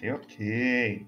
Ok, ok.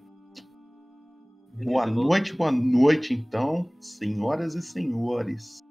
Boa noite, boa noite, então, senhoras e senhores.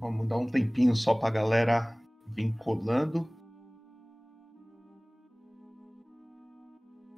Vamos dar um tempinho só para a galera vir colando.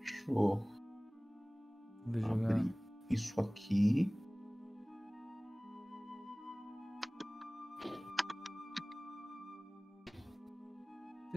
Deixa eu abrir isso aqui.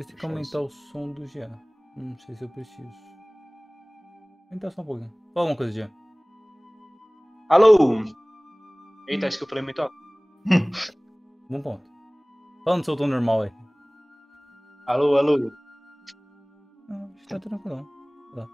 Têm que aumentar o som do Jean. Não sei se eu preciso. Aumentar só um pouquinho. Fala uma coisa, Jean. Alô! Eita, acho que eu falei muito alto. Bom ponto. Fala no seu tom normal aí. Alô, alô. Não, acho que tá tranquilo. Tá.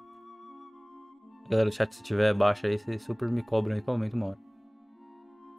Galera, o chat se tiver baixo aí, vocês super me cobram aí que eu aumento uma hora.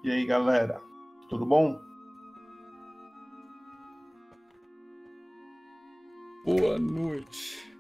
E aí, galera? Tudo bom? Boa noite.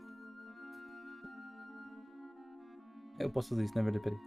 Eu posso fazer isso, na verdade, peraí.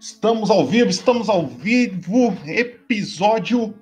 Estamos ao vivo, estamos ao vivo, episódio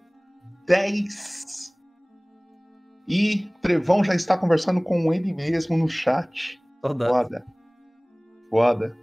10. E Trevão já está conversando com ele mesmo no chat. Saudade. Foda. Foda.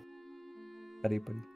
Peraí, peraí.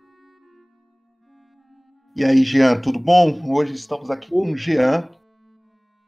E aí, Jean, tudo bom? Hoje estamos aqui com o Jean.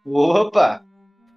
Opa!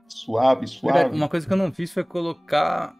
Suave, suave. Verdade, Uma coisa que eu não fiz foi colocar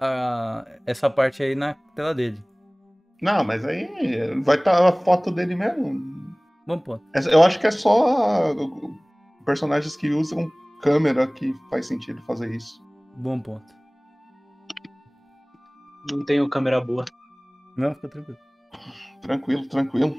a- essa parte aí na tela dele. Não, mas aí vai estar a foto dele mesmo. Bom ponto. Essa- Eu acho que é só personagens que usam câmera que faz sentido fazer isso. Bom ponto. Não tenho câmera boa. Não, fica tranquilo. Tranquilo, tranquilo.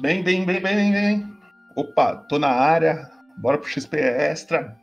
Bem, bem, bem, bem, bem. Opa, tô na área. Bora pro XP Extra.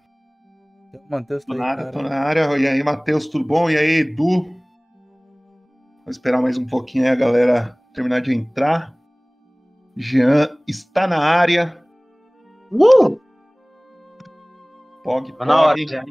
Matheus Tô aí, na área, cara. tô na área. E aí, Matheus, tudo bom? E aí, Edu? Vou esperar mais um pouquinho aí a galera terminar de entrar. Jean está na área. Uh! Pog, Tá na hora pog. já.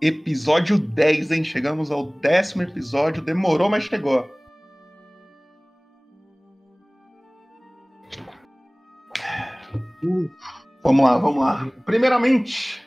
Episódio 10, hein? Chegamos ao décimo episódio. Demorou, mas chegou. Vamos lá, vamos lá. Primeiramente,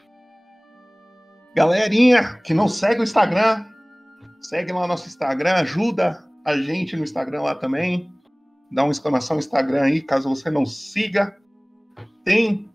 galerinha que não segue o Instagram, segue lá nosso Instagram, ajuda a gente no Instagram lá também. Dá uma exclamação Instagram aí, caso você não siga. Tem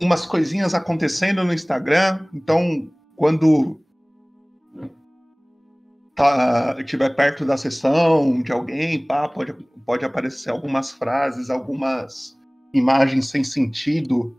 umas coisinhas acontecendo no Instagram, então quando tá, estiver perto da sessão de alguém, pá, pode, pode aparecer algumas frases, algumas imagens sem sentido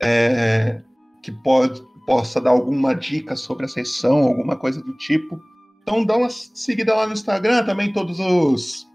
é, que pode, possa dar alguma dica sobre a sessão, alguma coisa do tipo. Então dá uma seguida lá no Instagram, também todos os,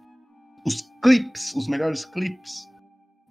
os clips, os melhores clips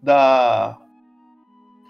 da,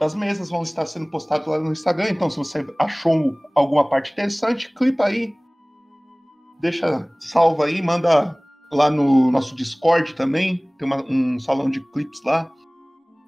das mesas vão estar sendo postados lá no Instagram. Então, se você achou alguma parte interessante, clipa aí, deixa salva aí, manda lá no nosso Discord também. Tem uma- um salão de clips lá.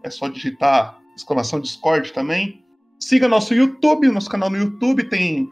É só digitar exclamação Discord também. Siga nosso YouTube, nosso canal no YouTube tem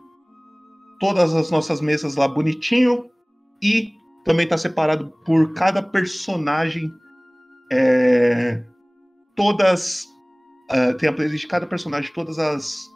todas as nossas mesas lá bonitinho e também está separado por cada personagem. é, todas ah, tem a playlist de cada personagem, todas as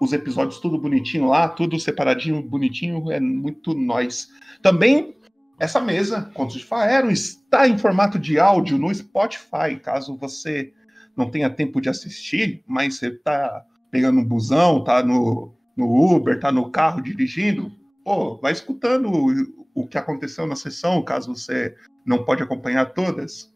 os episódios tudo bonitinho lá, tudo separadinho, bonitinho, é muito nós. Também essa mesa, Contos de Faero, está em formato de áudio no Spotify, caso você não tenha tempo de assistir, mas você tá pegando um busão, tá no, no Uber, tá no carro dirigindo, pô, vai escutando o, o que aconteceu na sessão, caso você não pode acompanhar todas.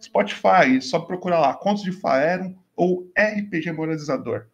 Spotify, só procurar lá Contos de Faero ou RPG Moralizador.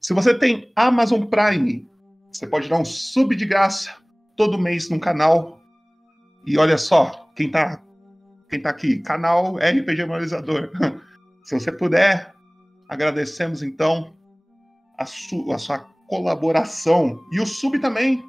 Se você tem Amazon Prime, você pode dar um sub de graça todo mês no canal. E olha só, quem tá, quem tá aqui, canal RPG Moralizador. Se você puder, agradecemos então a, su- a sua colaboração. E o sub também,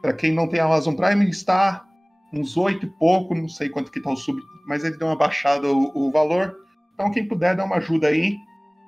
para quem não tem Amazon Prime, está uns oito e pouco, não sei quanto que tá o sub, mas ele deu uma baixada o, o valor. Então quem puder dar uma ajuda aí.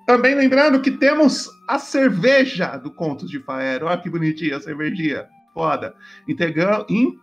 Também lembrando que temos a cerveja do Contos de Faero. Olha que bonitinha a cervejinha. Foda. Integra- in-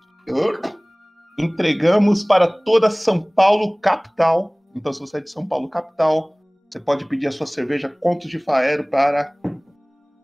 Entregamos para toda São Paulo capital. Então, se você é de São Paulo capital, você pode pedir a sua cerveja Contos de Faero para,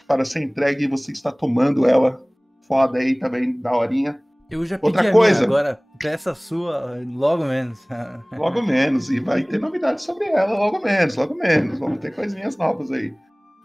para ser entregue e você está tomando ela. Foda aí também, da horinha. Eu já pedi Outra a coisa. agora peça sua logo menos. Logo menos. E vai ter novidades sobre ela logo menos, logo menos. Vamos ter coisinhas novas aí.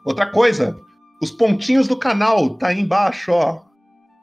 Outra coisa, os pontinhos do canal tá aí embaixo, ó.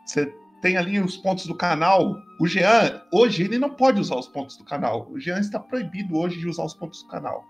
Você tem ali os pontos do canal. O Jean, hoje, ele não pode usar os pontos do canal. O Jean está proibido hoje de usar os pontos do canal.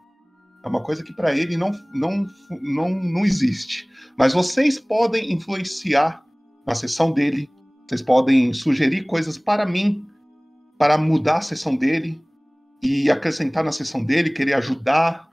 É uma coisa que para ele não, não, não, não existe. Mas vocês podem influenciar na sessão dele. Vocês podem sugerir coisas para mim, para mudar a sessão dele e acrescentar na sessão dele, querer ajudar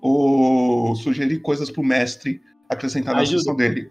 ou sugerir coisas para o mestre acrescentar na Ajuda. sessão dele.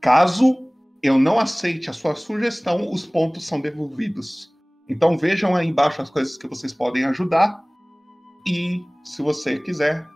Caso eu não aceite a sua sugestão, os pontos são devolvidos. Então vejam aí embaixo as coisas que vocês podem ajudar e se você quiser,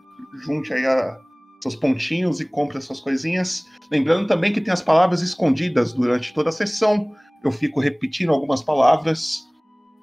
junte aí a- seus pontinhos e compre as suas coisinhas. Lembrando também que tem as palavras escondidas durante toda a sessão. Eu fico repetindo algumas palavras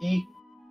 e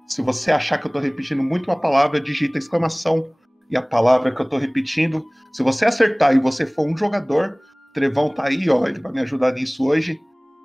se você achar que eu estou repetindo muito uma palavra, digita exclamação e a palavra que eu estou repetindo. Se você acertar e você for um jogador, Trevão tá aí, ó, ele vai me ajudar nisso hoje.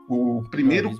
O primeiro,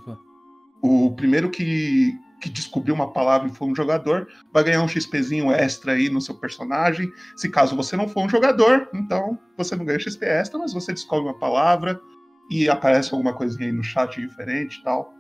o primeiro que, que descobriu uma palavra e for um jogador vai ganhar um XPzinho extra aí no seu personagem. Se caso você não for um jogador, então você não ganha XP extra, mas você descobre uma palavra e aparece alguma coisinha aí no chat diferente e tal.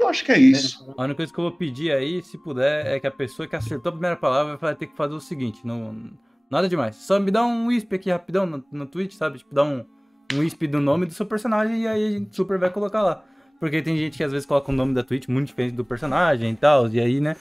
Eu acho que é isso. A única coisa que eu vou pedir aí, se puder, é que a pessoa que acertou a primeira palavra vai ter que fazer o seguinte: não, nada demais. Só me dá um wisp aqui rapidão no, no Twitch, sabe? Tipo, dá um, um wisp do nome do seu personagem e aí a gente super vai colocar lá. Porque tem gente que às vezes coloca o nome da Twitch muito diferente do personagem e tal, e aí, né?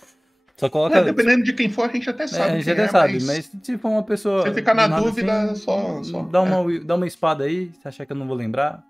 Só coloca. É, dependendo de quem for, a gente até É, sabe. a gente até é, sabe, mas mas se for uma pessoa. Se ficar na dúvida, assim, só- só- Dá, uma, wi- dá uma espada aí, se achar que eu não vou lembrar.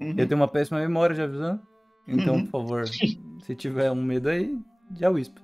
Uhum. Eu tenho uma péssima memória, já avisando. Então, Uhum. por favor, se tiver um medo aí, já wisp.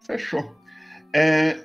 Fechou. É,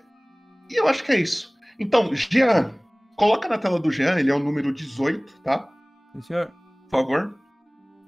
E eu acho que é isso. Então, Jean, coloca na tela do Jean, ele é o número 18, tá? Sim, senhor. Por favor.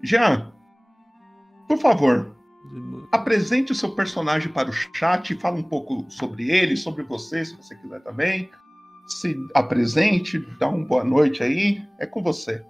Jean, por favor, apresente o seu personagem para o chat, fala um pouco sobre ele, sobre você, se você quiser também. Se apresente, dá uma boa noite aí. É com você.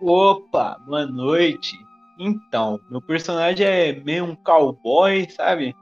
Opa, boa noite. Então, meu personagem é meio um cowboy, sabe?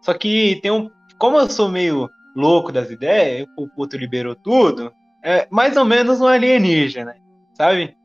Só que tem um. Como eu sou meio louco das ideias, o puto liberou tudo, é mais ou menos um alienígena, sabe?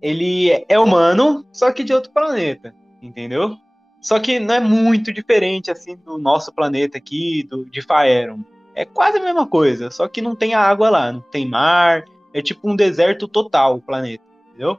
Ele é humano, só que de outro planeta, entendeu? Só que não é muito diferente assim do nosso planeta aqui, do, de Faeron. É quase a mesma coisa, só que não tem água lá, não tem mar, é tipo um deserto total o planeta, entendeu?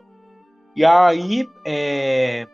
E aí, é,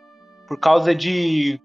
por causa de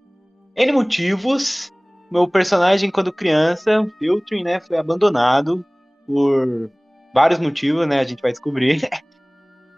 N motivos, meu personagem, quando criança, Filtrin, né, foi abandonado por vários motivos, né, a gente vai descobrir.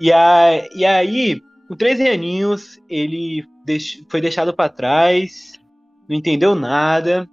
e, a, e aí, com 13 aninhos, ele deix- foi deixado para trás, não entendeu nada.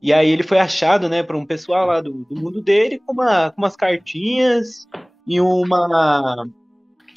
E aí ele foi achado, né, por um pessoal lá do, do mundo dele com, uma, com umas cartinhas e uma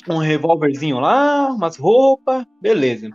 um revólverzinho lá, umas roupas, beleza.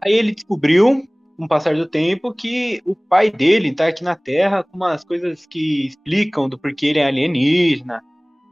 Aí ele descobriu, com o passar do tempo, que o pai dele tá aqui na Terra com umas coisas que explicam do porquê ele é alienígena,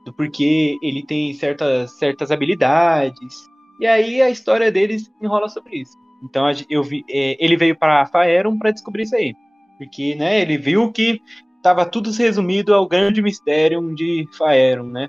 do porquê ele tem certas, certas habilidades. E aí a história deles enrola sobre isso. Então eu vi, é, ele veio para Faeron para descobrir isso aí. Porque, né, ele viu que tava tudo resumido ao grande mistério de Faeron, né?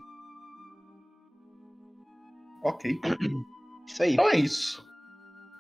Ok. Isso aí. Então é isso.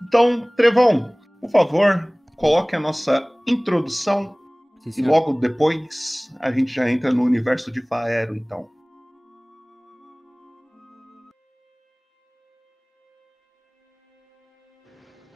Então, Trevão, por favor, coloque a nossa introdução Sim, e logo depois a gente já entra no universo de Faero, então.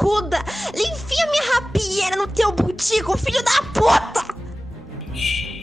Barracuda! Enfia minha rapieira no teu butico, filho da puta!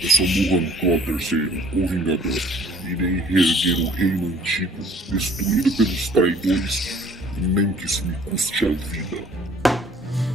Eu sou Muhan Kor III, o Vingador. Irei reerguer o reino antigo, destruído pelos traidores, nem que isso me custe a vida.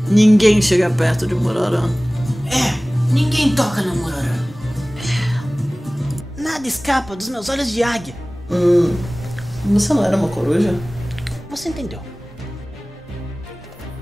Ninguém chega perto de Murarã. É, ninguém toca no Murarã. Nada escapa dos meus olhos de águia. Hum, você não era uma coruja? Você entendeu?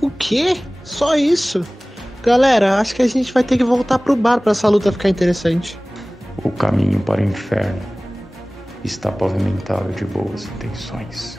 O quê? Só isso? Galera, acho que a gente vai ter que voltar pro bar para essa luta ficar interessante. O caminho para o inferno está pavimentado de boas intenções.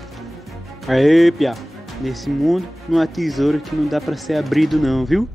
Aê, Pia. Nesse mundo não há tesouro que não dá para ser abrido não, viu?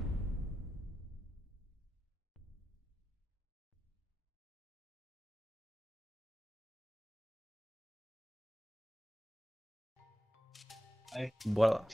Bora lá.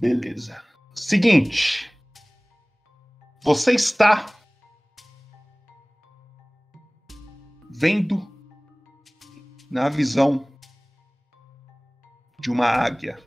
Beleza. Seguinte. Você está vendo na visão de uma águia.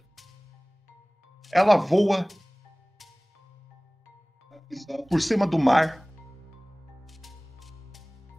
Ela voa por cima do mar.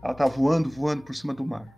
Ela tá voando, voando por cima do mar.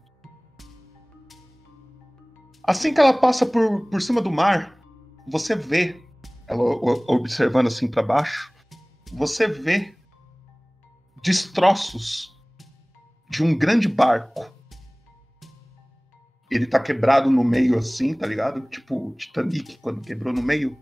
Assim que ela passa por, por cima do mar, você vê ela observando assim para baixo, você vê destroços de um grande barco. Ele tá quebrado no meio assim, tá ligado? Tipo o Titanic quando quebrou no meio.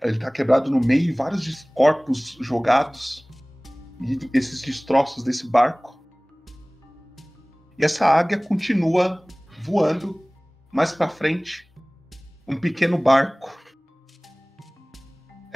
Ele tá quebrado no meio e vários corpos jogados. E esses destroços desse barco. E essa águia continua voando mais para frente. Um pequeno barco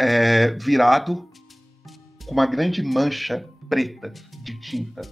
é, virado com uma grande mancha preta de tinta.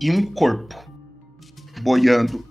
E um corpo boiando.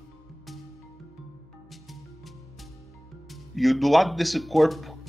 E do lado desse corpo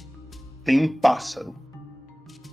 tem um pássaro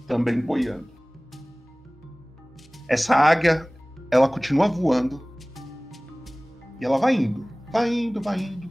também boiando. Essa águia, ela continua voando. E ela vai indo, vai indo, vai indo.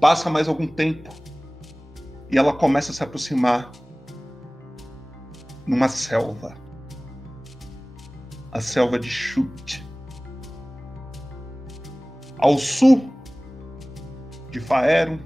Passa mais algum tempo e ela começa a se aproximar numa selva. A selva de Chute. Ao sul de Faeron,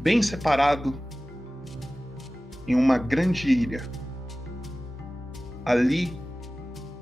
bem separado em uma grande ilha. Ali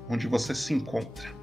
onde você se encontra.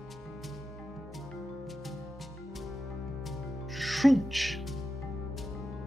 Chute.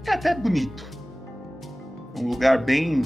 É até bonito um lugar bem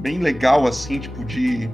bem legal assim, tipo de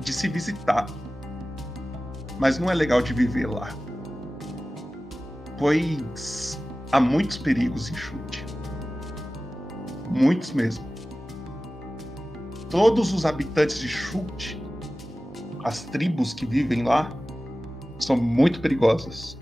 de se visitar. Mas não é legal de viver lá. Pois há muitos perigos em Chute. Muitos mesmo. Todos os habitantes de Chute, as tribos que vivem lá, são muito perigosas.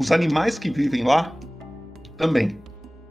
Os animais que vivem lá também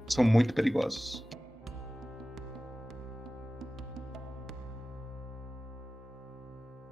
são muito perigosos.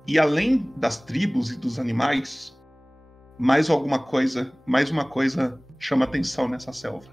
E além das tribos e dos animais, mais alguma coisa, mais uma coisa chama atenção nessa selva.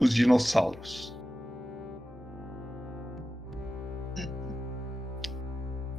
Os dinossauros.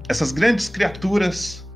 Essas grandes criaturas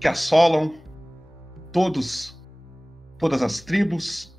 que assolam todos, todas as tribos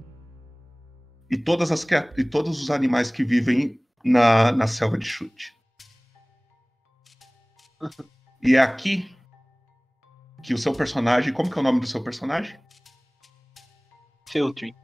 e, todas as, e todos os animais que vivem na, na selva de chute. E é aqui que o seu personagem. Como que é o nome do seu personagem? Filtering.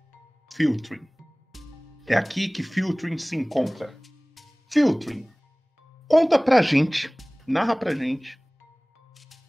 Filtering. É aqui que Filtering se encontra. Filtering, conta pra gente, narra pra gente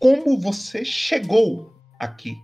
como você chegou aqui.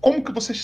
Como que você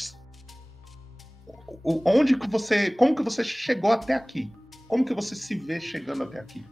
onde que você, como que você chegou até aqui? Como que você se vê chegando até aqui?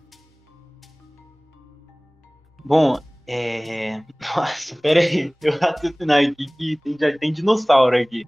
Bom, é. Nossa, peraí, eu raciocinar aqui que tem, já tem dinossauro aqui.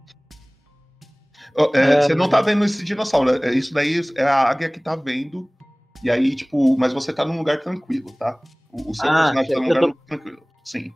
É, é, você não tá vendo esse dinossauro, é, isso daí é a águia que tá vendo. E aí, tipo, mas você tá num lugar tranquilo, tá? O, o seu ah, personagem tá num lugar tô... tranquilo. Sim.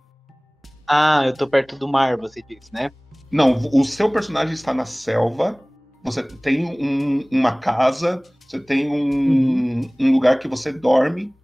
Ah, eu tô perto do mar, você disse, né? Não, o seu personagem está na selva. Você tem um, uma casa, você tem um, uhum. um lugar que você dorme.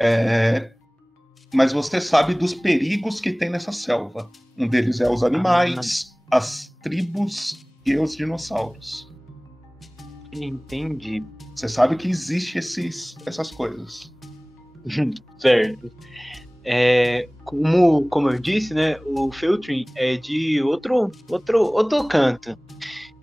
É, mas você sabe dos perigos que tem nessa selva. Um deles é os animais, ah. as tribos e os dinossauros. Entendi. Você sabe que existe esses, essas coisas. certo. É, como, como eu disse, né, o Filtering é de outro, outro, outro canto.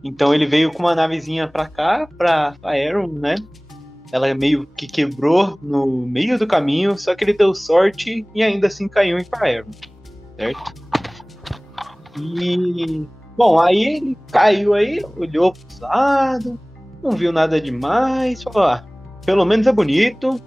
Então ele veio com uma navezinha para cá, para Faeron, né? ela meio que quebrou no meio do caminho, só que ele deu sorte e ainda assim caiu em Faerun, certo? E bom, aí ele caiu aí, olhou pro lado, não viu nada demais, falou: ah, pelo menos é bonito.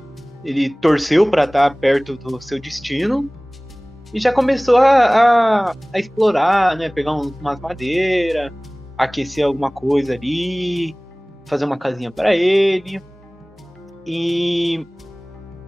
Ele torceu para estar tá perto do seu destino e já começou a, a, a explorar, né? Pegar umas madeiras, aquecer alguma coisa ali, fazer uma casinha para ele. E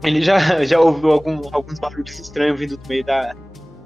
ele já, já ouviu algum, alguns barulhos estranhos vindo do meio da,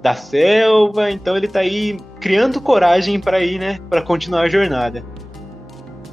da selva, então ele tá aí criando coragem para ir, né, para continuar a jornada.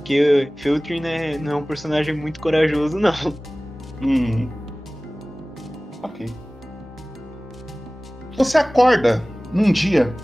Porque Filtrin né, não é um personagem muito corajoso, não. Hum. Ok. Você acorda num dia,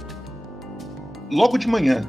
logo de manhã.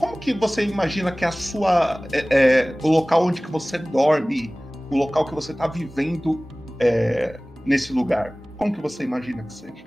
Como que você imagina que a sua. É, é, o local onde que você dorme o local que você está vivendo é, nesse lugar? Como que você imagina que seja?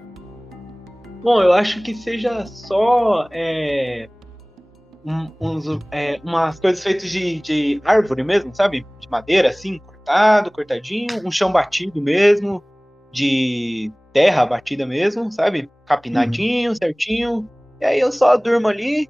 Bom, eu acho que seja só é, um, uns, é, umas coisas feitas de, de árvore mesmo, sabe? De madeira, assim, cortado, cortadinho, um chão batido mesmo, de terra batida mesmo, sabe? Capinadinho, uhum. certinho. E aí eu só durmo ali.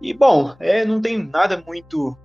E bom, é, não tem nada muito.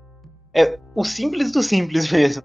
É o simples do simples mesmo.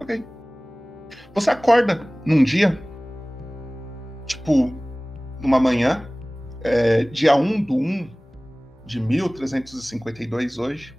Ok. Você acorda num dia, tipo, numa manhã, é, dia 1 do 1 de 1352 hoje.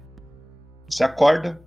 Você acorda.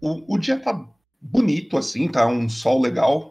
O, o dia tá bonito, assim, tá um sol legal.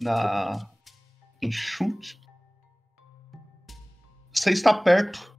Na. Em chute. Você está perto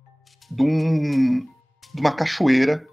de, um, de uma cachoeira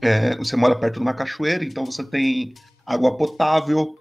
é, você mora perto de uma cachoeira, então você tem água potável,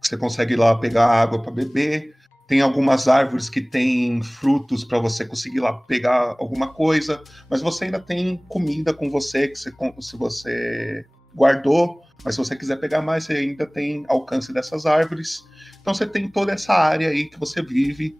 você consegue ir lá pegar água para beber. Tem algumas árvores que têm frutos para você conseguir lá pegar alguma coisa, mas você ainda tem comida com você que você, se você guardou. Mas se você quiser pegar mais, você ainda tem alcance dessas árvores. Então você tem toda essa área aí que você vive,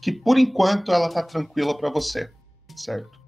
que por enquanto ela tá tranquila para você, certo?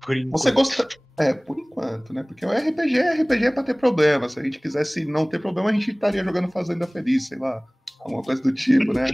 Por enquanto. Você gosta é, por enquanto, né? Porque o RPG é RPG é pra ter problema. Se a gente quisesse não ter problema, a gente estaria jogando Fazenda Feliz, sei lá. Alguma coisa do tipo, né?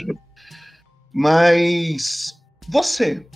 Mas você.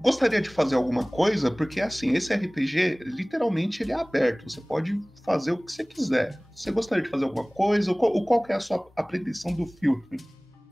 gostaria de fazer alguma coisa, porque assim, esse RPG, literalmente, ele é aberto. Você pode fazer o que você quiser. Você gostaria de fazer alguma coisa? Ou qual, é a sua a pretensão do filme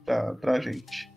pra, pra gente?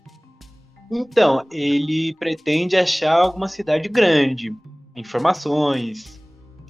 Então, ele pretende achar alguma cidade grande, informações.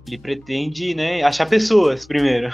Ele pretende, né, achar pessoas primeiro.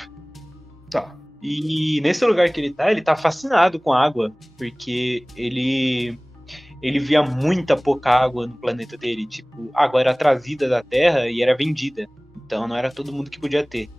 Tá. E nesse lugar que ele tá, ele tá fascinado com a água, porque ele ele via muita pouca água no planeta dele, tipo, a água era trazida da Terra e era vendida. Então não era todo mundo que podia ter.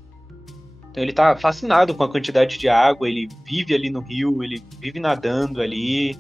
Então ele tá fascinado com a quantidade de água, ele vive ali no rio, ele vive nadando ali.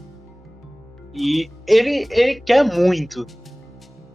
E ele, ele quer muito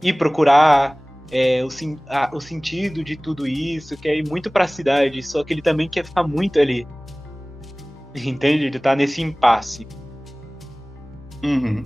ir procurar é, o, a, o sentido de tudo isso, quer ir muito pra cidade, só que ele também quer ficar muito ali. Entende? Ele tá nesse impasse. Uhum.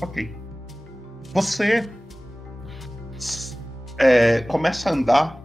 Ok. Você é, começa a andar,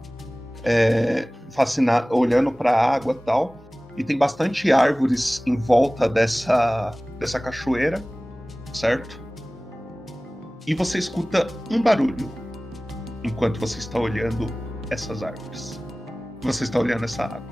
é, fascinado, olhando para a água e tal, e tem bastante árvores em volta dessa, dessa cachoeira, certo? E você escuta um barulho enquanto você está olhando essas árvores. Você está olhando essa água.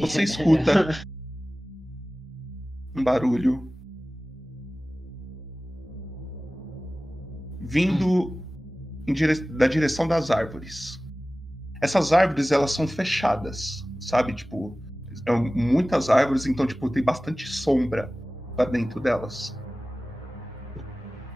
Você escuta um barulho vindo dire... da direção das árvores. Essas árvores elas são fechadas, sabe? Tipo, são muitas árvores, então tipo tem bastante sombra para dentro delas.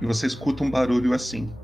E você escuta um barulho assim.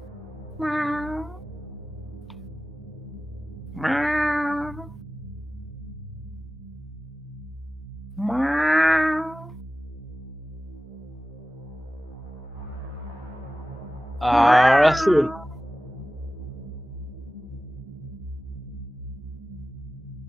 Ah, sim.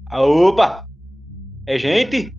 Ah, opa! É gente?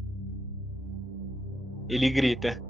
Ele grita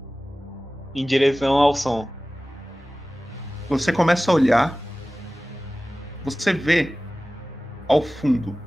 em direção ao som. Você começa a olhar. Você vê ao fundo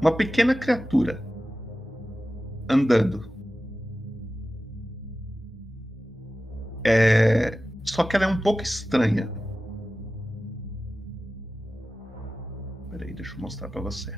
uma pequena criatura andando. É, só que ela é um pouco estranha. Peraí, deixa eu mostrar para você.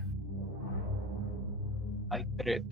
Ai, credo.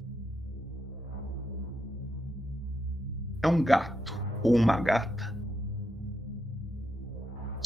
É um gato ou uma gata.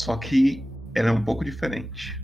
Só que ela é um pouco diferente.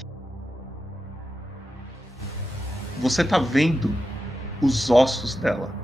Você tá vendo os ossos dela.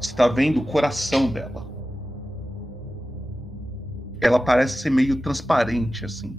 Você tá vendo o coração dela. Ela parece ser meio transparente assim.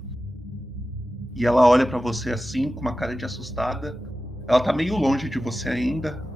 E ela olha para você assim, com uma cara de assustada. Ela tá meio longe de você ainda.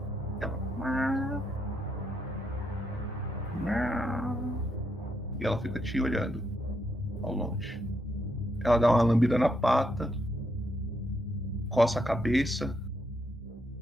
E ela fica te olhando ao longe. Ela dá uma lambida na pata, coça a cabeça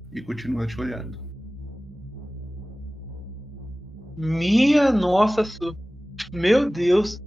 e continua te olhando. Minha nossa, meu Deus.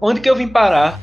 Onde que eu vim parar?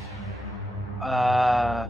Ah...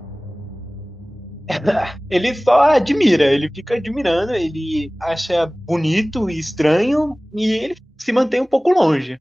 ele só admira, ele fica admirando, ele acha bonito e estranho e ele se mantém um pouco longe.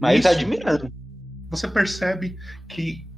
Mas Isso. admirando. Você percebe que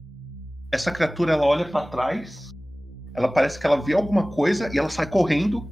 essa criatura ela olha para trás, ela parece que ela vê alguma coisa e ela sai correndo.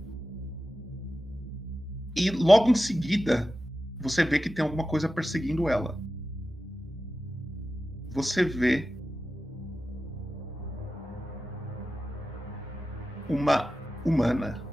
E logo em seguida, você vê que tem alguma coisa perseguindo ela. Você vê uma humana.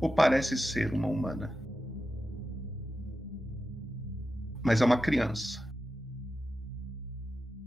Ou parece ser uma humana. Mas é uma criança.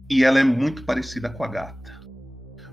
E ela é muito parecida com a gata.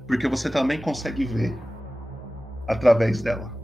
Porque você também consegue ver através dela.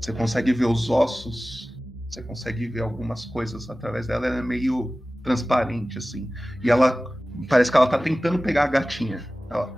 Você consegue ver os ossos, você consegue ver algumas coisas através dela. Ela é meio transparente, assim. E ela parece que ela tá tentando pegar a gatinha. Ela...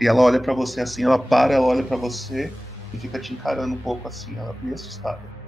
E ela olha para você assim, ela para, ela olha para você e fica te encarando um pouco assim, ela é meio assustada.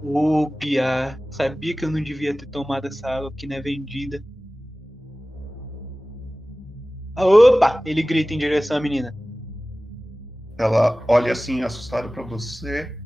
Ô, Pia, sabia que eu não devia ter tomado essa água que não é vendida. Opa! Ele grita em direção à menina. Ela olha assim, assustada pra você.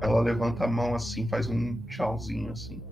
Ela levanta a mão assim, faz um tchauzinho assim.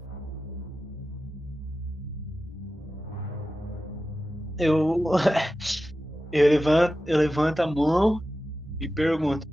Eu. Eu levanto, eu levanto a mão e pergunto.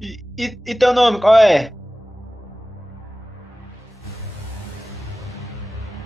E, e, e teu nome, qual é?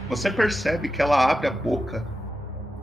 Você percebe que ela abre a boca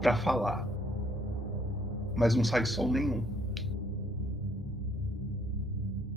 pra falar, mas não sai som nenhum.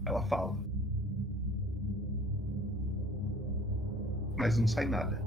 Ela fala, mas não sai nada.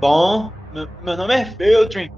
Bom, meu, meu nome é Feltrin.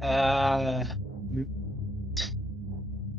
Ah.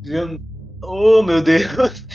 Eu, oh, meu Deus.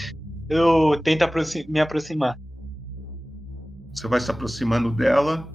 Eu tento aproxi me aproximar. Você vai se aproximando dela.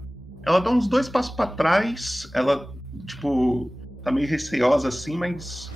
Ela dá uns dois passos pra trás. Ela, tipo, tá meio receosa assim, mas.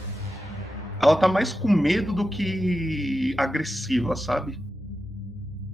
Ela tá mais com medo do que agressiva, sabe?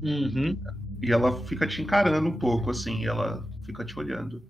Uhum. E ela fica te encarando um pouco, assim. Ela fica te olhando.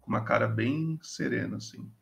Com uma cara bem serena, assim.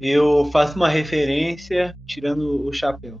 Eu faço uma referência tirando o chapéu.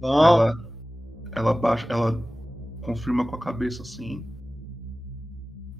Bom, Ela, ela baixa, ela confirma com a cabeça assim.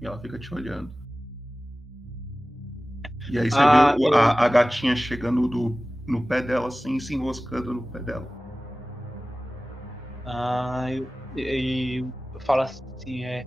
E ela fica te olhando. E aí você Ah, vê o- eu- a, a gatinha chegando do, no pé dela assim, se enroscando no pé dela. ah, eu, e eu falo assim, é.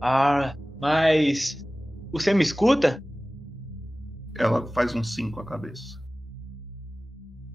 Ah, mas. Você me escuta? Ela faz um sim com a cabeça.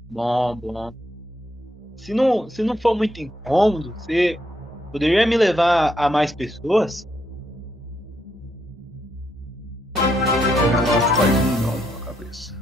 Bom, bom. Se não, se não for muito incômodo, você poderia me levar a mais pessoas? Ela faz um não com a cabeça.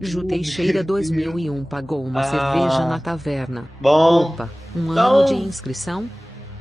Ju Teixeira 2001 pagou uma Ah. cerveja na taverna. Bom. Opa, um Então- ano de inscrição?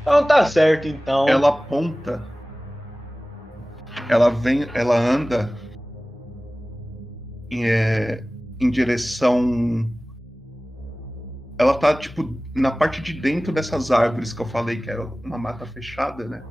Então tá certo, então. Ela aponta. Ela vem, ela anda em, é, em direção. Ela tá, tipo, na parte de dentro dessas árvores que eu falei que era uma mata fechada, né?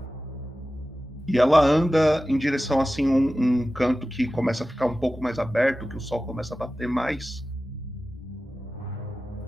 E ela anda em direção, assim, um, um canto que começa a ficar um pouco mais aberto, que o sol começa a bater mais.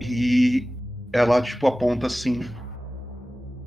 E ela, tipo, aponta assim,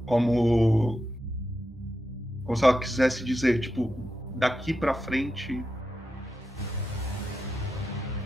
como como se ela quisesse dizer, tipo, daqui pra frente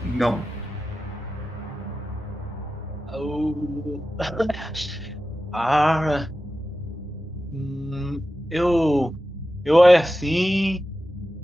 não. Ah, hum, eu eu é assim,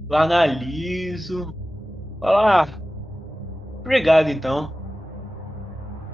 eu analiso, falar, ah, obrigado então.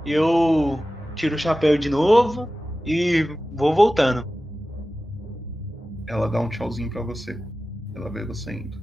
Eu tiro o chapéu de novo e vou voltando. Ela dá um tchauzinho pra você. Ela vê você indo.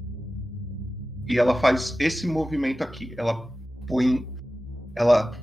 E ela faz esse movimento aqui. Ela põe ela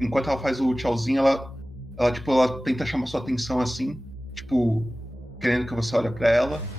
enquanto ela faz o tchauzinho, ela ela tipo ela tenta chamar sua atenção assim, tipo querendo que você olhe pra ela.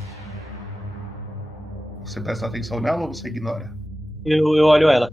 Você presta atenção nela ou você ignora? Eu, eu olho ela.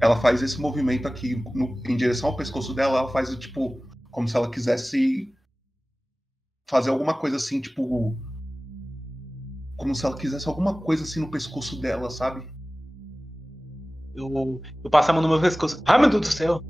ela faz esse movimento aqui no- em direção ao pescoço dela, ela faz tipo como se ela quisesse fazer alguma coisa assim, tipo como se ela quisesse alguma coisa assim no pescoço dela, sabe? Eu, eu passo a mão no meu pescoço. Ai meu Deus do céu!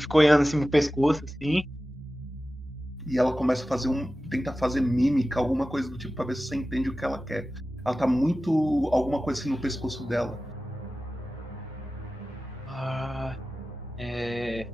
Fico olhando assim no pescoço, assim. E ela começa a fazer um, tenta fazer mímica, alguma coisa do tipo pra ver se você entende o que ela quer. Ela tá muito alguma coisa assim no pescoço dela. Ah, é.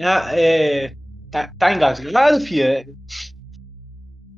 Ah, é. Tá, tá engasgado, fia?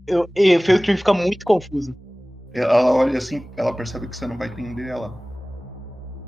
Eu, e o Feltrin fica muito confuso. Ela olha assim, ela percebe que você não vai entender ela.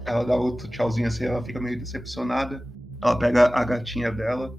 Ela dá outro tchauzinho assim, ela fica meio decepcionada. Ela pega a gatinha dela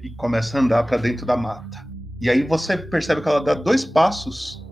e começa a andar pra dentro da mata. E aí você percebe que ela dá dois passos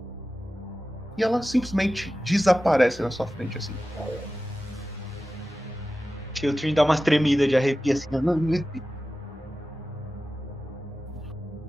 e ela simplesmente desaparece na sua frente assim. Feltrin dá umas tremidas de arrepio assim.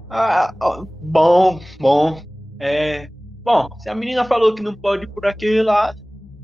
Ah, bom, bom. É. Bom, se a menina falou que não pode ir por aquele lado,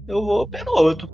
eu vou pelo outro.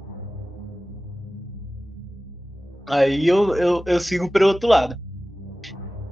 Aí eu, eu, eu sigo pelo outro lado.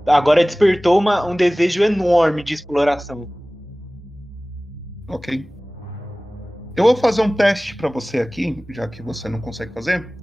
agora despertou uma, um desejo enorme de exploração. Ok. Eu vou fazer um teste pra você aqui, já que você não consegue fazer,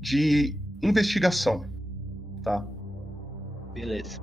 de investigação, tá? Beleza.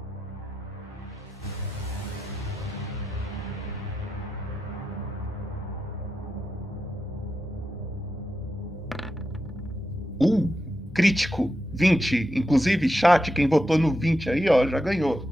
Uh, crítico, 20. Inclusive, chat, quem votou no 20 aí, ó, já ganhou.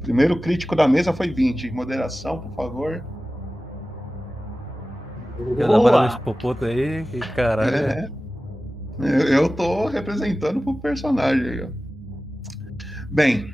Primeiro crítico da mesa foi 20. Moderação, por favor. Dá para esse popoto aí, que caralho. É. Eu, eu tô representando pro personagem aí, ó. Bem,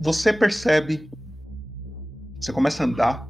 você percebe, você começa a andar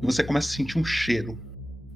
e você começa a sentir um cheiro,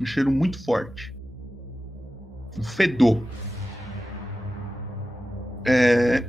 um cheiro muito forte, um fedor é,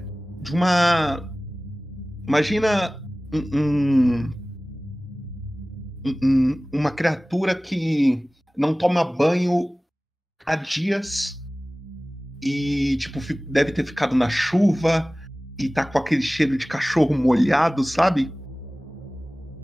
de uma, imagina um, um, um, uma criatura que não toma banho há dias e tipo deve ter ficado na chuva e tá com aquele cheiro de cachorro molhado, sabe?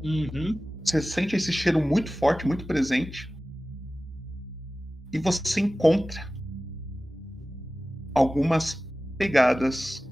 Uhum. Você sente esse cheiro muito forte, muito presente. E você encontra algumas pegadas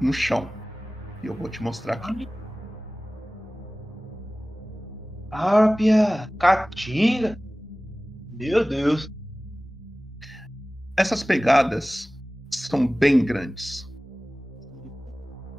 no chão. E eu vou te mostrar aqui. Árpia, caatinga. Meu Deus. Essas pegadas são bem grandes.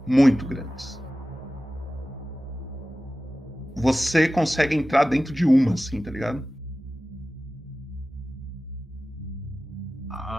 Muito grandes. Você consegue entrar dentro de uma, assim, tá ligado?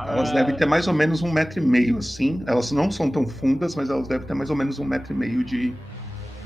Elas devem ter mais ou menos um metro e meio, assim. Elas não são tão fundas, mas elas devem ter mais ou menos um metro e meio de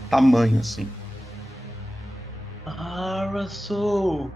tamanho, assim. Arrasou.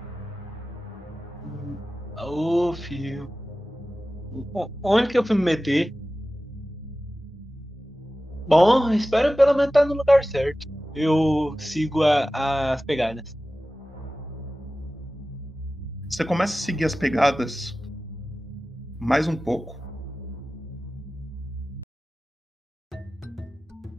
Ô, filho. O- Onde que eu fui me meter? Bom, espero pelo menos estar no lugar certo. Eu sigo a- as pegadas. Você começa a seguir as pegadas mais um pouco.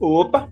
Opa!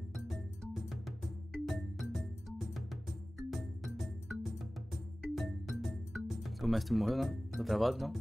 O mestre morreu, não? Tá travado, não?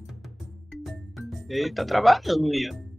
Ele tá aí, ó.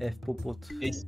É, popoto. Esse-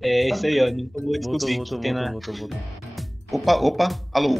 É isso aí, ó. Voltou, descobrir voltou, que tem voltou, na. voltou, voltou. Opa, opa, alô.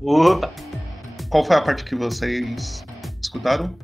Opa! Qual foi a parte que vocês escutaram?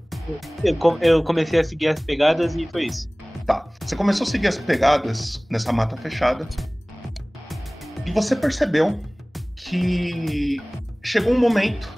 Eu, eu comecei a seguir as pegadas e foi isso. Tá. Você começou a seguir as pegadas nessa mata fechada. E você percebeu que chegou um momento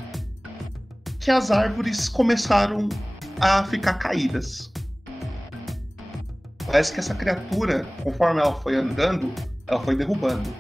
que as árvores começaram a ficar caídas. Parece que essa criatura, conforme ela foi andando, ela foi derrubando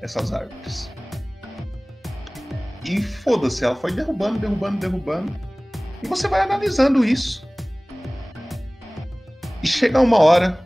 essas árvores. E foda-se, ela foi derrubando, derrubando, derrubando. E você vai analisando isso. E chega uma hora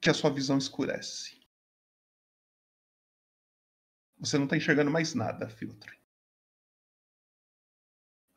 que a sua visão escurece. Você não está enxergando mais nada, filtro.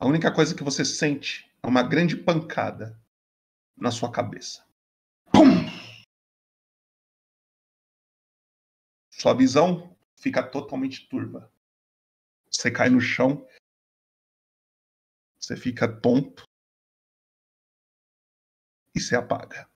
A única coisa que você sente é uma grande pancada na sua cabeça. Pum! Sua visão fica totalmente turva. Você cai no chão. Você fica tonto. E se apaga.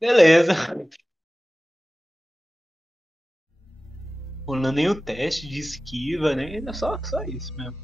Beleza. Rolando nem o teste de esquiva, né? É só, só isso mesmo.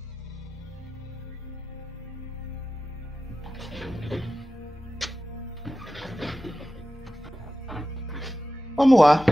Vamos lá.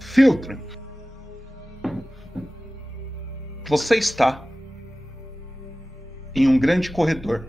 Filtro. Você está em um grande corredor.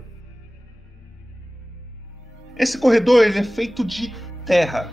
Esse corredor ele é feito de terra.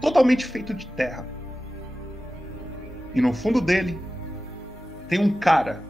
Totalmente feito de terra. E no fundo dele tem um cara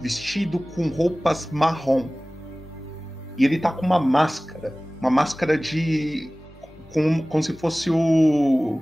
vestido com roupas marrom. E ele tá com uma máscara. Uma máscara de. Com, como se fosse o.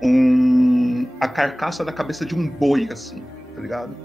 Um, a carcaça da cabeça de um boi, assim, tá ligado?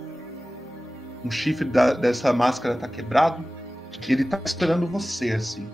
Um chifre da- dessa máscara tá quebrado. E ele tá esperando você, assim.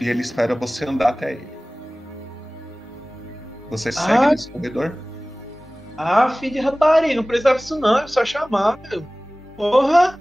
E ele espera você andar até ele. Você segue Ah. nesse corredor? Ah, filho de rapariga, não precisava disso não, é só chamar, meu. Porra!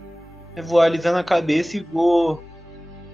Eu vou alisando a cabeça e vou.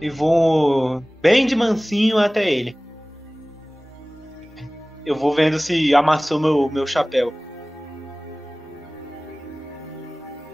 E vou bem de mansinho até ele. Eu vou vendo se amassou meu, meu chapéu.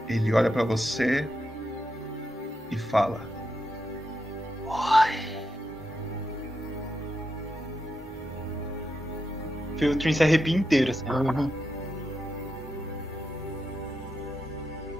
Ele olha pra você e fala: Oi. Filtrin se arrepia inteiro, assim.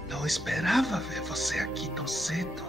Não esperava ver você aqui tão cedo.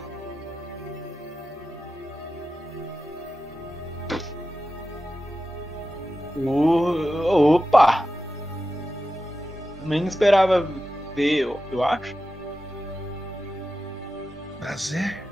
O- Opa! Também não esperava ver, eu, eu acho. Prazer.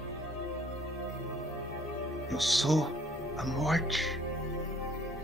Eu sou a morte.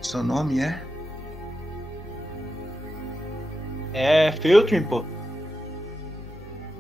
Seu nome é? É Filtrin, pô.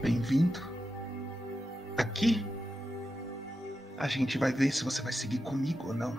Bem-vindo. Aqui a gente vai ver se você vai seguir comigo ou não.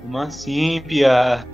Como assim, Pia?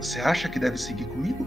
Você acha que deve seguir comigo?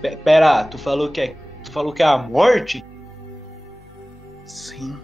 Pe- Pera, tu falou que é. Tu falou que é a morte? Sim.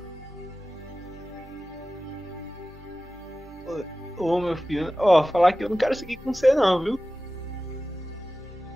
Ô, meu filho, ó, falar que eu não quero seguir com você não, viu?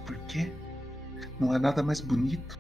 Por quê? Não há nada mais bonito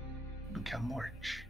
do que a morte.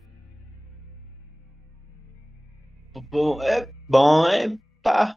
Bom, é bom, é. Tá.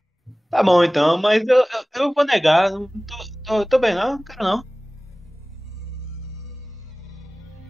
Tá bom então, mas eu, eu, eu vou negar. Não tô, tô, tô bem não, não quero não.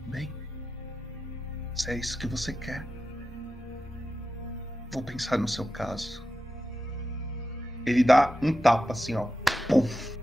Bem, se é isso que você quer, vou pensar no seu caso. Ele dá um tapa assim, ó. Puf.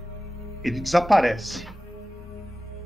Ele desaparece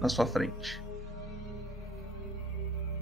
na sua frente.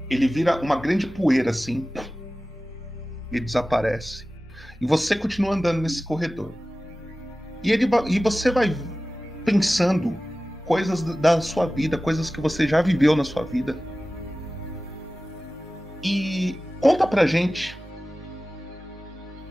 Ele vira uma grande poeira assim. Ele desaparece. E você continua andando nesse corredor. E, ele, e você vai pensando coisas da sua vida, coisas que você já viveu na sua vida. E conta pra gente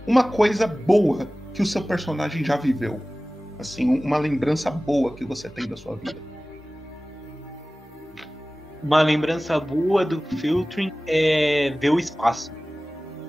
uma coisa boa que o seu personagem já viveu. Assim, um- uma lembrança boa que você tem da sua vida. Uma lembrança boa do Filtering é ver o espaço.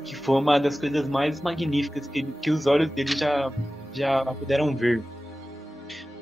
Que foi uma das coisas mais magníficas que, que os olhos dele já, já puderam ver.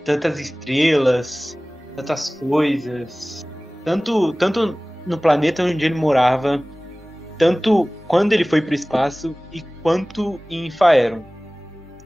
Tantas estrelas, tantas coisas. Tanto, tanto no planeta onde ele morava, tanto quando ele foi para o espaço e quanto em Faeron.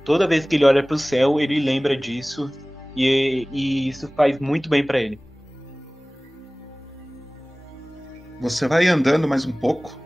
Toda vez que ele olha para o céu, ele lembra disso e, e isso faz muito bem para ele. Você vai andando mais um pouco.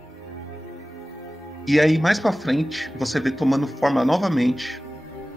E aí, mais pra frente, você vê tomando forma novamente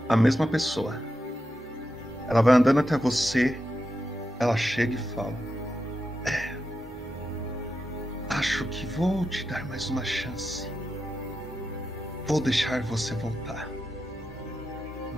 a mesma pessoa. Ela vai andando até você. Ela chega e fala: É. Acho que vou te dar mais uma chance. Vou deixar você voltar.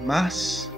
Mas.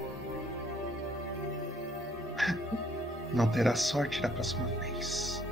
Não terá sorte da próxima vez.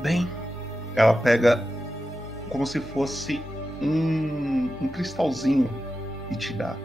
Bem, ela pega como se fosse um, um cristalzinho e te dá.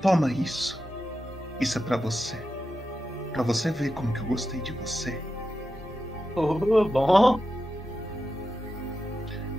Toma isso. Isso é pra você. Pra você ver como que eu gostei de você. Oh, bom.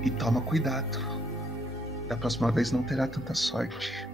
E toma cuidado. Da próxima vez não terá tanta sorte.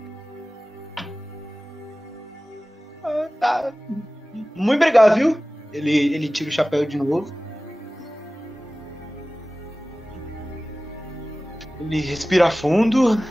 Muito obrigado, viu? Ele, ele tira o chapéu de novo. Ele respira fundo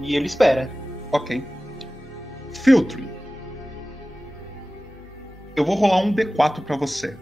e ele espera. Ok. Filtering. Eu vou rolar um D4 pra você.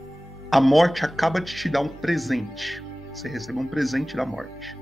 A morte acaba de te dar um presente. Você recebeu um presente da morte.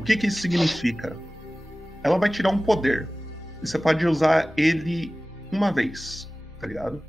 O que, que isso significa? ela vai tirar um poder. E você pode usar ele uma vez, tá ligado?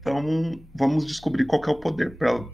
Então, vamos descobrir qual é o poder para ela,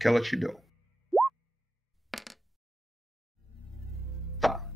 que ela te deu. Tá.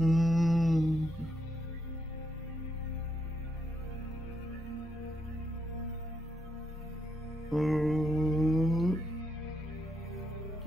Hum...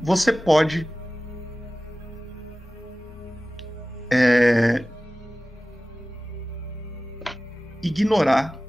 Você pode é, ignorar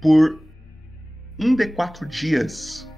por um de quatro dias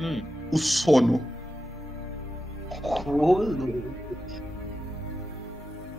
Hum. o sono.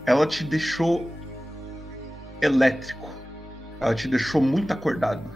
Ela te deixou elétrico. Ela te deixou muito acordado.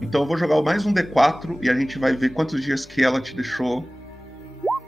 Então eu vou jogar mais um D4 e a gente vai ver quantos dias que ela te deixou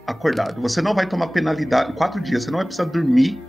acordado. Você não vai tomar penalidade. Quatro dias, você não vai precisar dormir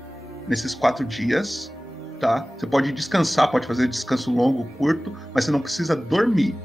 nesses quatro dias, tá? Você pode descansar, pode fazer descanso longo, curto, mas você não precisa dormir.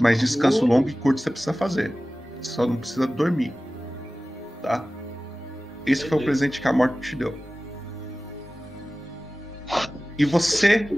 Mas descanso longo e curto você precisa fazer. Você só não precisa dormir, tá? Esse foi o presente que a morte te deu. E você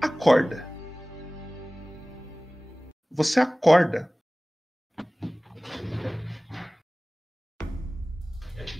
acorda. Você acorda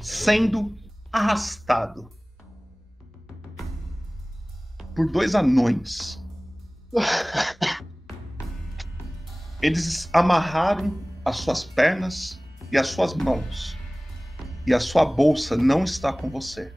sendo arrastado por dois anões. Eles amarraram as suas pernas e as suas mãos. E a sua bolsa não está com você.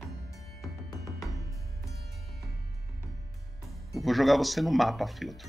Eu vou jogar você no mapa, filtro.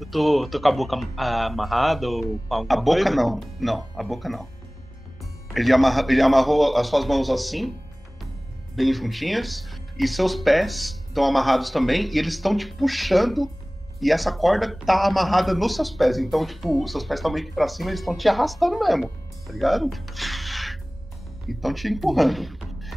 Eu tô, tô com a boca amarrada ou com alguma A boca coisa? não, não, a boca não. Ele, amarra, ele amarrou as suas mãos assim, bem juntinhas, e seus pés estão amarrados também, e eles estão te puxando, e essa corda tá amarrada nos seus pés. Então, tipo, os seus pés estão meio que pra cima, eles estão te arrastando mesmo, tá ligado? E estão te empurrando.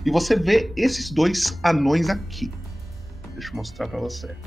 E você vê esses dois anões aqui. Deixa eu mostrar pra você.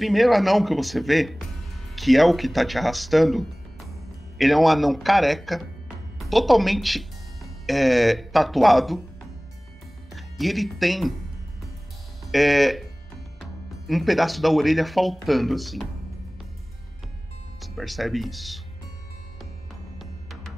Primeiro anão que você vê, que é o que tá te arrastando, ele é um anão careca, totalmente é, tatuado, e ele tem é, um pedaço da orelha faltando, assim. Você percebe isso.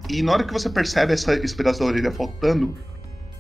E na hora que você percebe essa, esse pedaço da orelha faltando,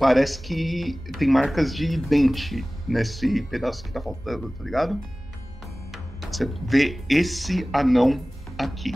parece que tem marcas de dente nesse pedaço que tá faltando, tá ligado? Você vê esse anão aqui.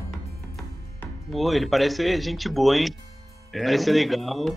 Pô, ele parece gente boa, hein? É, parece ser legal.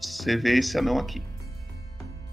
Você vê esse anão aqui.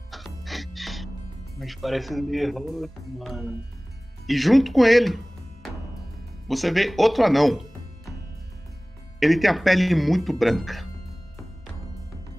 Mas parece um terror, mano. E junto com ele, você vê outro anão. Ele tem a pele muito branca.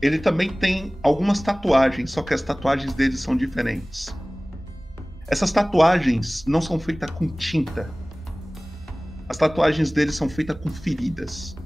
Ele também tem algumas tatuagens, só que as tatuagens dele são diferentes. Essas tatuagens não são feitas com tinta. As tatuagens dele são feitas com feridas.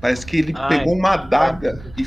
Parece que ele Ai. pegou uma adaga e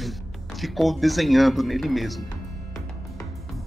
ficou desenhando nele mesmo.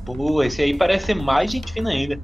Pô, esse aí parece ser mais gente fina ainda.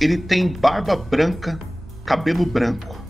Ele tem barba branca, cabelo branco.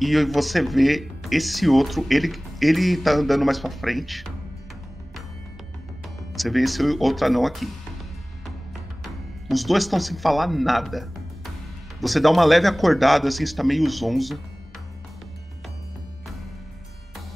E você vê esse outro, ele, ele tá andando mais pra frente. Você vê esse outro anão aqui. Os dois estão sem falar nada. Você dá uma leve acordada, assim, está meio zonzo.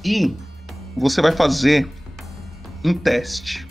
E você vai fazer um teste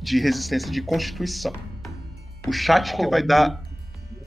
de resistência de constituição. O chat que vai dar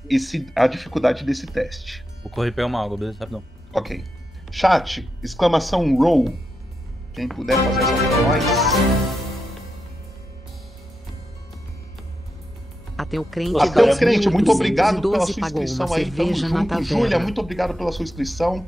esse, a dificuldade desse teste. Vou correr pegar uma água, beleza? Rapidão. Ok. Chat, exclamação roll. Quem puder fazer essa pra nós. Ateu crente Ateu dois Crente, muito obrigado pela 212 sua inscrição aí. Tamo junto. Júlia, muito obrigado pela sua inscrição.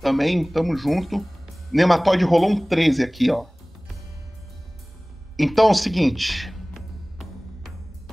Também, tamo junto. Nematóide rolou um 13 aqui, ó. Então é o seguinte.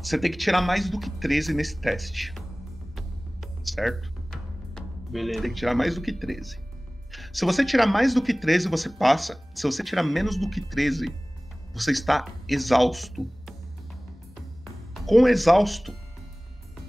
Você tem que tirar mais do que 13 nesse teste. Certo? Beleza. Tem que tirar mais do que 13. Se você tirar mais do que 13, você passa. Se você tirar menos do que 13, você está exausto. Com exausto,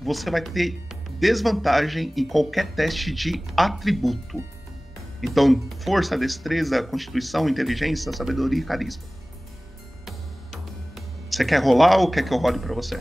você vai ter desvantagem em qualquer teste de atributo. Então, força, destreza, constituição, inteligência, sabedoria e carisma. Você quer rolar ou quer que eu role pra você?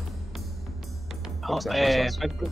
Você É, fácil?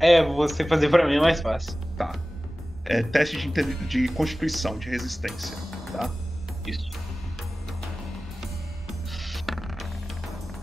é, você fazer pra mim é mais fácil. Tá. É teste de, de constituição, de resistência, tá? Isso.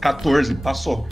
14, passou.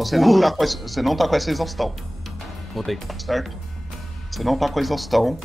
Então você não, tá com essa, você não tá com essa exaustão. Voltei. Certo? Você não tá com exaustão.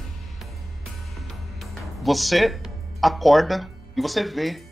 Você acorda e você vê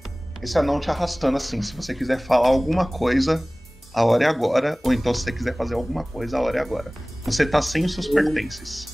esse anão te arrastando assim. Se você quiser falar alguma coisa, a hora é agora. Ou então, se você quiser fazer alguma coisa, a hora é agora. Você tá sem os seus pertences.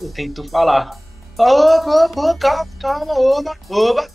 Eu tento falar. Oba, oba, calma, calma, oba, oba.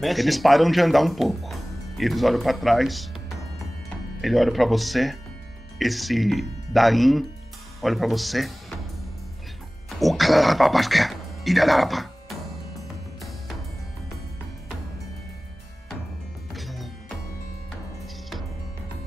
Bem assim. Eles param de andar um pouco. E eles olham pra trás. Ele olha pra você. Esse Daim olha pra você. O Kalarapapasca. Idarapa.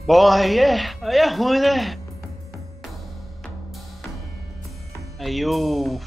Bom, aí é, aí é ruim, né? Aí eu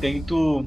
tento.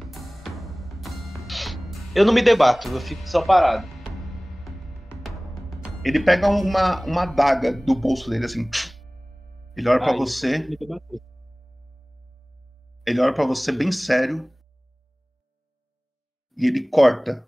Eu não me debato, eu fico só parado. Ele pega uma, uma adaga do bolso dele assim. Ele olha pra Aí, você. debater. Ele olha pra você bem sério. E ele corta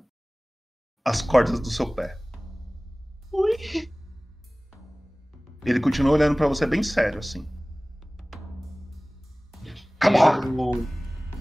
as cordas do seu pé. Ui. Ele continua olhando pra você bem sério assim. Come on!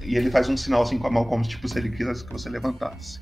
E ele faz um sinal assim com a mão, como tipo, se ele quisesse que você levantasse.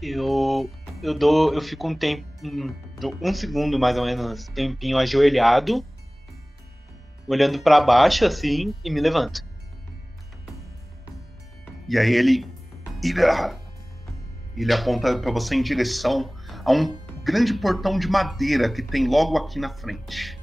Eu, eu dou, eu fico um tempo, um, um segundo mais ou menos, tempinho ajoelhado, olhando pra baixo assim e me levanto. E aí ele. Ele aponta pra você em direção a um grande portão de madeira que tem logo aqui na frente.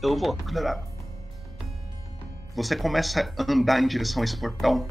Eu vou. Você começa a andar em direção a esse portão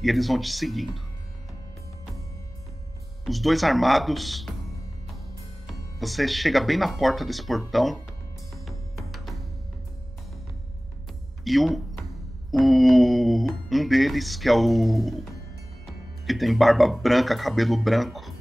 e eles vão te seguindo. Os dois armados. Você chega bem na porta desse portão. E o, o um deles, que é o que tem barba branca, cabelo branco,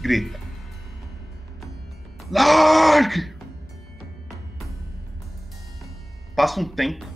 grita: Largue! Passa um tempo.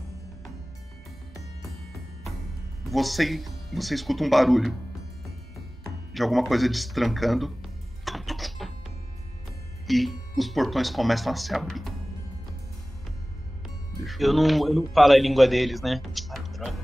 Você, você escuta um barulho de alguma coisa destrancando. E os portões começam a se abrir. Deixa Eu não, eu não falo a língua deles, né? Ai, droga.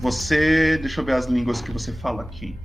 Você. Deixa eu ver as línguas que você fala aqui.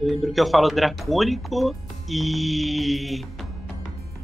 Eu lembro que eu falo dracônico e.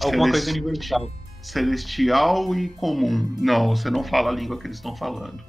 alguma coisa Celesti- universal. Celestial e comum. Não, você não fala a língua que eles estão falando.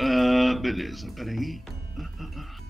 Ah, beleza, peraí.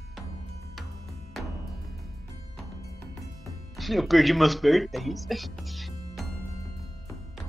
Eu perdi meus pertences.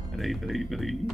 Peraí, peraí, peraí.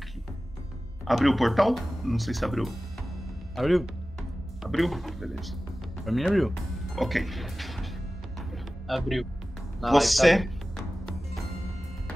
Aqui. Abriu o portal? Não sei se abriu. Abriu. Abriu? Beleza. Pra mim abriu. Ok. Abriu. Na Você.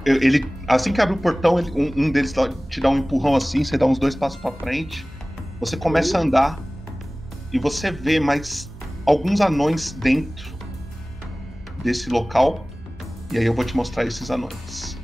Ele, assim que abre o portão, ele- um, um deles dá- te dá um empurrão assim, você dá uns dois passos pra frente. Você começa a andar e você vê mais alguns anões dentro desse local. E aí eu vou te mostrar esses anões.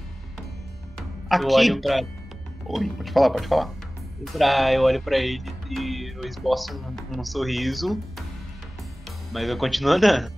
tá. Aqui. Eu olho pra, Oi, pode falar, pode falar. pra, eu olho pra ele e eu esboço um, um sorriso. Mas eu continuo andando.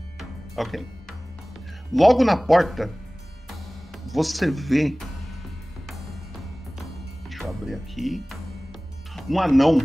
Ok. Logo na porta, você vê. Deixa eu abrir aqui. Um anão.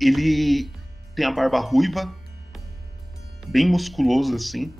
Ele tem a barba ruiva, bem musculoso assim.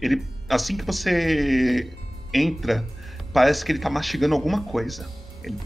Ele, assim que você entra, parece que ele tá mastigando alguma coisa. Ele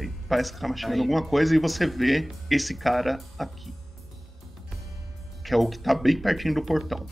aí, parece que tá mastigando Aí. alguma coisa e você vê esse cara aqui. Que é o que tá bem pertinho do portão.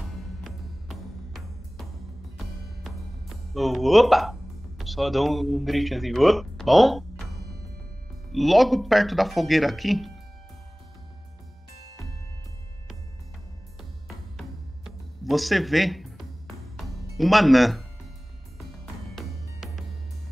Opa! Só dou um, um gritinho assim. Opa! Bom? Logo perto da fogueira aqui. Você vê uma anã.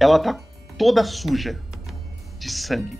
Ela tá toda suja de sangue.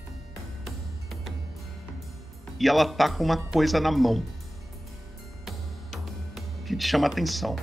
E ela tá com uma coisa na mão que te chama atenção.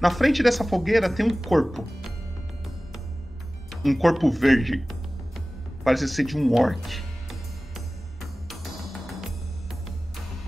Na frente dessa fogueira tem um corpo. Um corpo verde. Parece ser de um orc.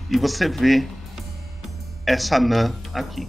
E você vê essa anã aqui.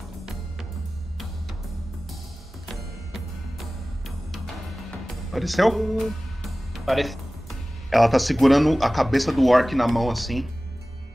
Apareceu? Parece. Ela tá segurando a cabeça do orc na mão assim.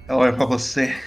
Ela olha pra você.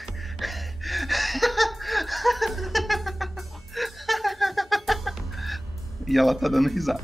e ela tá dando risada.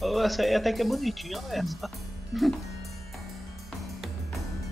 Oh, essa aí até que é bonitinha, olha essa.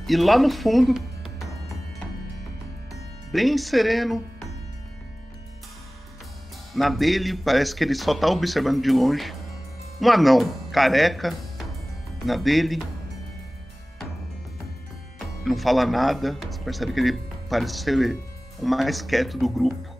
E lá no fundo, bem sereno, na dele, parece que ele só tá observando de longe. Um anão careca, na dele. Não fala nada. Você percebe que ele parece ser o mais quieto do grupo.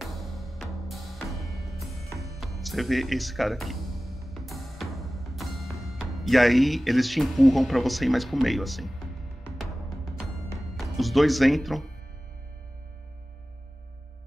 Você vê esse cara aqui. E aí eles te empurram pra você ir mais pro meio, assim. Os dois entram.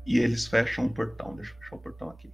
E eles fecham o portão. Deixa eu fechar o portão aqui.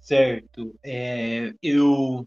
Certo. É, eu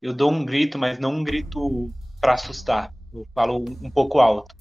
eu dou um grito, mas não um grito pra assustar. Eu falo um pouco alto.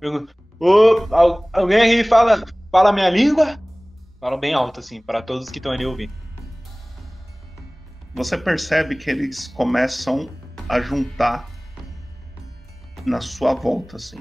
Pergunto, al- alguém aí fala, fala minha língua? Falo bem alto, assim, para todos que estão ali ouvindo. Você percebe que eles começam a juntar na sua volta, assim.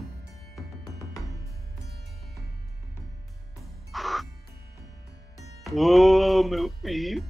Ô, meu filho.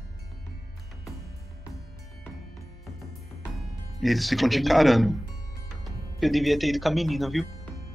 E eles ficam te encarando. Eu devia ter ido com a menina, viu?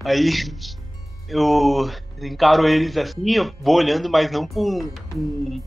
Aí eu encaro eles assim, eu vou olhando, mas não com, com,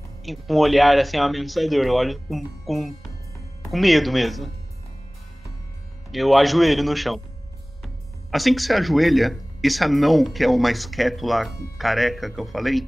com um olhar assim ameaçador, eu olho com, com, com medo mesmo. Eu ajoelho no chão. Assim que você ajoelha, esse anão, que é o mais quieto lá, careca que eu falei,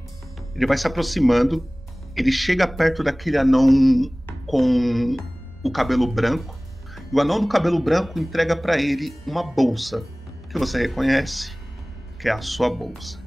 ele vai se aproximando. Ele chega perto daquele anão com o cabelo branco. E o anão do cabelo branco entrega pra ele uma bolsa que você reconhece, que é a sua bolsa.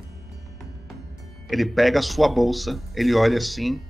Ele pega a sua bolsa, ele olha assim,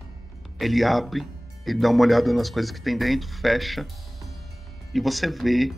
ele abre, ele dá uma olhada nas coisas que tem dentro, fecha, e você vê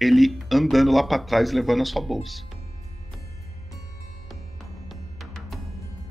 ele andando lá pra trás levando a sua bolsa.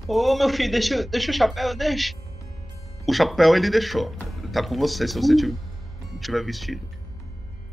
Ô meu filho, deixa, deixa o chapéu, deixa. O chapéu ele deixou. Ele tá com você se você tiver, tiver vestido.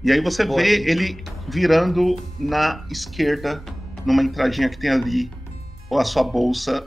E aí você Boa. vê ele virando na esquerda, numa entradinha que tem ali, a sua bolsa.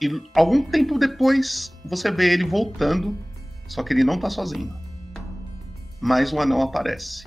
E algum tempo depois você vê ele voltando, só que ele não tá sozinho. Mais um anão aparece.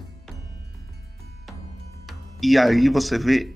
E aí você vê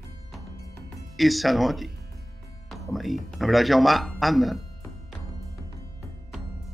esse anão aqui. Calma aí. Na verdade é uma anã.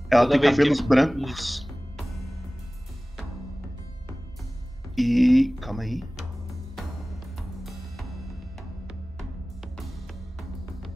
Ela Toda tem que cabelos eu- brancos. E. Calma aí.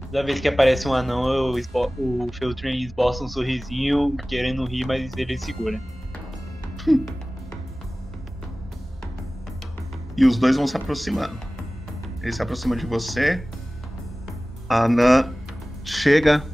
Toda vez que aparece um anão, eu esbo- o Feltrin esboça um sorrisinho, querendo rir, mas ele segura. E os dois vão se aproximando. Ele se aproxima de você. A Anã chega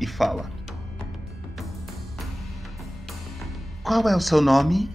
e fala: Qual é o seu nome?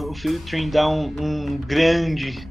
O Feltrin dá um, um grande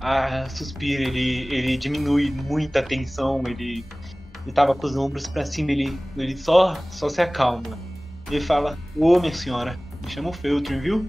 ah, suspiro, ele, ele diminui muita tensão, ele, ele tava com os ombros pra cima, ele, ele só, só se acalma. Ele fala, ô minha senhora, me chama o Feltrin, viu?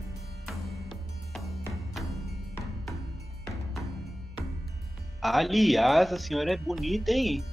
Aliás, a senhora é bonita, hein?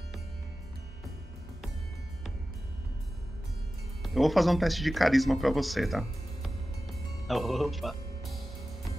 Eu vou fazer um teste de carisma pra você, tá? Opa.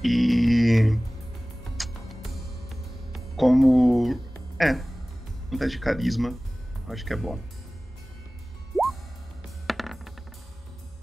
E. Como. É. Um teste de carisma. Acho que é bom.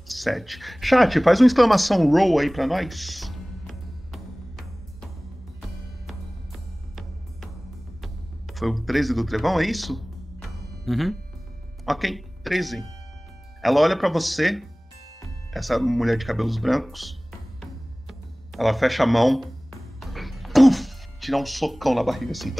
Sete. Chat, faz uma exclamação roll aí pra nós. Foi o 13 do Trevão, é isso? Uhum. Ok, 13. Ela olha pra você, essa mulher de cabelos brancos. Ela fecha a mão. Te dá um socão na barriga assim.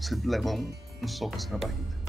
Você leva um, um soco assim na barriga.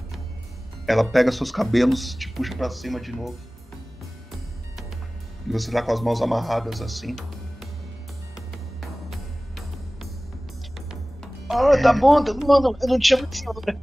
Ela pega seus cabelos, te puxa pra cima de novo. E você tá com as mãos amarradas assim. Ah, tá bom, tá bom, não, eu não te chamo de senhora.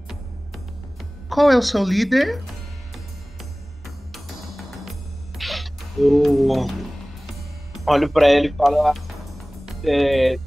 Qual é o seu líder? Eu olho pra ela e falo. É,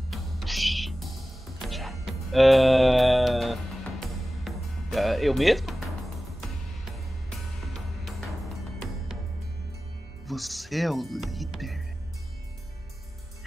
é, eu mesmo? Você é o líder?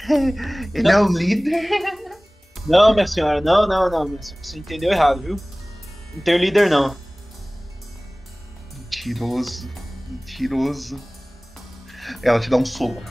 Ele é o líder? Não, minha senhora, não, não, não, minha senhora, você entendeu errado, viu? Não tenho líder, não. Mentiroso, mentiroso. Ela te dá um soco.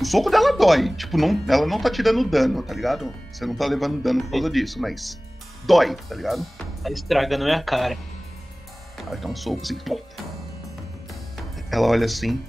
O soco dela dói. Tipo, não, ela não tá te dando dano, tá ligado? Você não tá levando dano por causa disso, mas dói, tá ligado? Tá estragando minha cara. Ela dá um soco assim. Ela olha assim.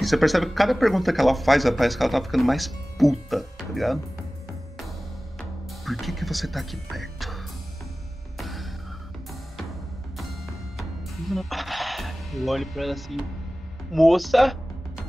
E você percebe que cada pergunta que ela faz, parece que ela tá ficando mais puta, tá ligado? Por que que você tá aqui perto? Eu olho pra ela assim. Moça,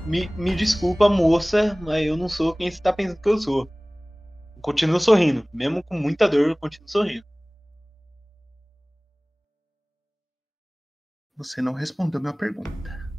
me, me desculpa, moça, mas eu não sou quem você tá pensando que eu sou. Eu continuo sorrindo. Mesmo com muita dor, eu continuo sorrindo. Você não respondeu minha pergunta.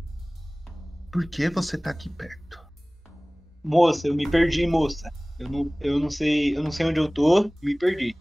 Por que você tá aqui perto? Moça, eu me perdi, moça. Eu não, eu não sei, eu não sei onde eu tô, me perdi.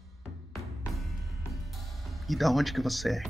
E da onde que você é?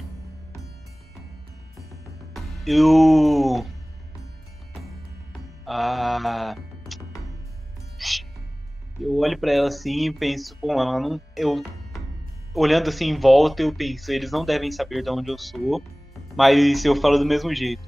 Eu. Ah. Eu olho pra ela assim e penso, bom, ela não. Eu. Olhando assim em volta, eu penso, eles não devem saber de onde eu sou, mas eu falo do mesmo jeito.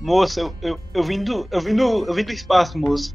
Moça, eu, eu, eu vim do. Eu vim do. Eu vim do espaço, moça.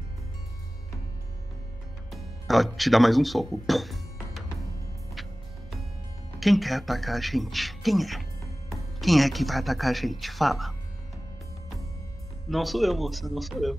Ela te dá mais um soco. Quem quer atacar a gente? Quem é? Quem é que vai atacar a gente? Fala. Não sou eu, moça, não sou eu.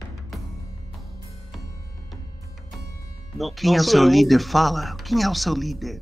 Não, Quem não é o seu eu. líder? Fala. Quem é o seu líder?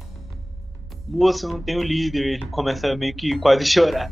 Moça, eu não tenho líder. Ele começa meio que quase chorar.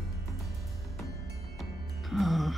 Ah.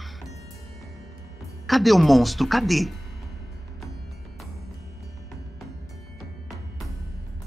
Cadê o monstro? Cadê?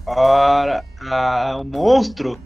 Ora, ah, o monstro?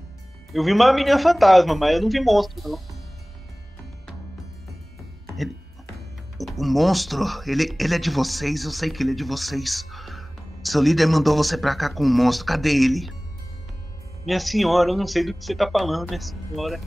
Eu vi uma menina fantasma, mas eu não vi monstro, não. O, o monstro, ele, ele é de vocês, eu sei que ele é de vocês. Seu líder mandou você pra cá com o monstro. Cadê ele? Minha senhora, eu não sei do que você tá falando, minha senhora.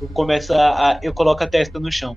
Eu começo a- eu coloco a testa no chão.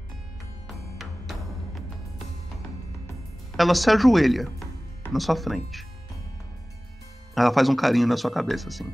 Ela se ajoelha na sua frente. Ela faz um carinho na sua cabeça assim.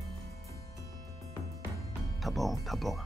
Tá bom, tá bom.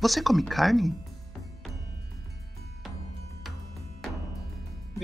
Você come carne?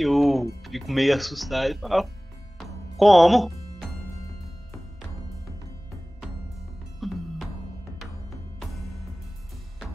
Eu fico meio assustado e falo. Como?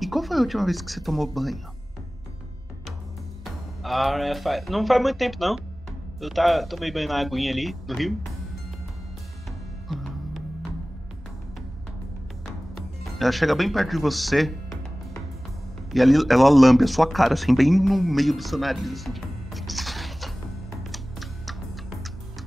E qual foi a última vez que você tomou banho? Ah, é, faz- não faz muito tempo não. Eu tá, tomei banho na aguinha ali, no rio. Ela chega bem perto de você. E ali ela lambe a sua cara, assim, bem no meio do seu nariz, assim. tipo,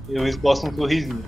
Eu esboço um sorrisinho.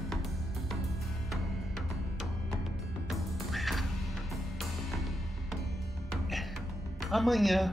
Amanhã.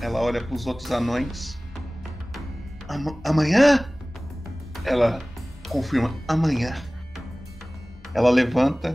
Ela olha pros outros anões. Ama- amanhã? Ela confirma. Amanhã. Ela levanta.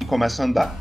E começa a andar.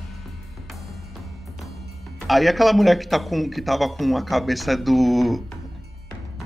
Aí aquela mulher que, tá com, que tava com a cabeça do.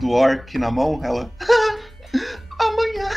Do orc na mão, ela. Amanhã!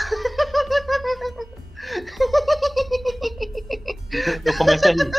Eu começo a rir.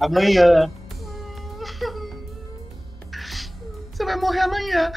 Amanhã. Você vai morrer amanhã.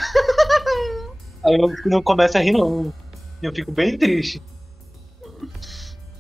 Aí eu não começo a rir, não. Eu fico bem triste.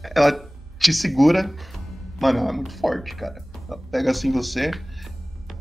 Ela te segura. Mano, ela é muito forte, cara. Pega assim você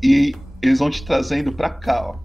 e eles vão te trazendo pra cá, ó.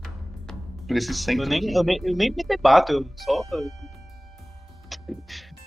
Pra esse centro. Eu nem, eu nem, eu nem me debato, eu só.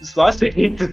Só aceito.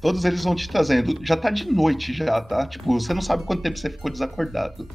Todos eles vão te trazendo. Já tá de noite já, tá? Tipo, você não sabe quanto tempo você ficou desacordado.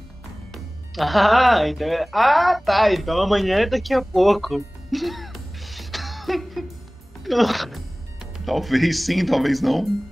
Ah, então é... Ah, tá. Então amanhã é daqui a pouco. Talvez sim, talvez não.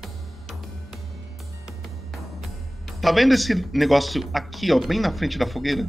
Tá vendo esse negócio aqui, ó, bem na frente da fogueira?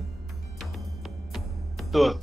Tô.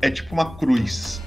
É tipo uma cruz.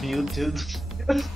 Meu Deus do céu.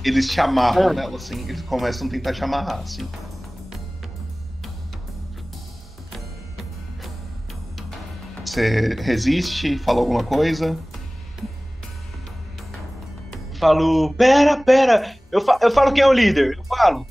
Eles te amarram nela, assim. Eles começam a tentar te amarrar, assim. Você resiste, fala alguma coisa. Falo, pera, pera. Eu, fa- eu falo quem é o líder. Eu falo.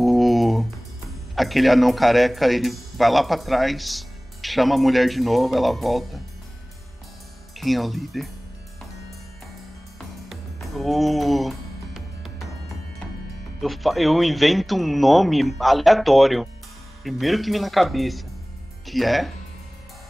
O aquele anão careca, ele vai lá pra trás, chama a mulher de novo, ela volta. Quem é o líder? O. Eu, eu invento um nome aleatório. Primeiro que me na cabeça. Que é?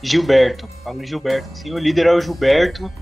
Gilberto. Falo Gilberto. Sim, o líder é o Gilberto.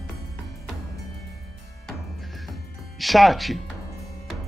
Chat!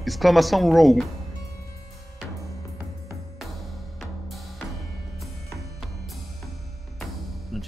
Exclamação roll.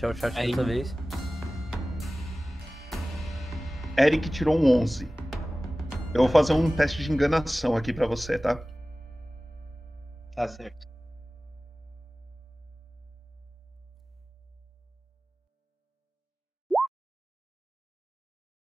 Tinha o chat Aí. dessa vez. Eric tirou um 11. Eu vou fazer um teste de enganação aqui pra você, tá? Tá certo.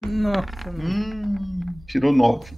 Nossa, Hum, tirou 9.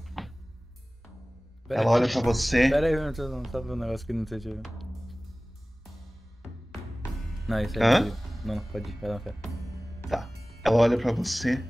Pera Ela aí. olha pra você. Pera aí, eu não tô vendo um negócio que não eu... Não, isso aí. Hã? Não, Não, pode ir, vai lá, fé. Tá. Ela olha pra você.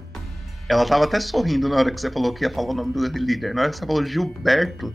Ela tava até sorrindo na hora que você falou que ia falar o nome do líder. Na hora que você falou Gilberto,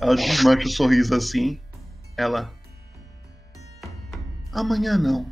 ela desmancha o sorriso assim. Ela. Amanhã não.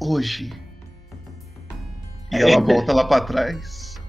Hoje. E ela volta lá pra trás.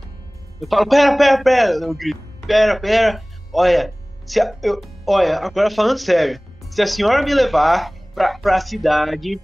Eu falo, pera, pera, pera. Eu grito, pera, pera. Olha, se a- eu, olha, agora falando sério. Se a senhora me levar pra, pra cidade,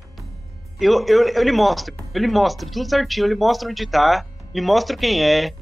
eu, eu, eu lhe mostro. Eu lhe mostro tudo certinho. Eu lhe mostro onde tá. Lhe mostro quem é.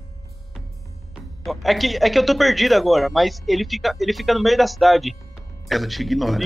É que, é que eu tô perdido agora, mas ele fica, ele fica no meio da cidade. Ela te ignora.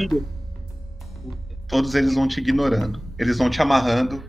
Todos eles vão te ignorando. Eles vão te amarrando.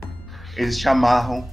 Eles te amarram.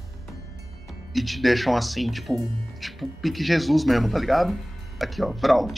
E te deixam assim, tipo. Tipo pique Jesus mesmo, tá ligado? Aqui, ó, Vral.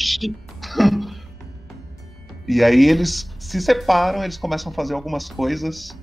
e aí eles se separam, eles começam a fazer algumas coisas.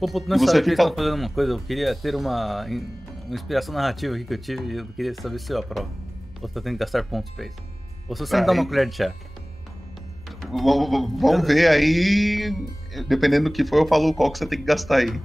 Pô, você sabia que fica- eles fazendo uma coisa. Eu queria ter uma, uma inspiração narrativa aqui que eu tive e eu queria saber se eu aprovo. Ou se eu tenho que gastar pontos pra isso. Ou se você me dá uma colher de chá. Vamos ver aí. Dependendo do que for, eu falo qual que você tem que gastar aí.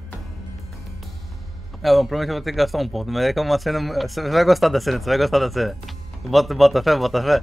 É, bom, provavelmente eu vou ter que gastar um ponto, mas é que é uma cena. Você vai gostar da cena, você vai gostar da cena. Bota, bota fé, bota fé.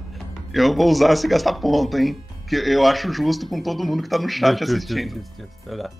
Eu vou usar se gastar ponto, hein? Que eu acho justo com todo mundo que tá no chat Justo, justo, assistindo. justo, justo, Eu gasto.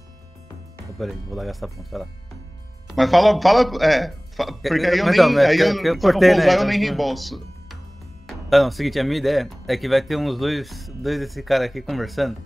Então, peraí, vou lá gastar ponto, vai lá. Mas fala, fala. É. fa- Porque aí eu Mas nem. então, é aí eu- eu, eu cortei, eu não né, for usar, eu então, nem tipo- reembolso. Tá, não, é o seguinte, a minha ideia é que vai ter uns dois, dois desse cara aqui conversando.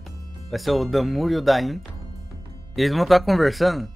Vai ser o Damur e o Dain. Eles vão estar conversando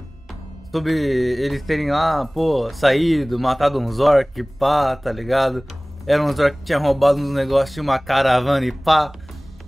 sobre eles terem lá, pô, saído, matado uns orc, pá, tá ligado? Eram uns orc que tinham roubado uns negócios de uma caravana e pá.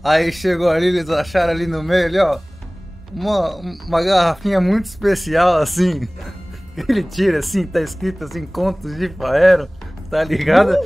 Aí chegou ali, eles acharam ali no meio, ali, ó, uma, uma garrafinha muito especial, assim. Ele tira assim, tá escrito assim, contos de Faero, tá ligado?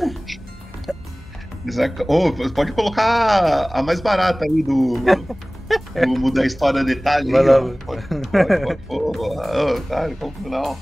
Exato. Ô, pode colocar a mais barata aí do. do Mudar a História Detalhe. Vai lá. Pode, pode, pode. Pô, cara, como não?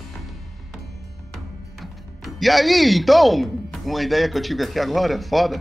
E aí, então, uma ideia que eu tive aqui agora, foda.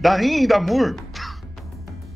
Dain e Damur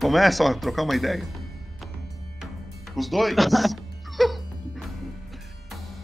começam a trocar uma ideia. Os dois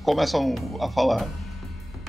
começam a falar.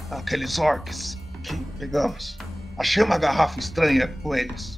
Aqueles orcs que pegamos. Achei uma garrafa estranha com eles.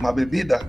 Uma bebida?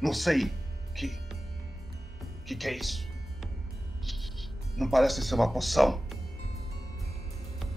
Não sei. Que. Que que é isso? Não parece ser uma poção.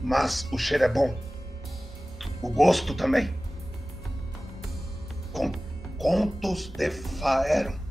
Mas o cheiro é bom. O gosto também. Com contos de Faeron.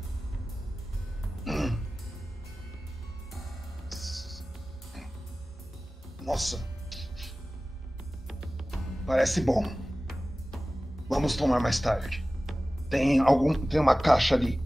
Nossa. Parece bom. Vamos tomar mais tarde. Tem algum. Tem uma caixa ali.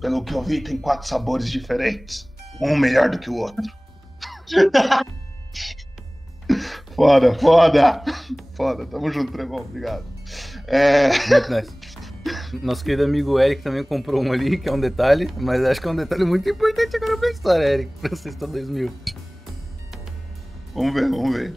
Pelo que eu vi, tem quatro sabores diferentes. Um melhor do que o outro. foda, foda! Foda, tamo junto, Trevão, obrigado. É... Muito nice. Nosso querido amigo Eric também comprou um ali, que é um detalhe, mas acho que é um detalhe muito importante agora pra história, Eric, pra Sexta 2000. Vamos ver, vamos ver.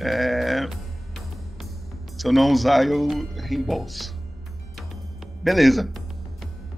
É... Se eu não usar, eu reembolso. Beleza.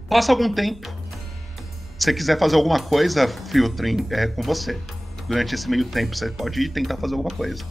Passa algum tempo. Se você quiser fazer alguma coisa, Filtering, é com você. Durante esse meio tempo, você pode ir tentar fazer alguma coisa.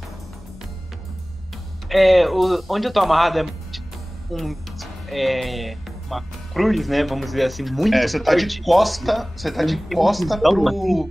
É, o- onde eu tô amarrado é tipo um, é, uma cruz, né? Vamos dizer assim, muito É, você tá de costa. Você tá de costa pro.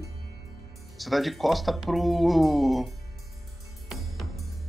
Você tá de costa pro.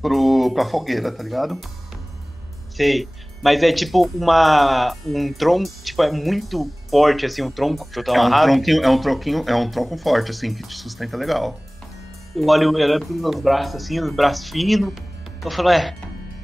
pro. pra fogueira, tá ligado? Sei. Mas é tipo uma. um tronco, tipo, é muito forte, assim, um tronco que eu tô É um, amarrado. tronquinho, é um tronquinho, é um tronco forte, assim, que te sustenta legal. Eu olho, eu olho pros meus braços assim, os braços finos. Eu falo, é,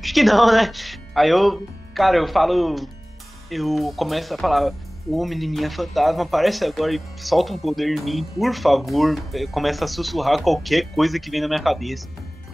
acho que não, né? Aí eu, cara, eu falo, eu começo a falar, ô menininha fantasma, aparece agora e solta um poder em mim, por favor. Eu começo a sussurrar qualquer coisa que vem na minha cabeça.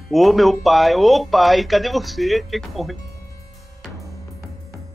Ô meu pai, ô pai, cadê você? Tinha que morrer.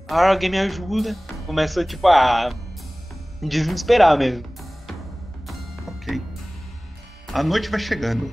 Ah, alguém me ajuda. Começa, tipo, a desesperar mesmo. Ok. A noite vai chegando.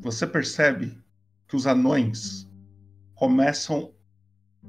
Você percebe que os anões começam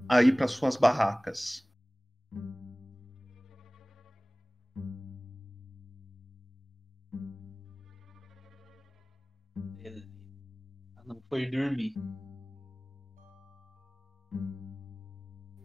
a ir para suas barracas. Ah, Não foi dormir.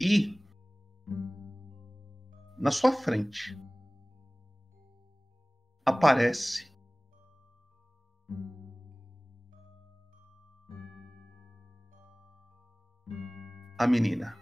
E na sua frente aparece a menina.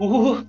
Uh,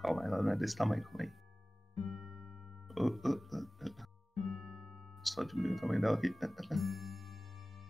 Calma, ela não é desse tamanho, calma aí. Uh, uh, uh, uh. Só diminuir o tamanho dela aqui.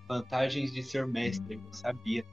vantagens de ser mestre, eu sabia.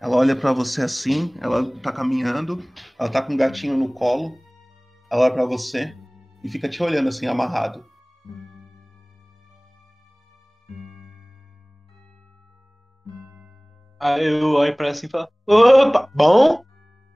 Ela olha pra você assim, ela tá caminhando, ela tá com um gatinho no colo, ela olha pra você e fica te olhando assim, amarrado. Aí eu olho pra ela assim e falo, opa, bom?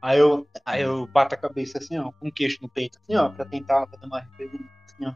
Aí eu, aí eu bato a cabeça assim, ó, com o queixo no peito, assim, ó, pra tentar fazer uma referência, assim, ó.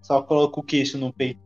Só coloco o queixo no peito.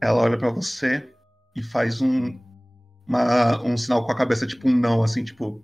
Ela olha pra você e faz um, uma- um sinal com a cabeça, tipo um não, assim, tipo.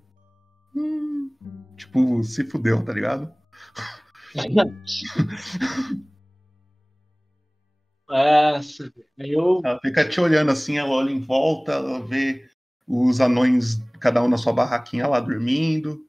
"Hum", Tipo, se fudeu, tá ligado? Aí eu. Ela fica te olhando assim, ela olha em volta, ela vê os anões, cada um na sua barraquinha lá dormindo.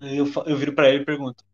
Eu, eu viro pra ele e pergunto: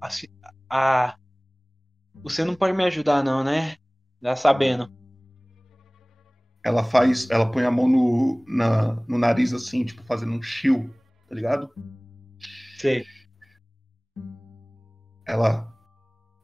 assim, ah, Você não pode me ajudar, não, né? Já sabendo. Ela faz. Ela põe a mão no, na- no nariz assim, tipo, fazendo um chill, tá ligado? Sei. Ela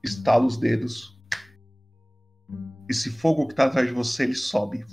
estala os dedos. Esse fogo que tá atrás de você, ele sobe.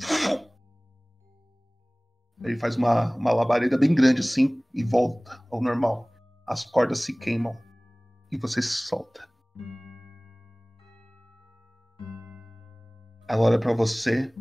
Ele faz uma, uma labareda bem grande assim e volta ao normal. As cordas se queimam e você se solta. Ela olha pra você,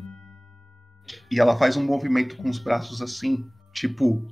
E ela faz um movimento com os braços assim, tipo.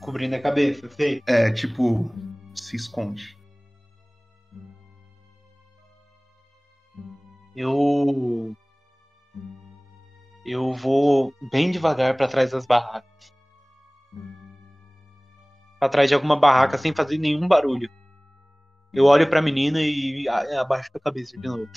Cobrindo a cabeça, sei. É, tipo. Se esconde. Eu. Eu vou bem devagar pra trás das barracas. Pra trás de alguma barraca sem fazer nenhum barulho. Eu olho pra menina e abaixo a cabeça de novo.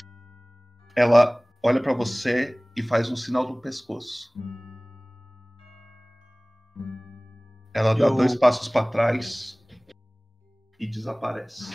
Ela olha pra você e faz um sinal do pescoço. Ela dá Eu- dois passos pra trás e desaparece.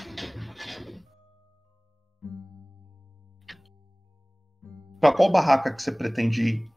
Pra qual barraca que você pretende ir?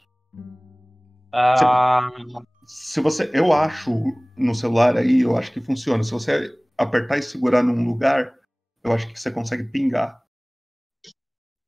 Ah, Se você, eu acho no celular aí, eu acho que funciona. Se você apertar e segurar num lugar, eu acho que você consegue pingar.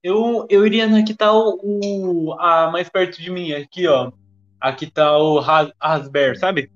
eu, eu iria na que tá o, o- a mais perto de mim, aqui, ó. Aqui tá o Ras- Rasber, sabe?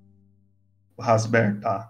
O Rasber, tá?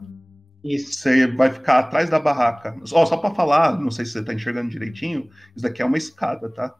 Isso. Você vai ficar atrás da barraca. Ó, só pra falar, não sei se você tá enxergando direitinho, isso daqui é uma escada, tá?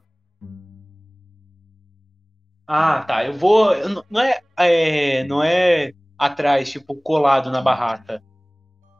Ah, tá. Eu vou. não- é, é, não é atrás, tipo, colado na barraca.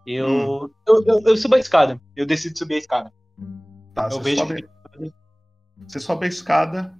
Eu, eu, eu, eu subo a escada. Eu decido subir a escada. Tá, Eu você vejo sobe, você sobe a escada.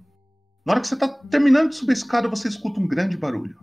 Na hora que você tá terminando de subir a escada, você escuta um grande barulho.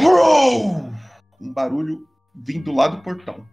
Uou! Um barulho vindo lá do portão.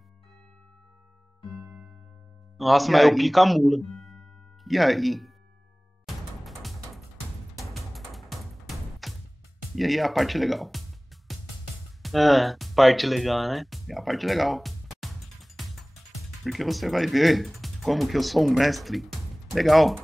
Nossa, E mas eu aí? pico a mula. E aí? E aí é a parte legal. Ah, parte legal, né? É a parte legal. Porque você vai ver como que eu sou um mestre legal.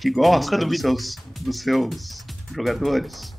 Que gosta dos seus, dos seus jogadores.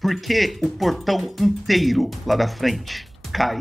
Porque o portão inteiro lá da frente cai.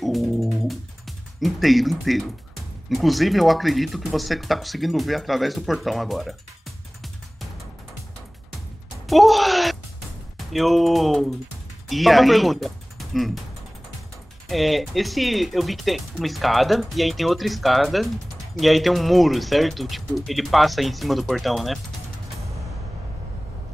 O inteiro, inteiro. Inclusive, eu acredito que você está conseguindo ver através do portão agora. Porra! Eu. E Só aí, uma pergunta. Hum. É, esse. Eu vi que tem uma escada, e aí tem outra escada, e aí tem um muro, certo? Tipo, ele passa em cima do portão, né?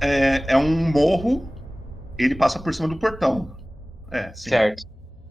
É, é um morro, ele passa por cima do portão. É, sim. Certo.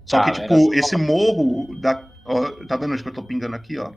Só Tá, que, era tipo, só- esse morro da. ó, tá vendo onde que eu tô pingando aqui, ó?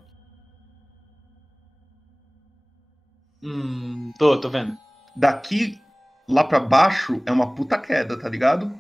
Hum, tô, tô vendo. Daqui lá pra baixo é uma puta queda, tá ligado?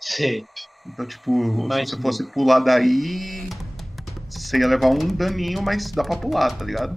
Sei. Então, tipo, Mas- se você fosse pular daí, você ia levar um daninho, mas dá pra pular, tá ligado?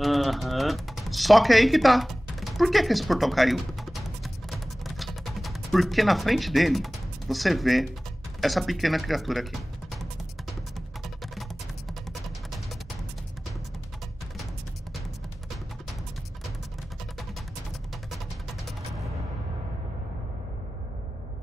Aham. Só que aí que tá. Por que, que esse portão caiu? Porque na frente dele você vê essa pequena criatura aqui.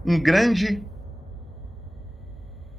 Um grande.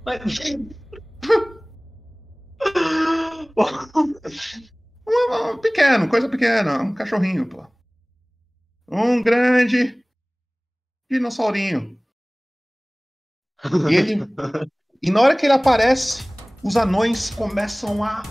Mas... Um, um pequeno, coisa pequena, um cachorrinho, pô. Um grande dinossaurinho. E ele. E na hora que ele aparece, os anões começam a,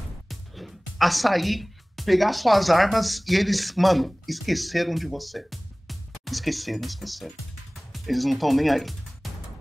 a sair, pegar suas armas e eles, mano, esqueceram de você. Esqueceram, esqueceram. Eles não estão nem aí.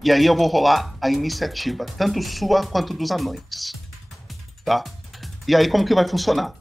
E aí eu vou rolar a iniciativa, tanto sua quanto dos anões. Tá? E aí como que vai funcionar?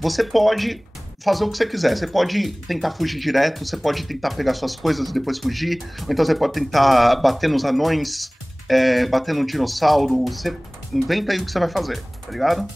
Você pode fazer o que você quiser. Você pode tentar fugir direto, você pode tentar pegar suas coisas e depois fugir, ou então você pode tentar bater nos anões, é, bater no dinossauro. Você inventa aí o que você vai fazer, tá ligado?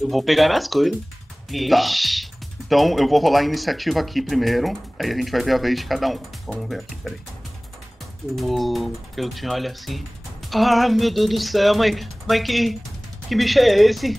Eu vou pegar minhas coisas. Tá. Ixi. Então eu vou rolar a iniciativa aqui primeiro, aí a gente vai ver a vez de cada um. Vamos ver aqui, peraí. O eu tinha olha assim. Ah, meu Deus do céu, mas, mas que, que bicho é esse?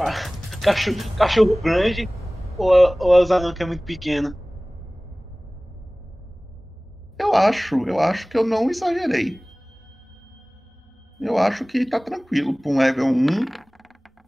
Ah, cachorro, cachorro grande ou, ou é os anão que é muito pequeno? Eu acho, eu acho que eu não exagerei. Eu acho que tá tranquilo. Pra um level 1,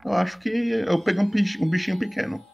eu acho que eu peguei um, um bichinho pequeno.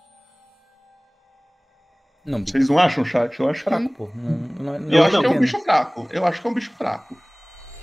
Não, Vocês não acham, chat? Eu acho fraco, que. pô. Não, não, não Eu acho que é um bicho fraco. Eu acho que é um bicho fraco.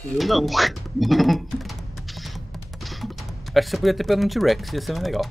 Eu não. Acho que você podia ter pelo um T-Rex, ia ser mais legal.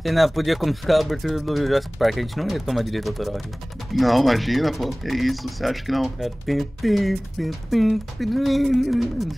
Você não podia começar a abertura do Jurassic Park, a gente não ia tomar direito autoral aqui. Não, imagina, pô. Que isso? Você acha que não? É.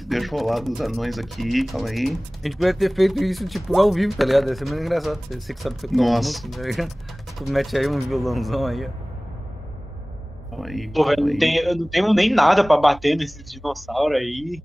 Deixa eu rolar dos anões aqui, calma aí. A gente podia ter feito isso, tipo, ao vivo, tá ligado? Ia ser mais engraçado. Você que sabe tocar Nossa. música, tá ligado? Tu mete aí um violãozão aí, ó. Calma aí. Porra, eu calma não, aí. tenho, eu não tenho nem nada pra bater nesses dinossauros aí.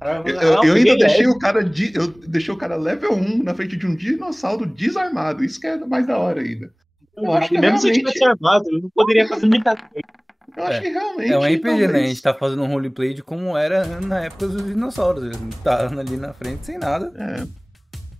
Eu, não, eu- ainda deixei o cara de, eu deixei o cara level 1 na frente de um dinossauro desarmado. Isso que é mais da hora ainda. Eu acho que Mesmo se eu realmente- tivesse armado, eu não poderia fazer muita coisa. Eu acho É. que realmente. É um RPG, né? A talvez. gente tá fazendo um roleplay de como era na época dos dinossauros. Eles estavam ali na frente sem nada. É.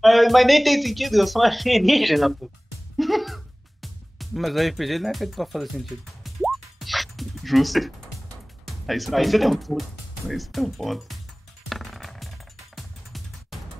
Mas, mas nem tem sentido, eu sou um alienígena, pô. Mas o RPG não é feito pra fazer sentido. Justo. Aí você, Aí um tem um ponto. Aí você tem um ponto.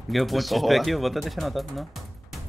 Ganhou ponto de XP rolar. aqui, eu vou até deixar anotado, não.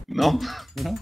Não? Não?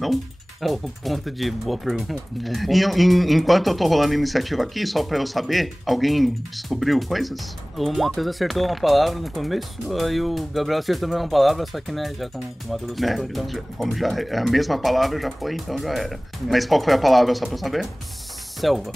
Não? É o ponto de boa pergunta. Em- em- enquanto eu tô rolando a iniciativa aqui, só pra eu saber, alguém descobriu coisas? O Matheus acertou uma palavra no começo, aí o Gabriel acertou também uma palavra, só que, né, já como o Matheus Né? acertou, então. Já- Como já é a mesma palavra já foi, então já era. Mas qual foi a palavra, só pra eu saber? Selva.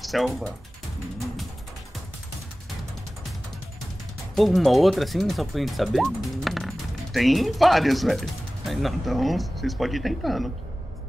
Selva. Alguma outra, assim, só pra gente saber? Hum, Tem várias, velho. Então, vocês podem ir tentando.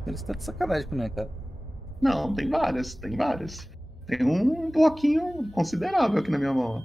Eles tá de sacanagem com né, cara. Não, tem várias, tem várias. Tem um bloquinho considerável aqui na minha mão.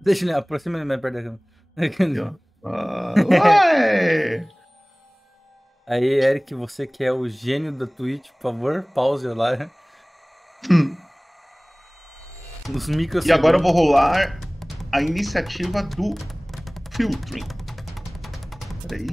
Deixa ele aproxima ele mais perto da câmera. Ah, ué! Aí, Eric, você que é o gênio da Twitch, por favor, pause lá. Nos. E agora eu vou rolar a iniciativa do filtering. Peraí.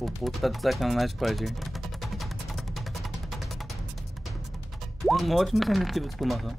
O puto tá de sacanagem com a gente. Uma ótima tentativa de exclamação.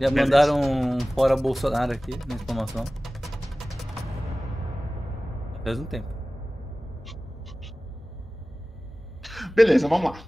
Já Beleza. mandaram um fora Bolsonaro aqui na exclamação. Faz um tempo. Beleza, vamos lá.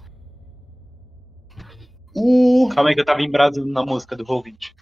O. Calma aí que eu tava embrasando na música do Roll20.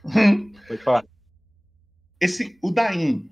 Pode falar. Esse, o Dain,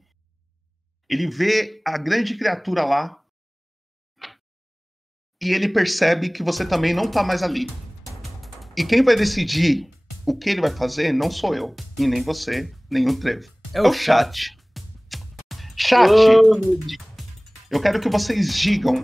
ele vê a grande criatura lá e ele percebe que você também não tá mais ali. E quem vai decidir o que ele vai fazer não sou eu, e nem você, nem o Trevo. É o chat. Chat, Oh, meu Deus. eu quero que vocês digam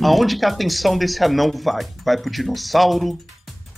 aonde que a atenção desse anão vai. Vai pro dinossauro?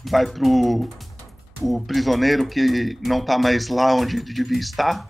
Vai pro o prisioneiro que não tá mais lá onde ele devia estar?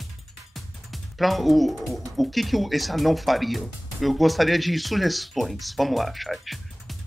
Pra, o, o, o que, que esse anão faria? Eu gostaria de sugestões. Vamos lá, chat.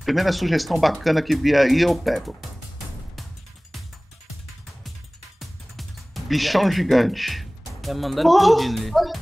Primeira sugestão bacana que vier aí, eu pego. Bichão gigante. Já mandaram explodindo ali.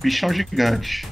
Bichão gigante.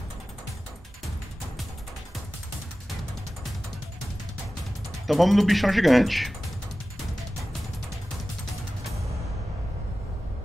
Então vamos no bichão gigante.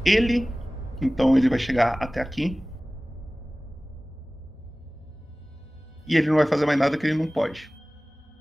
Ele, então ele vai chegar até aqui. E ele não vai fazer mais nada que ele não pode.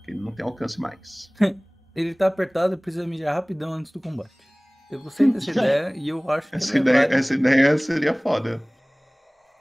Ele não tem alcance mais. Ele tá apertado e precisa mijar rapidão antes do combate. Eu gostei dessa ideia e eu acho que Essa é ideia, essa ideia seria foda.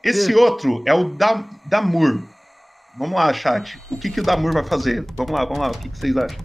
Esse outro é o da, Damur. Vamos lá, chat. O que, que o Damur vai fazer? Vamos lá, vamos lá. O que, que vocês acham?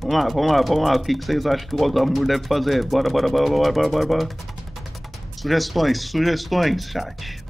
Vamos lá, vamos lá, vamos lá. O que, que vocês acham que o Damur deve fazer? Bora, bora, bora, bora, bora, bora, bora. Sugestões, sugestões, chat.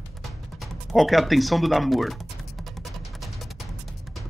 Qual que é a atenção do Damur?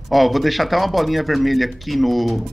Ó, vou deixar até uma bolinha vermelha aqui no.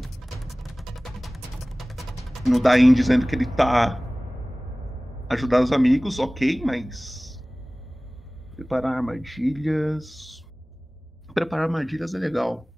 No Dain dizendo que ele tá. Ajudar os amigos, ok, mas. Preparar armadilhas. Preparar armadilhas é legal.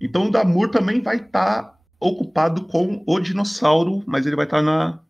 Então o Damur também vai estar ocupado com o dinossauro, mas ele vai estar na.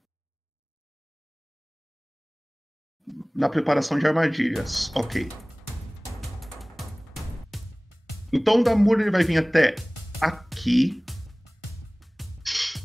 Na preparação de armadilhas, ok. Então o Damur ele vai vir até aqui.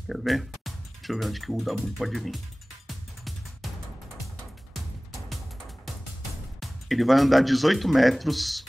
Quer ver? Deixa eu ver onde que o Damur pode vir. Ele vai andar 18 metros.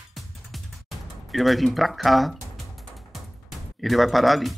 Ele vai vir pra cá. Ele vai parar ali.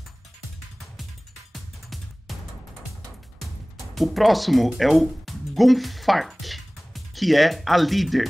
O próximo é o Gonfark, que é a líder.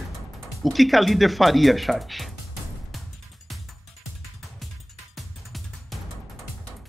O que, que a líder faria, chat?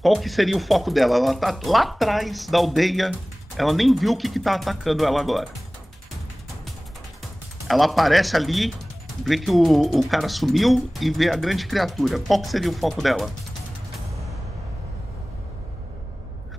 Qual que seria o foco dela? Ela tá lá atrás da aldeia. Ela nem viu o que, que tá atacando ela agora. Ela aparece ali, vê que o, o cara sumiu e vê a grande criatura. Qual que seria o foco dela?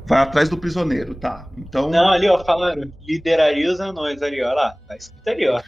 Vai atrás do prisioneiro, tá? Então. Não, ali, ó, falaram. Lideraria os anões ali, ó. Lá, tá escrito ali, ó.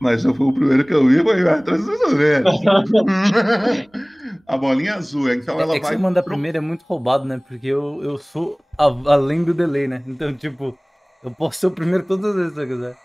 Mas eu fui o primeiro que eu vi, vai atrás do prisioneiro. a bolinha azul, então ela é que vai. se mandar primeiro é muito roubado, né? Porque eu, eu sou a- além do delay, né? Então, tipo, eu posso ser o primeiro todas as vezes se eu quiser.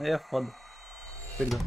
Aí é foda. Perdão.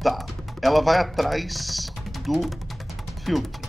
Tá. Ela vai atrás do filtro.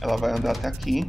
Ela vai andar até aqui.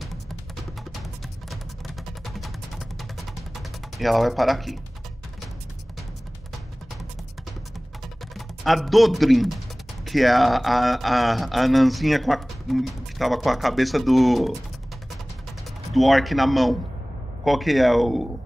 E ela vai parar aqui. A Dodrin, que é a, a, a, a anãzinha com a, que tava com a cabeça do. do orc na mão. Qual que é o.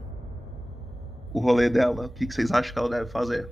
o rolê dela? O que, vocês acham que ela deve fazer?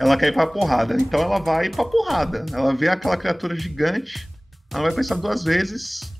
Ela quer ir pra porrada. Então ela vai pra porrada. Ela vê aquela criatura gigante. Ela vai pensar duas vezes.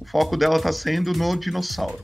O foco dela tá sendo no dinossauro.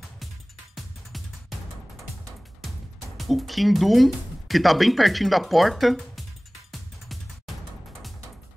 O Kindum, que tá bem pertinho da porta.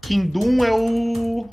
Kindum é o.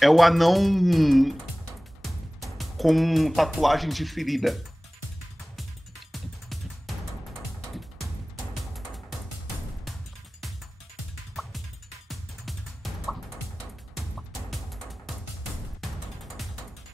É o anão com tatuagens de ferida.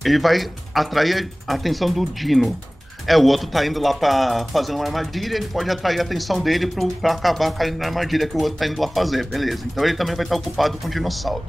ele vai atrair a atenção do Dino. É, o outro tá indo lá pra fazer uma armadilha, ele pode atrair a atenção dele pro, pra acabar caindo na armadilha que o outro tá indo lá fazer, beleza. Então ele também vai estar ocupado com o dinossauro.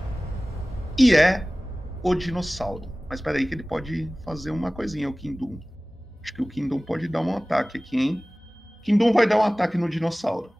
E é o dinossauro. Mas peraí que ele pode fazer uma coisinha, o Kindum. Acho que o Kindum pode dar um ataque aqui, hein? Kindum vai dar um ataque no dinossauro.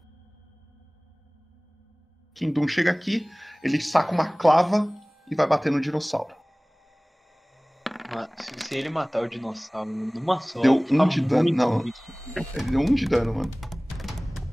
Kindum chega aqui, ele saca uma clava e vai bater no dinossauro. Se, se ele matar o dinossauro numa só. Deu um de dano. Não. ruim. Ele deu um de dano, mano.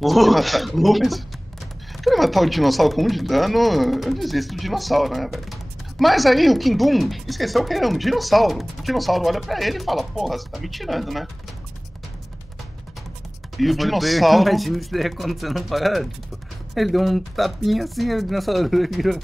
Se ele matar, se ele matar o dinossauro com um de dano, eu desisto do dinossauro, né, velho? Mas aí o Kindum esqueceu que ele é um dinossauro. O dinossauro olha pra ele e fala: Porra, você tá me tirando, né? E o Eu dinossauro. Imagina isso daí acontecendo pra caralho. Tipo, ele deu um tapinha assim, o dinossauro virou e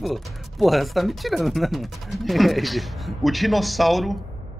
Porra, você tá me tirando, né? O dinossauro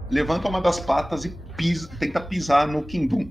levanta uma das patas e pisa, tenta pisar no Kindum.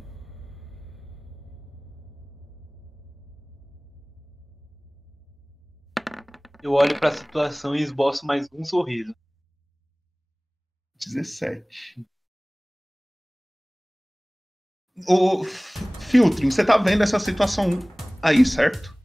Eu olho pra situação e esboço mais um sorriso. 17. Ô, F- Filtrin, você tá vendo essa situação aí, certo?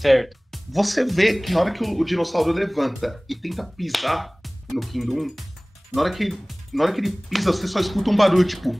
Certo. Você vê que na hora que o, o dinossauro levanta e tenta pisar no Kindum, na hora que, na hora que ele pisa, você só escuta um barulho, tipo.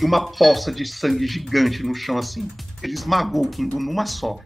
E uma poça de sangue gigante no chão assim. Ele esmagou o Kindum numa só.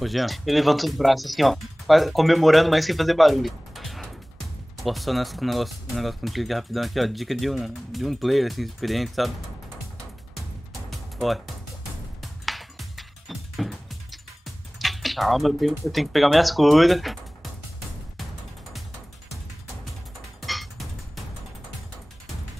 Ô, Jean, Eu levanto os braços assim, ó, quase comemorando, mas sem fazer barulho. posso só nessa com um negócio, um negócio contigo aqui rapidão aqui, ó. Dica de um, de um player assim, experiente, sabe? Olha. Calma, eu tenho, eu tenho que pegar minhas coisas.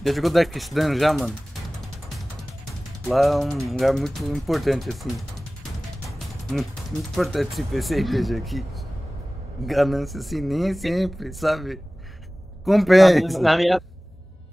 Já jogou Darkstone já, mano? Lá é um lugar muito importante, assim. Muito, muito importante esse PC RPG aqui. Ganância assim, nem sempre, sabe? Compensa. Na minha,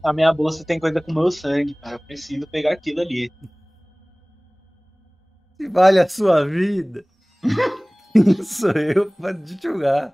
na minha bolsa tem coisa com meu sangue, cara. Eu preciso pegar aquilo ali. Se vale a sua vida. Sou eu pra te julgar.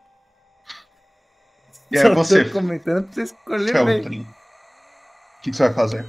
E aí Só você, tô comentando pra você escolher bem. O que, que você vai fazer?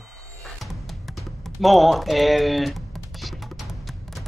Bom, é.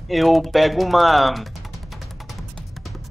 Eu pego uma.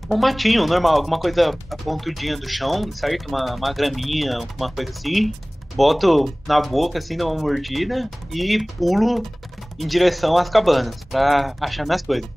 Um matinho normal, alguma coisa pontudinha do chão, certo? Uma, uma graminha, alguma coisa assim. Boto na boca, assim, dou uma mordida e pulo em direção às cabanas pra achar minhas coisas.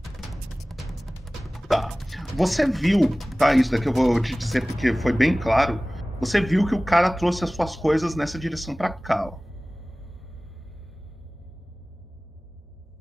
Tá. Você viu, tá? Isso daqui eu vou te dizer porque foi bem claro. Você viu que o cara trouxe as suas coisas nessa direção pra cá, ó.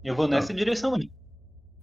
Eu vou nessa direção aí.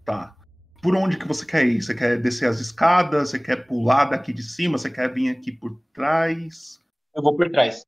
Tá. Por onde que você quer ir? Você quer descer as escadas? Você quer pular daqui de cima? Você quer vir aqui por trás? Eu vou por trás.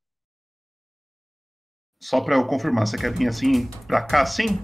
Só pra eu confirmar, você quer vir assim pra cá, assim?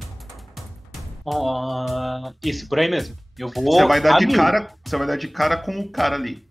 Ah, isso, por aí mesmo. Eu vou. Você vai dar de mil. cara, você vai dar de cara com o cara ali.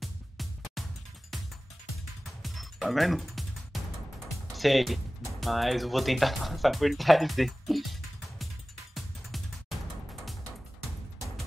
Tá vendo? Sei. Mas eu vou tentar passar por trás dele.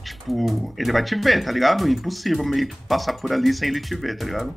Tipo, ele vai te ver, tá ligado? Impossível meio que passar por ali sem ele te ver, tá ligado?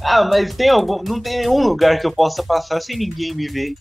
Ah, mas tem algum. Não tem nenhum lugar que eu possa passar sem ninguém me ver.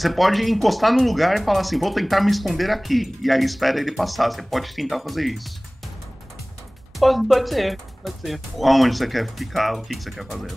Você pode encostar no lugar e falar assim, vou tentar me esconder aqui. E aí espera ele passar. Você pode tentar fazer isso. Pode, pode ser, pode ser. Aonde você quer ficar? O que, que você quer fazer?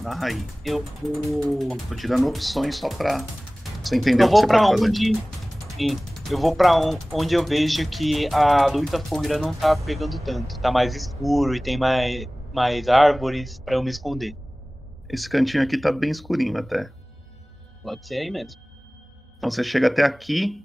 Narra aí. Eu vou. Tô te dando opções só pra você entender Eu o que você pra pode fazer. onde. Sim, eu vou pra on- onde eu vejo que a luz da fogueira não tá pegando tanto. Tá mais escuro e tem mais, mais árvores pra eu me esconder. Esse cantinho aqui tá bem escurinho até. Pode ser aí mesmo. Então você chega até aqui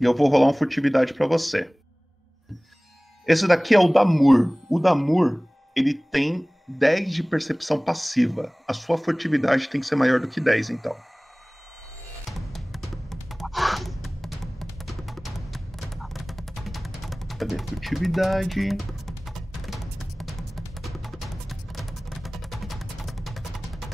e eu vou rolar uma furtividade pra você. Esse daqui é o Damur. O Damur, ele tem 10 de percepção passiva. A sua furtividade tem que ser maior do que 10, então. Cadê a furtividade?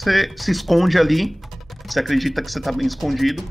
Você se esconde ali. Você acredita que você tá bem escondido.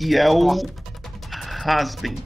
E é o Hasben.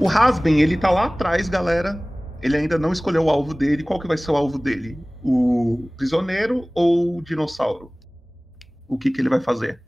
O Hasben, ele tá lá atrás, galera. Ele ainda não escolheu o alvo dele. Qual que vai ser o alvo dele? O prisioneiro ou o dinossauro? O que que ele vai fazer?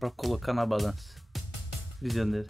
Pra colocar na balança. Prisioneiro.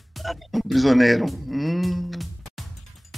Prisioneiro. Hum.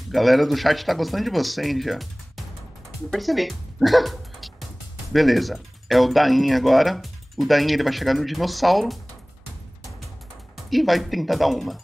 Galera do chat tá gostando de você, hein, já. Eu percebi. Beleza. É o Dain agora. O Dain ele vai chegar no dinossauro e vai tentar dar uma.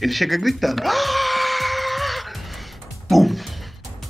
Ele chega gritando. "Ah!" Pum!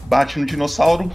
Bate no dinossauro.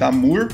Damur.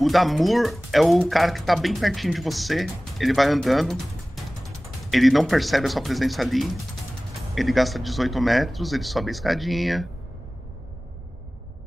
O Damur é o cara que tá bem pertinho de você. Ele vai andando. Ele não percebe a sua presença ali. Ele gasta 18 metros, ele sobe a escadinha.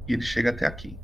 E ele chega até aqui.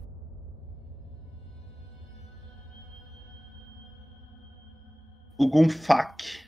O Gunfak,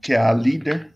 que é a líder,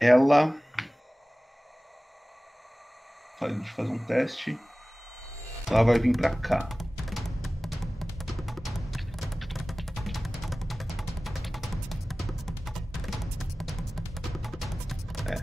ela. A gente faz um teste. Ela vai vir pra cá. É.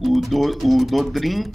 O, do, o Dodrin.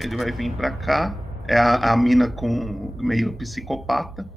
Ele vai vir pra cá. É a, a mina com meio psicopata.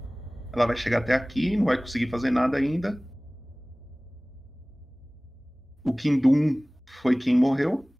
Ela vai chegar até aqui, não vai conseguir fazer nada ainda. O Kindum foi quem morreu.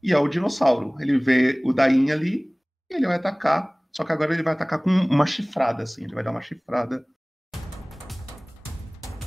E é o dinossauro. Ele vê o Dain ali e ele vai atacar. Só que agora ele vai atacar com uma chifrada, assim. Ele vai dar uma chifrada.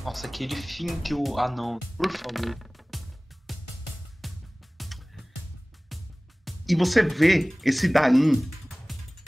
Nossa, aquele fim que o. Ah não, por favor. E você vê esse Dain,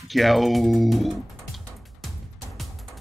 que é o.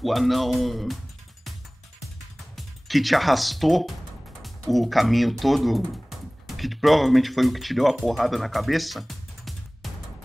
O anão. que te arrastou o caminho todo, que provavelmente foi o que te deu a porrada na cabeça,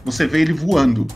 você vê ele voando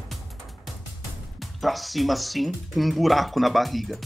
pra cima assim, com um buraco na barriga.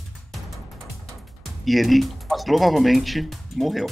E ele provavelmente morreu.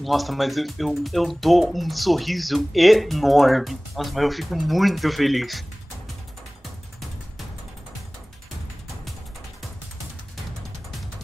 Nossa, mas eu, eu, eu dou um sorriso enorme. Nossa, mas eu fico muito feliz.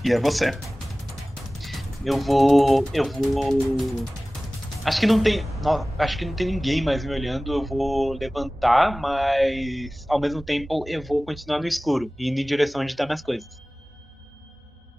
E é você. Eu vou. Eu vou. Acho que não tem. não, acho que não tem ninguém mais me olhando. Eu vou levantar, mas ao mesmo tempo eu vou continuar no escuro, indo em direção onde tá minhas coisas.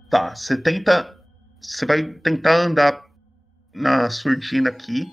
Tá, você tenta. Você vai tentar andar na surdina aqui,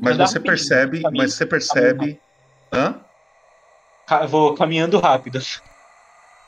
mas Andar você percebe. caminho- Mas você percebe. Hã? Ca- Eu vou caminhando rápido.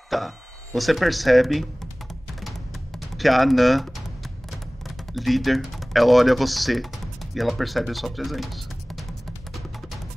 Tá. Você percebe que a Anã, líder, ela olha você e ela percebe a sua presença.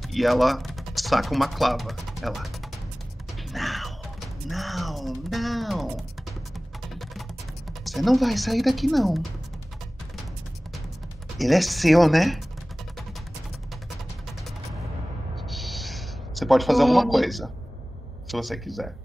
E ela saca uma clava. Ela. Não, não, não. Você não vai sair daqui, não. Ele é seu, né? Você pode fazer alguma coisa. Se você quiser.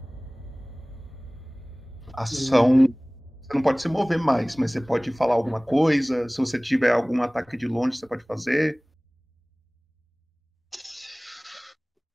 Ação. Você não pode se mover mais, mas você pode falar alguma coisa. Se você tiver algum ataque de longe, você pode fazer.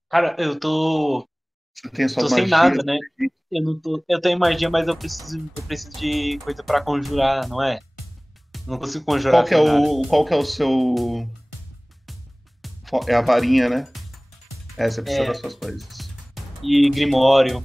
Cara, eu tô. Você tem a sua tô sem magia. nada, né? Eu não tô. Eu tenho magia, mas eu preciso, eu preciso de coisa pra conjurar, não é? Não consigo conjurar. Qual que é o. Qual que é o seu. É a varinha, né? É, você precisa É. das suas coisas. E Grimório.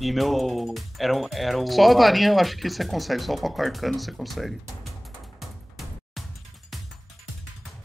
E meu. Era, o- era o. Só a varinha eu acho que você consegue, só o foco arcano você consegue.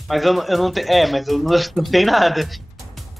Mas eu, não- eu não tenho. É, mas eu não, não tenho nada.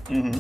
Uhum.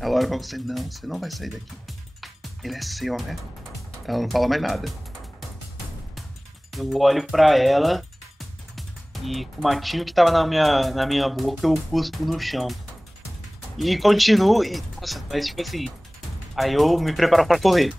Ela olha pra você, não, você não vai sair daqui. Ele é seu, né? Ela não fala mais nada. Eu olho pra ela e com o matinho que tava na minha, na minha boca eu cuspo no chão. E continuo. E, nossa, mas tipo assim. Aí eu me preparo pra correr.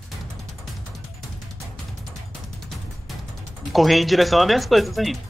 E correr em direção às minhas coisas ainda.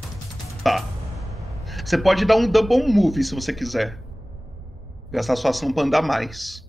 Tá. Você pode dar um double move se você quiser. Gastar sua ação pra andar mais.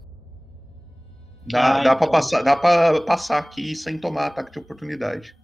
Dá, Ah, dá, pra então. passar, dá pra passar aqui sem tomar ataque de oportunidade.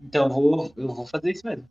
Então eu vou, eu vou fazer isso mesmo.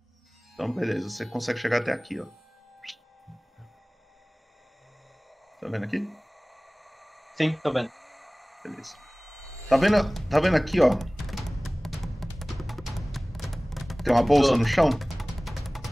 Então, beleza. Você consegue chegar até aqui, ó. Tá vendo aqui? Sim, tô vendo. Beleza. Tá vendo, tá vendo aqui, ó? Tem uma bolsa Tô. no chão?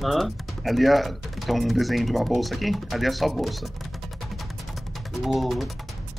Hã? Ali é, tem um desenho de uma bolsa aqui? Ali é só bolsa. O...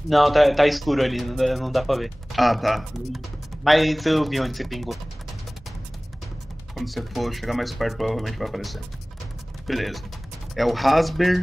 Não, tá, tá escuro ali, não dá, não dá pra ver. Ah, tá. Mas eu vi onde você pingou. Quando você for chegar mais perto, provavelmente vai aparecer. Beleza. É o Hasber.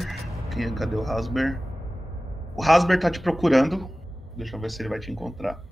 Quem, é? cadê o Hasber? O Hasber tá te procurando. Deixa eu ver se ele vai te encontrar.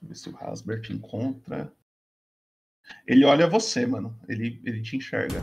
Deixa eu ver se o Hasber te encontra. Ele olha você, mano. Ele, ele te enxerga.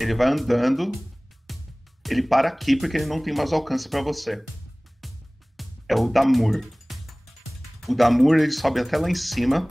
Ele vai andando. Ele para aqui porque ele não tem mais alcance pra você. É o Damur. O Damur ele sobe até lá em cima.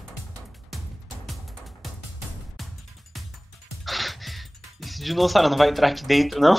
Esse dinossauro não vai entrar aqui dentro, não?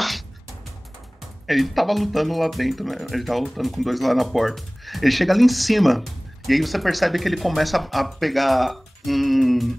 Ele tava lutando lá dentro, né? Ele tava lutando com dois lá na porta. Ele chega ali em cima. E aí você percebe que ele começa a a pegar um,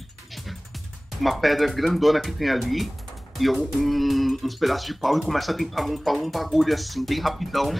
uma pedra grandona que tem ali e um- uns pedaços de pau e começa a tentar montar um bagulho assim, bem rapidão.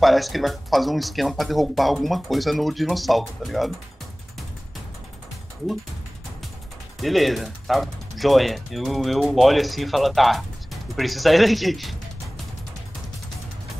Parece que ele vai fazer um esquema pra derrubar alguma coisa no dinossauro, tá ligado? Beleza, tá joia. Eu, eu olho assim e falo, tá, eu preciso sair daqui.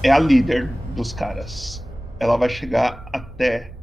é a líder dos caras. Ela vai chegar até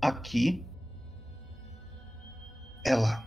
aqui. Ela,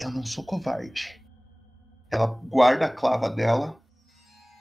eu não sou covarde. Ela guarda a clava dela,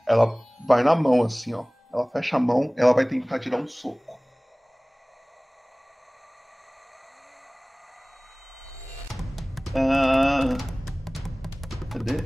ela vai na mão assim, ó. Ela fecha a mão, ela vai tentar tirar um soco. Ah, cadê?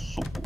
Soco.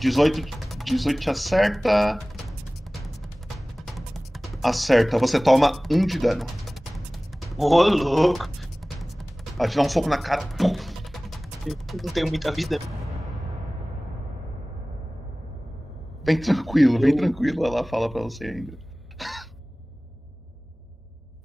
Dezoito, dezoito acerta. Acerta. Você toma um de dano. Ô, louco. Ela te dá um soco na cara. Eu não tenho muita vida. Bem tranquilo, bem tranquilo. Ela fala pra você ainda.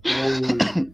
Eu,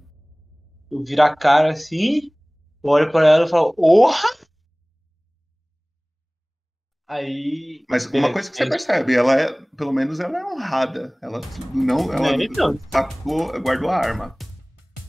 eu viro a cara assim, olho pra ela e falo, orra! Aí. Mas uma beleza. coisa que você Aí- percebe, ela é, pelo menos ela é honrada. Ela não, ela Não, então. sacou, guardou a arma.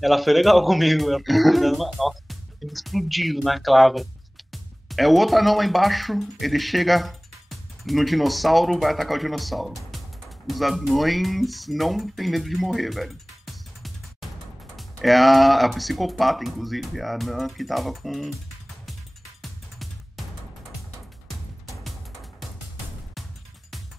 Ela foi legal comigo. Ela foi dando uma. Nossa, tem explodido na clava. É o outro anão lá embaixo, ele chega no dinossauro, vai atacar o dinossauro. Os anões não têm medo de morrer, velho. É a, a psicopata, inclusive, a anã que tava com.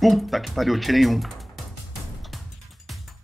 Puta que pariu, tirei um.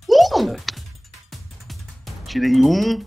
Uh! Tirei um.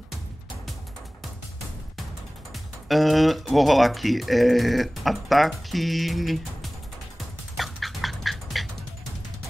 Ahn, vou rolar aqui. É, ataque.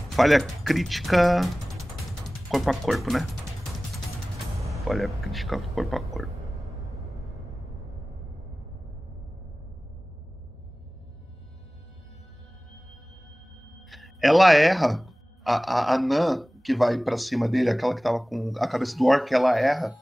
Falha crítica. Corpo a corpo, né? Falha crítica corpo a corpo. Ela erra. A, a, a Nan, que vai pra cima dele, aquela que tava com a cabeça do orc, ela erra.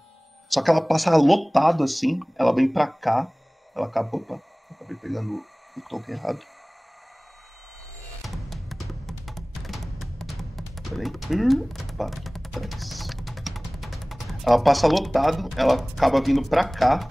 Só que ela passa lotado assim, ela vem pra cá. Ela acaba. Opa, acabei pegando o token errado. Peraí. Opa, atrás. Ela passa lotado, ela acaba vindo pra cá.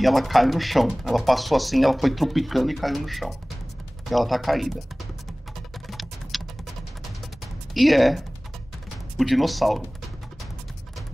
E ela cai no chão. Ela passou assim, ela foi tropicando e caiu no chão. E ela tá caída. E é o dinossauro.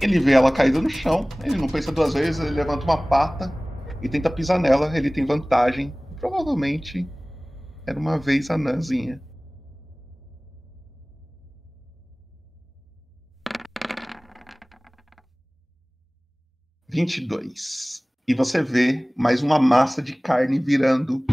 Ele vê ela caída no chão, ele não pensa duas vezes, ele levanta uma pata e tenta pisar nela, ele tem vantagem. Provavelmente era uma vez a Nanzinha. Vinte e dois. E você vê mais uma massa de carne virando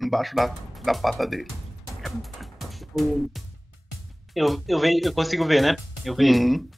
embaixo da, da pata dele. Eu, eu, ve, eu consigo ver, né? Eu vejo. Uhum.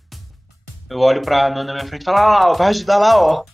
Eu olho pra Nana na minha frente e falo, ah lá, vai ajudar lá, ó.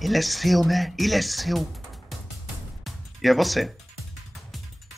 Ele é seu, né? Ele é seu. E é você.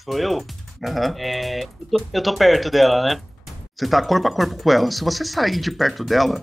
Sou eu? Aham. É, eu, tô, eu tô perto dela, né? Você tá corpo a corpo com ela. Se você sair de perto dela,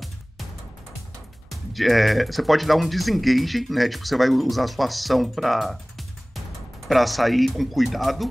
de- é, você pode dar um disengage, né? Tipo, você vai usar a sua ação pra, pra sair com cuidado.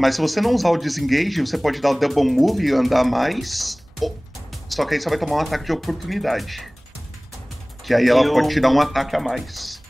Mas se você não usar o disengage, você pode dar o double move e andar mais. Só que aí você vai tomar um ataque de oportunidade. Que aí ela Eu- pode te dar um ataque a mais.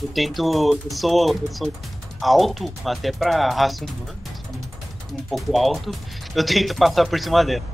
Eu tento. Eu sou, eu sou alto, até pra raça humana, sou um pouco alto. Eu tento passar por cima dela.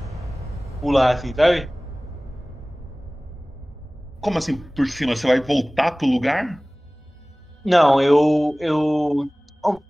Pular assim, sabe? Como assim por cima? Você vai voltar pro lugar? Não, eu. eu.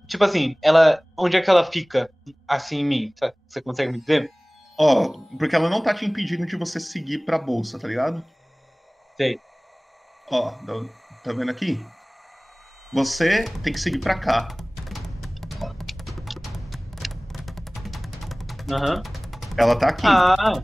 Tipo assim, ela. Onde é que ela fica assim em mim? Você consegue me dizer? Ó, porque ela não tá te impedindo de você seguir pra bolsa, tá ligado? Sei. Ó, tá- tá vendo aqui? Você tem que seguir pra cá. Aham. Ela tá aqui. Ah!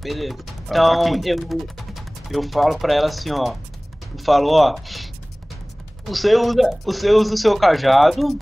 Beleza. Ela tá Então aqui. eu, eu falo pra ela assim, ó. Eu falo, ó. Você usa, você usa o seu cajado.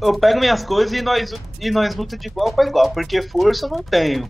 Eu pego minhas coisas e nós, e nós luta de igual pra igual, porque força eu não tenho.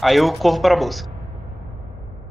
Aí eu corro para a bolsa.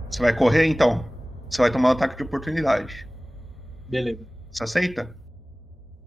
Você vai correr então? Você vai tomar um ataque de oportunidade. Beleza. Você aceita?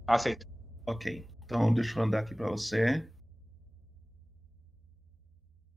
Aceito. Ok. Então deixa eu andar aqui pra você.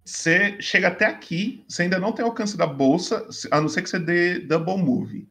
Você chega até aqui, você ainda não tem alcance da bolsa, a não ser que você dê double move.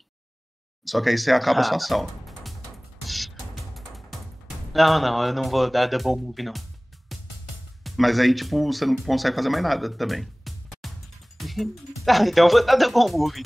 Só que aí você acaba a sua Ah. ação. Não, não, eu não vou dar double move, não. Mas aí, tipo, você não consegue fazer mais nada também. Tá, então eu vou dar double move.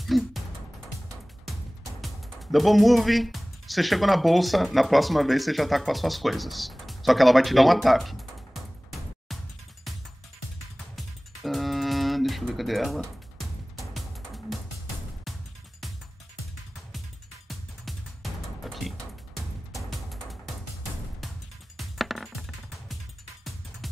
Double move, você chegou na bolsa, na próxima vez você já tá com as suas coisas. Só que ela vai te dar um ataque. Ah, deixa eu ver cadê ela.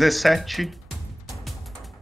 17.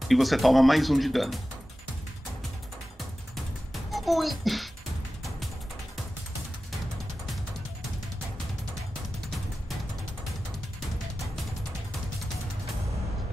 E você toma mais um de dano. Ui.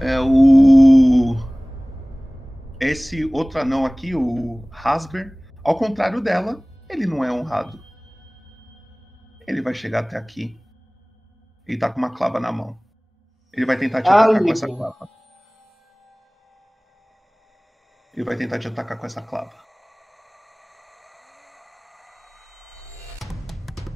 É o. Esse outro anão aqui, o Hasber, ao contrário dela, ele não é honrado. Ele vai chegar até aqui. Ele tá com uma clava na mão. Ele vai tentar te Ah, atacar com essa clava. Ele vai tentar te atacar com essa clava.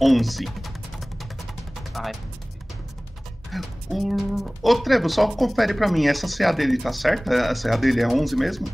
Onze. Ai. O... Ô, Trevo, só confere pra mim, essa CA dele tá certa? A CA dele é 11 mesmo?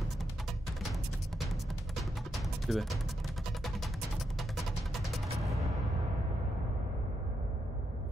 Deixa eu ver.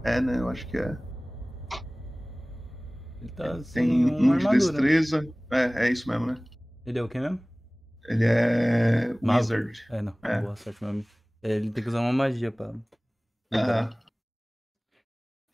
É, né? Eu acho que é. Ele tá sem Tem um de destreza. É, é isso mesmo, né? Ele é o quê mesmo? Ele é Mago. Wizard. É, não. É. Boa sorte, meu amigo. É, Ele tem que usar uma magia pra. Aham.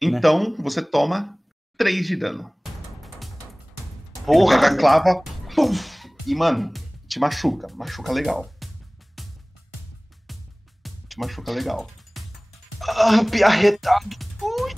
Então, você toma 3 de dano. Ele Porra! pega a clava puf, e, mano, te machuca. Machuca legal. Te machuca legal. Ah, piarretado. Ui.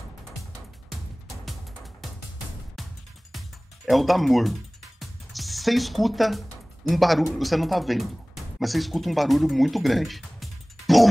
É o Damor. Você escuta um barulho. Você não tá vendo, mas você escuta um barulho muito grande. Pum!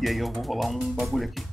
E aí eu vou rolar um bagulho aqui.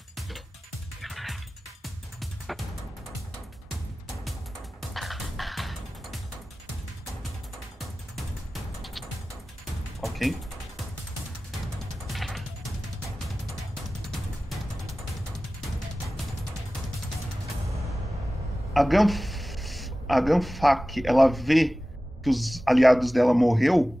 A Gunfak, ela vê que os aliados dela morreu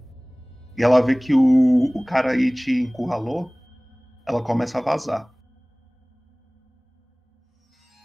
e ela vê que o, o cara aí te encurralou, ela começa a vazar.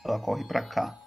Ela corre pra cá.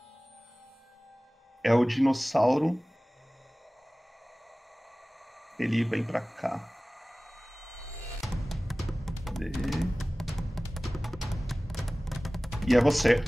É o dinossauro. Ele vem pra cá. Cadê? E é você.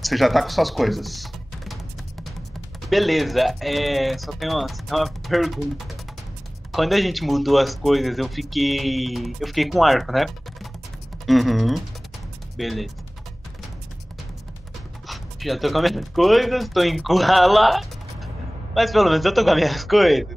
Você já tá com suas coisas. Beleza, é, só tem uma, uma pergunta. Quando a gente mudou as coisas, eu fiquei. Eu fiquei com arco, né? Uhum. Beleza. Já tô com as minhas coisas, tô encurralado. Mas pelo menos eu tô com as minhas coisas.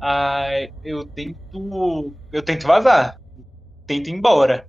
Ai, eu tento. Eu tento vazar. Tento ir embora.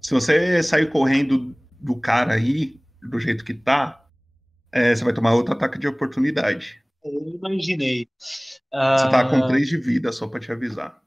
Se você sair correndo do cara aí, do jeito que tá, é, você vai tomar outro ataque de oportunidade. Eu imaginei. Você tá com Ah, 3 de vida, só pra te avisar.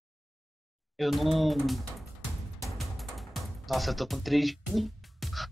Eu não. Nossa, eu tô com 3 de.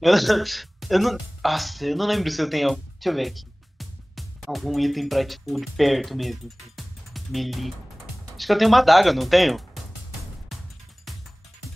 Eu, eu não. Nossa, eu não lembro se eu tenho. algum- Deixa eu ver aqui. Algum item pra, tipo, de perto mesmo. Melee. Acho que eu tenho uma adaga, não tenho?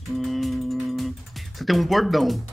Hum, você tem um bordão.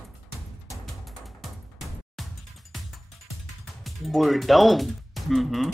Bordão? Uhum.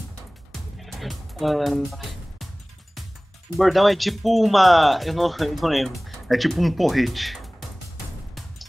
Um bordão é tipo uma. Eu não, eu não lembro. É tipo um porrete.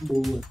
Boa.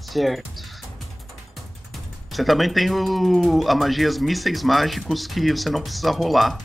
Certo. Você também tem o, a magias mísseis mágicos que você não precisa rolar.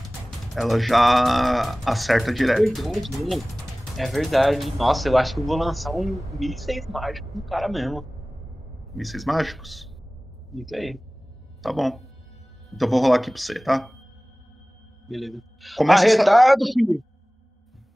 Ela já acerta direto. Verdade? É verdade. Nossa, eu acho que eu vou lançar um mísseis mágico no cara mesmo. Mísseis mágicos? Isso aí. Tá bom. Então eu vou rolar aqui pra você, tá? Beleza. Começa essa- Arretado, filho!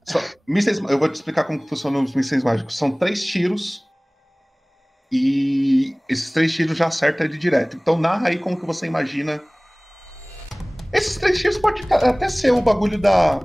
Só- mísseis, eu vou te explicar como funcionam os mísseis mágicos. São três tiros e esses três tiros já acertam ele direto. Então narra aí como que você imagina. Esses três tiros pode até ser o bagulho da.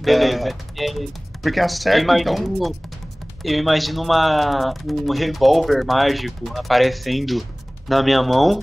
Beleza. da- É, Porque eu acerta, então. imagino, eu imagino uma, um revólver mágico aparecendo na minha mão.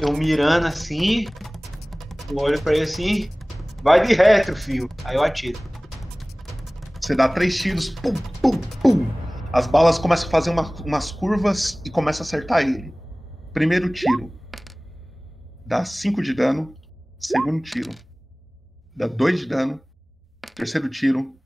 Eu mirando assim. Eu olho pra ele assim. Vai de retro, filho. Aí eu atiro. Você dá três tiros, pum, pum, pum. As balas começam a fazer uma- umas curvas e começa a acertar ele. Primeiro tiro. Dá 5 de dano. Segundo tiro. Dá 2 de dano. Terceiro tiro.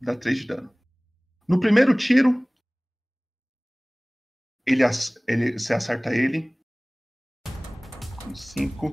Dá 3 de dano. No primeiro tiro, ele, ele, você acerta ele. Com 5.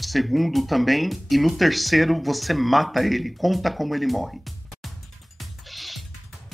Segundo também. E no terceiro, você mata ele. Conta como ele morre.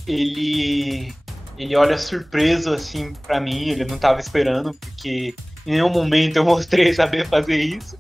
Ele. Ele olha surpreso assim pra mim, ele não tava esperando, porque em nenhum momento eu mostrei saber fazer isso.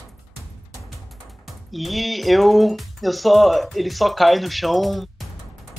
E eu. Eu só. Ele só cai no chão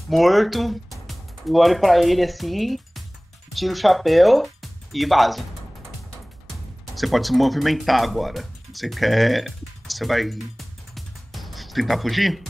morto. Eu olho pra ele assim, tiro o chapéu e vazo. Você pode se movimentar agora. Você quer. Você vai tentar fugir?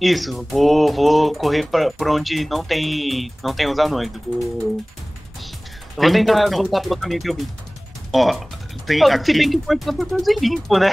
Isso, vou, vou correr pra, por onde não tem, não tem os anões. Vou, vou tentar portão. voltar pelo caminho que eu vim. Ó, tem Ó, Se aqui. bem que o portão quase limpo, né?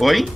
Oi?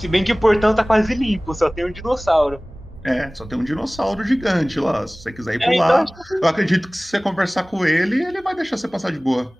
Se bem que o portão tá quase limpo, só tem um dinossauro. É, só tem um dinossauro gigante lá. Se você quiser ir É, por então lá, que- eu acredito que se você conversar com ele, ele vai deixar você passar de boa.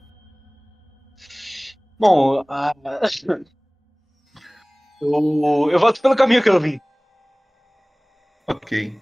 Bom, ah, eu, eu volto pelo caminho que eu vim. Ok.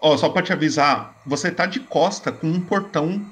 Ó, só pra te avisar, você tá de costa com um portão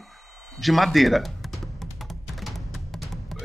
de madeira.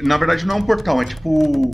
Na verdade, não é um portão, é tipo.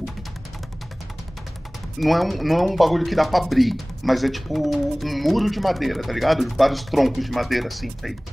Não é um, não é um bagulho que dá pra abrir, mas é tipo um muro de madeira, tá ligado? De vários troncos de madeira assim, feito.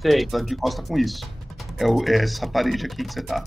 Sei. Tá de costa com isso. É, o- é essa parede aqui que você tá.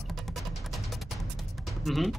Uhum.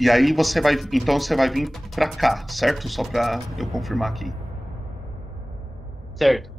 E aí você vai. Então você vai vir pra cá, certo? Só pra eu confirmar aqui. Certo.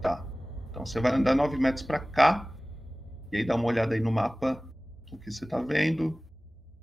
Tá. Então você vai andar 9 metros pra cá. E aí dá uma olhada aí no mapa o que você tá vendo.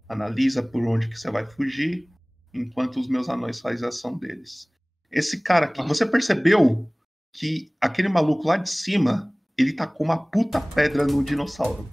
Analisa por onde que você vai fugir. Enquanto os meus anões fazem a ação deles. Esse cara aqui, você percebeu que aquele maluco lá de cima, ele tacou uma puta pedra no dinossauro.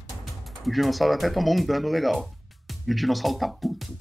O dinossauro até tomou um dano legal. E o dinossauro tá puto.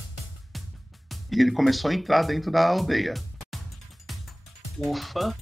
E ele começou a entrar dentro da aldeia. Ufa.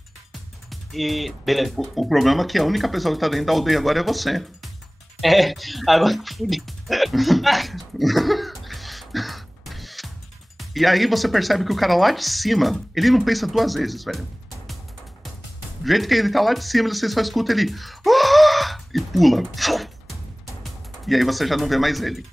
E. Beleza. O, o problema é que a única pessoa que tá dentro da aldeia agora é você. É, agora fudi. E aí você percebe que o cara lá de cima, ele não pensa duas vezes, velho. Do jeito que ele tá lá de cima, você só escuta ele. "Ah!" E pula. E aí você já não vê mais ele.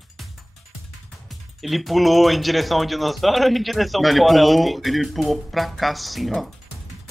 Ele pulou em direção ao dinossauro ou em direção Não, ele fora? pulou, ele pulou pra cá assim, ó.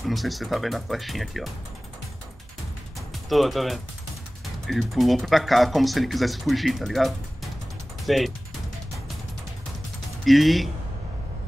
Não sei se você tá vendo a flechinha aqui, ó. Tô, tô vendo. Ele pulou pra cá como se ele quisesse fugir, tá ligado? Sei. E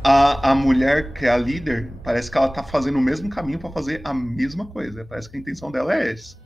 a, a mulher, que é a líder, parece que ela tá fazendo o mesmo caminho pra fazer a mesma coisa. Parece que a intenção dela é essa.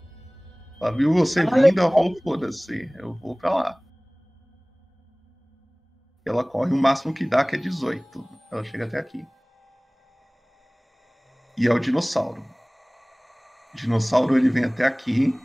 Ela viu você Ah, vindo, ela falou, foda-se, eu vou pra lá. Ela corre o máximo que dá, que é 18. Ela chega até aqui. E é o dinossauro. O dinossauro, ele vem até aqui.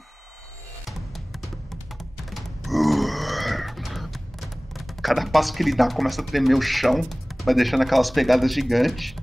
Cada passo que ele dá começa a tremer o chão, vai deixando aquelas pegadas gigantes.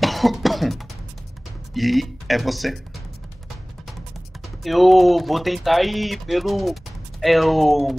E é você. Eu vou tentar ir pelo. é, Eu.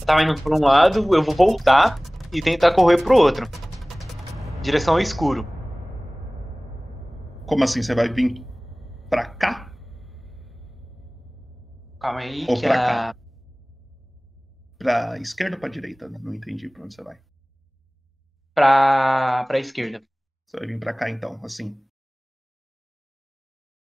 Eu tava indo por um lado, eu vou voltar e tentar correr pro outro. Direção ao escuro. Como assim? Você vai vir pra cá? Calma aí, Ou que pra a. cá? Pra esquerda ou pra direita? Não entendi pra onde você vai. Pra. pra esquerda. Você vai vir pra cá então, assim.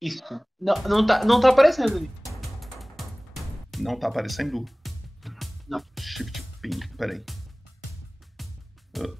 Isso. Não, não, tá, não tá aparecendo ali. Não tá aparecendo? Não. Shift ping, peraí. Uh,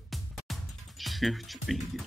Shift ping.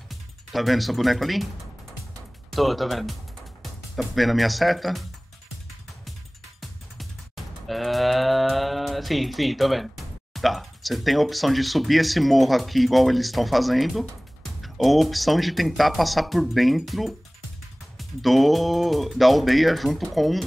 Tá vendo seu boneco ali? Tô, tô vendo. Tá vendo a minha seta? Ah, sim, sim, tô vendo. Tá. Você tem a opção de subir esse morro aqui igual eles estão fazendo, ou a opção de tentar passar por dentro do da aldeia junto com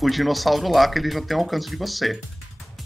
o dinossauro lá, que ele já tem alcance de você.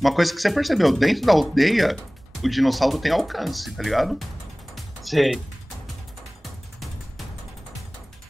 Uma coisa que você percebeu, dentro da aldeia, o dinossauro tem alcance, tá ligado? Sei.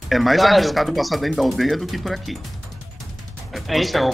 É mais Cara, arriscado passar dentro da aldeia do que por aqui. É, você, então,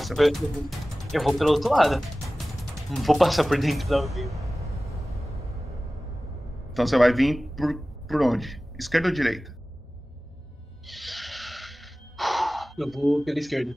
eu, vou pelo outro lado. Não vou passar por dentro da aldeia. Então você vai vir por, por onde? Esquerda ou direita? Eu vou pela esquerda.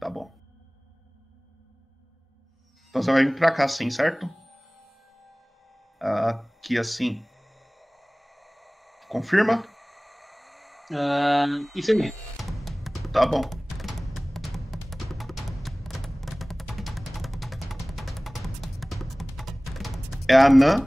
Tá bom. Então você vai vir pra cá assim, certo? Aqui assim. Confirma? Ah, isso aí. Tá bom. É a Nan.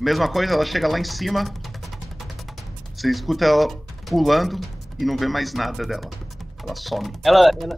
Mesma coisa, ela chega lá em cima. Você escuta ela pulando e não vê mais nada dela. Ela some. Ela, ela,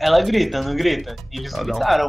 ela grita, não grita? Eles Ela dá um- gritaram.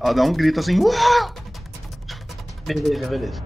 Ela dá um grito assim. Uau! Beleza, beleza.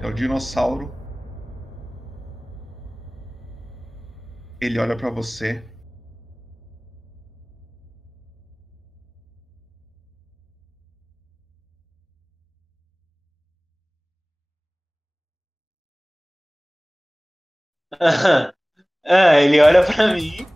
É o dinossauro. Ele olha pra você. Ah, ele olha pra mim.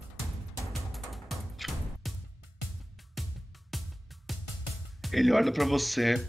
Ele olha pra você.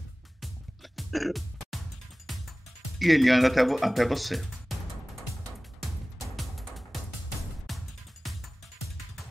E ele anda até, até você.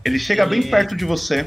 Ele chega bem Ele- perto de você.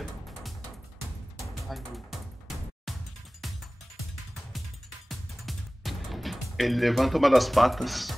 Ele levanta uma das patas.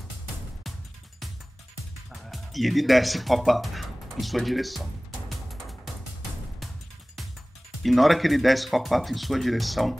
E ele desce com a pata em sua direção. E na hora que ele desce com a pata em sua direção,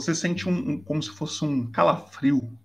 Você sente um, um- como se fosse um calafrio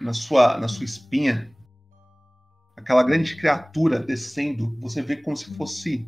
na sua, na sua espinha. Aquela grande criatura descendo, você vê como se fosse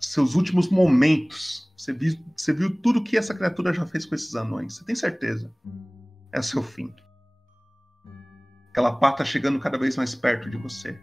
seus últimos momentos. Você viu, você viu tudo que essa criatura já fez com esses anões. Você tem certeza? É seu fim. Aquela pata chegando cada vez mais perto de você.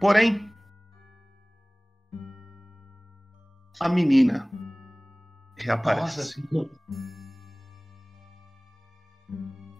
Porém, a menina reaparece.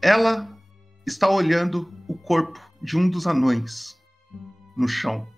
Ela está olhando o corpo de um dos anões no chão.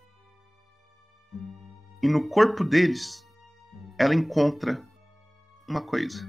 E no corpo deles, ela encontra uma coisa.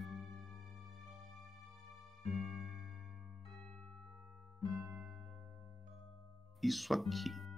Isso aqui.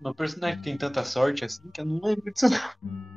Meu personagem tem tanta sorte assim que eu não lembro disso não.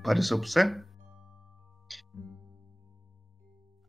Apareceu pra você?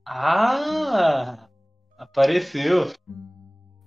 Ah! Apareceu.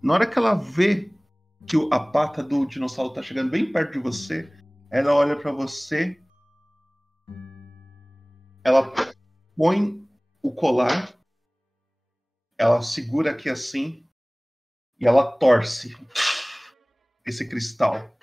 Na hora que ela vê que a pata do dinossauro tá chegando bem perto de você, ela olha pra você. Ela põe o colar. Ela segura aqui assim e ela torce esse cristal.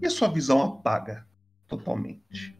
E a sua visão apaga totalmente.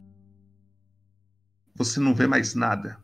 Você não vê mais nada.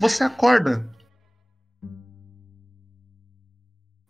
Você acorda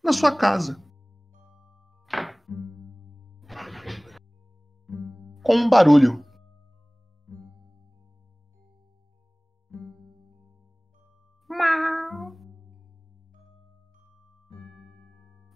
na sua casa com um barulho. Mau.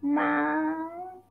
Mau.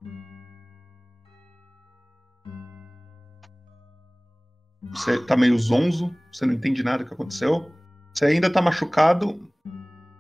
Você tá meio zonzo, você não entende nada que aconteceu. Você ainda tá machucado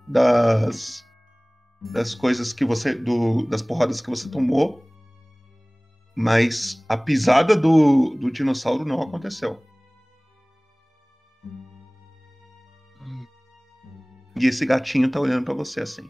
das das coisas que você do, das porradas que você tomou, mas a pisada do, do dinossauro não aconteceu. E esse gatinho tá olhando pra você assim.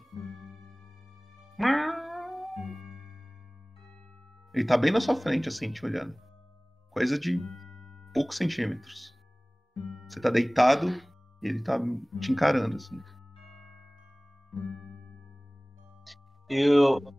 Ele tá bem na sua frente, assim, te olhando. Coisa de poucos centímetros. Você tá deitado e ele tá te encarando, assim. Eu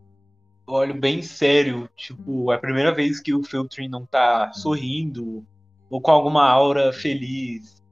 olho bem sério. Tipo, é a primeira vez que o Feltrin não tá sorrindo ou com alguma aura feliz,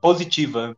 positiva.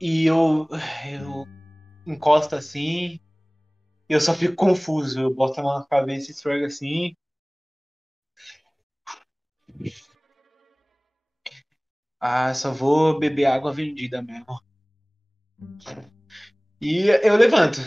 E eu, eu encosto assim, eu só fico confuso. Eu boto a mão na cabeça e esfrego assim. Ah, só vou beber água vendida mesmo. E eu levanto.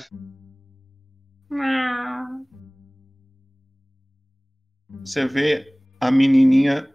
Você vê a menininha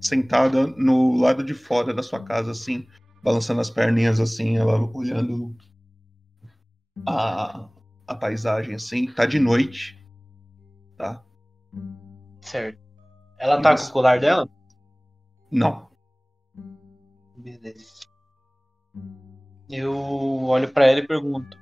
sentada no lado de fora da sua casa, assim, balançando as perninhas assim, ela olhando a, a paisagem assim. Tá de noite, tá? Certo. Ela tá com o colar dela? Não. Beleza. Eu olho pra ela e pergunto.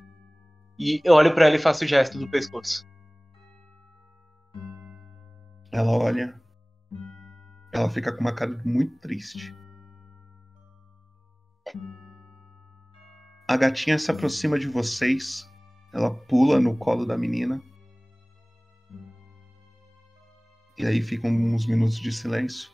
E eu olho pra ela e faço o gesto do pescoço. Ela olha. Ela fica com uma cara muito triste. A gatinha se aproxima de vocês. Ela pula no colo da menina. E aí ficam uns minutos de silêncio.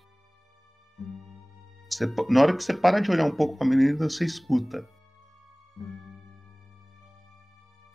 Você, na hora que você para de olhar um pouco pra menina, você escuta.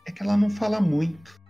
É que ela não fala muito.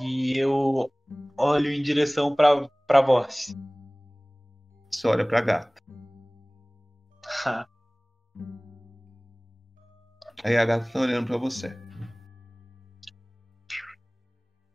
e eu olho em direção pra, pra voz. Você olha pra gata. Aí a gata tá olhando pra você.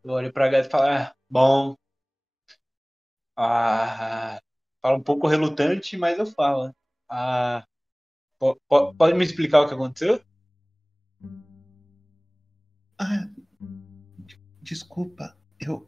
Eu olho pra gata e falo, ah, bom. Ah, falo um pouco relutante, mas eu falo. Ah, po- po- pode me explicar o que aconteceu? Ah, desculpa, eu,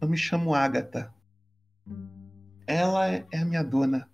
eu me chamo Agatha. Ela é, é a minha dona.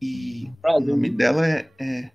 E o nome dela é, é,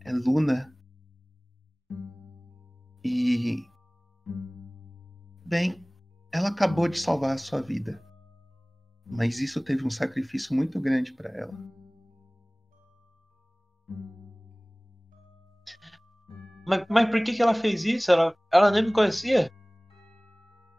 é Luna. E. Bem, ela acabou de salvar a sua vida. Mas isso teve um sacrifício muito grande para ela. Mas, mas por que, que ela fez isso? Ela, ela nem me conhecia?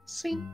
Sim.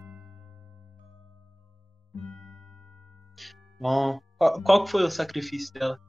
Bom, qual, qual que foi o sacrifício dela?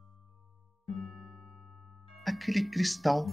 Aquele cristal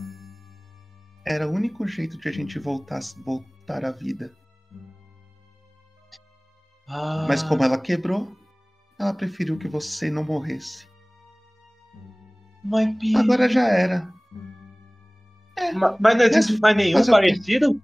era o único jeito de a gente voltar, voltar à vida. Ah, Mas como ela quebrou, ela preferiu que você não morresse. Mas, Pi, Agora já era. Ma- mas não existe Mas- mais nenhum mas eu- parecido?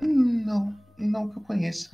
Não, não que eu conheça.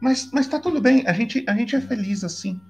Mas, mas tá tudo bem, a gente, a gente é feliz assim,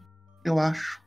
eu acho.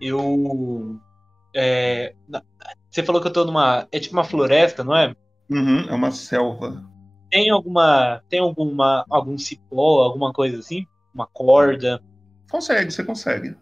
Eu. É, você falou que eu tô numa. É tipo uma floresta, não é? Uhum, é uma selva. Tem alguma. Tem alguma. algum cipó, alguma coisa assim? Uma corda? Consegue, você consegue.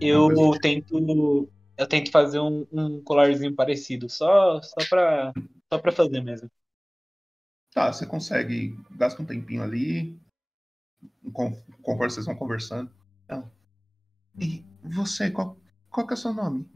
Eu coisa tento. Eu tento fazer um, um colarzinho parecido, só, só, pra, só pra fazer mesmo. Tá, você consegue, gasta um tempinho ali, com, conforme vocês vão conversando. Ela, E você, qual, qual que é o seu nome?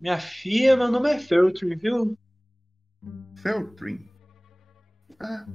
Minha filha, meu nome é Feltrin, viu? Feltrin. Ah,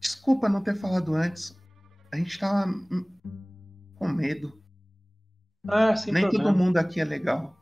desculpa não ter falado antes. A gente tava hum, com medo. Ah, Nem todo problema. mundo aqui é legal.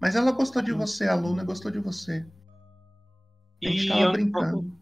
Mas ela gostou de você, a Luna gostou de você. A gente E tava onde- brincando.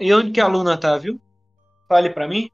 E onde que a Luna tá, viu? Fale pra mim.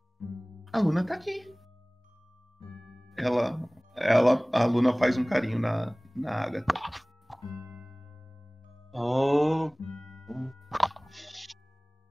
A Luna tá aqui. Ela, ela, a Luna faz um carinho na, na Agatha. Oh.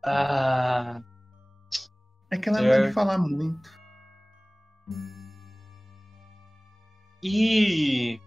Ah. É que ela não é de Certo. falar muito. E.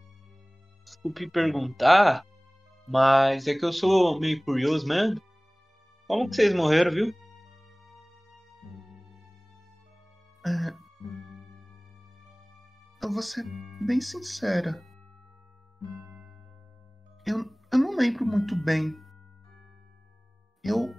Desculpe perguntar. Mas é que eu sou meio curioso mesmo. Como que vocês morreram, viu? É, eu vou ser bem sincera. Eu, eu não lembro muito bem. Eu.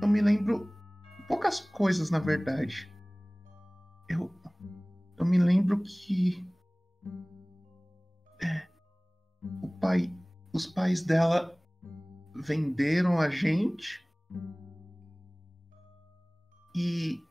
Eu me lembro poucas coisas, na verdade. Eu. Eu me lembro que. É, o pai. Os pais dela venderam a gente. E.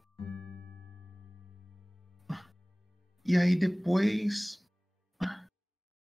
E aí depois.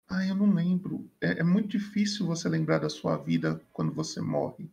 Ah, eu não lembro. É, é, muito difícil você lembrar da sua vida quando você morre.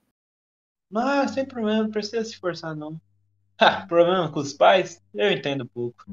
Mas sem problema, não precisa se esforçar não. Problema com os pais? Eu entendo pouco.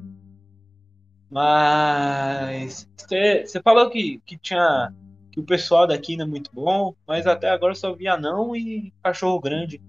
Mas você falou que, que tinha. que o pessoal daqui não é muito bom, mas até agora só vi anão e cachorro grande.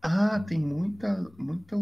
Ah, tem muita, muita,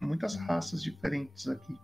muitas raças diferentes aqui.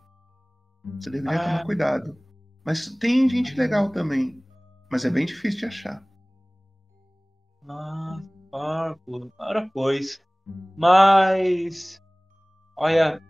Você deveria ah. tomar cuidado. Mas tem gente legal também. Mas é bem difícil de achar. Ah, para pois. Mas. Olha,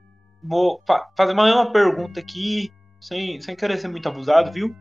vou fa fazer mais uma pergunta aqui, sem, sem querer ser muito abusado, viu?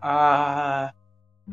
Ah,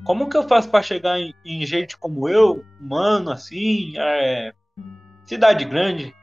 como que eu faço para chegar em, em, gente como eu, humano, assim, é, cidade grande?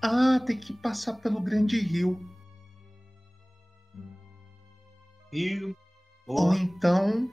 Ah, tem que passar pelo Grande Rio. Rio. Ou então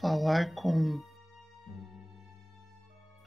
falar com.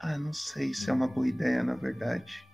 Ah, não sei se é uma boa ideia, na verdade.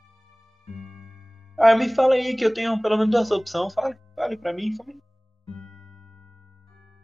Ah, me fala aí que eu tenho pelo menos essa opção. Fale, fale pra mim, fale.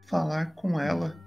Falar com ela.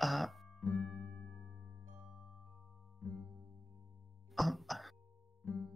Ah. ah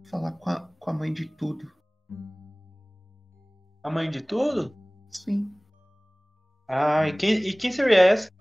falar com a, com a mãe de tudo. A mãe de tudo? Sim. Ah, e quem, e quem seria essa?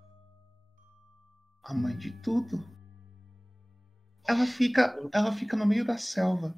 A mãe de tudo. Ela fica, ela fica no meio da selva.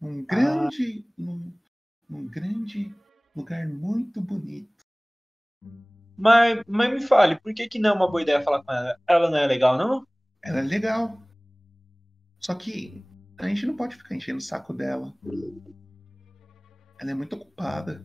Num grande, ah. num, num grande lugar muito bonito. Mas, mas me fale, por que, que não é uma boa ideia falar com ela? Ela não é legal, não? Ela é legal. Só que a gente não pode ficar enchendo o saco dela. Ela é muito ocupada.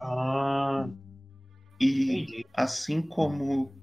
Ah. E entendi. assim como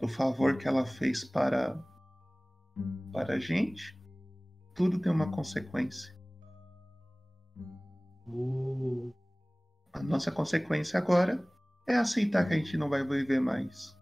o favor que ela fez para para a gente, tudo tem uma consequência. Uh. A nossa consequência agora é aceitar que a gente não vai viver mais.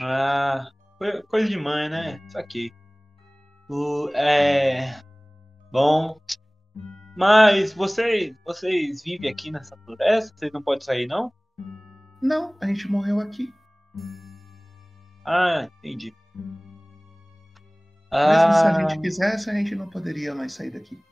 Ah, coisa de mãe, né? Isso aqui. O, é. Bom. Mas vocês, vocês vivem aqui nessa floresta? Vocês não podem sair, não? Não, a gente morreu aqui. Ah, entendi. Mesmo ah, se a ah. gente quisesse, a gente não poderia mais sair daqui.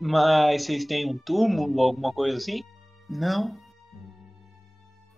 Mas vocês têm um túmulo ou alguma coisa assim? Não.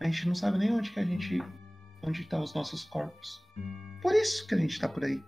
A gente não sabe nem onde que a gente. onde estão tá os nossos corpos. Por isso que a gente está por aí.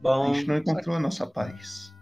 Bom, a gente não encontrou a nossa paz.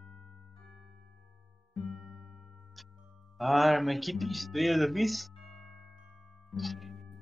Ah, mas que tristeza, viu?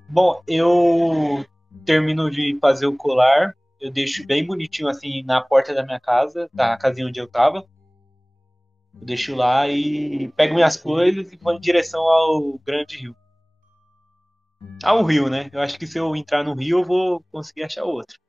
Bom, eu termino de fazer o colar, eu deixo bem bonitinho assim na porta da minha casa, da casinha onde eu tava. Eu deixo lá e pego minhas coisas e vou em direção ao Grande Rio. Ao rio, né? Eu acho que se eu entrar no rio eu vou conseguir achar outro.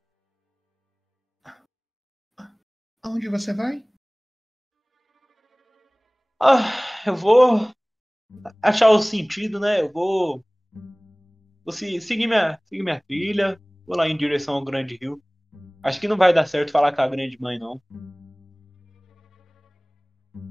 Aonde você vai? Ah, eu vou achar o sentido, né? Eu vou, vou seguir, minha, seguir minha trilha, vou lá em direção ao Grande Rio. Acho que não vai dar certo falar com a grande mãe, não.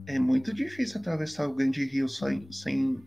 É muito difícil atravessar o Grande Rio sem, sem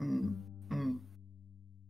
um, um,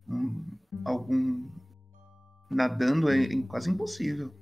um, algum nadando é quase impossível.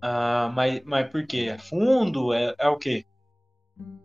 Ah, mas, mas por quê? É fundo? É, é o quê?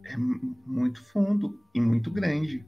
É muito fundo e muito grande.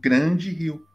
Grande rio.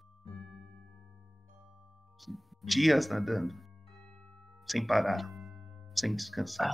Dias nadando. Sem parar. Sem descansar.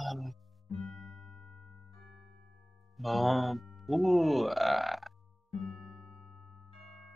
Ah. Bom, uh, ah.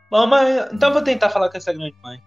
Bom, mas então vou tentar falar com essa grande mãe.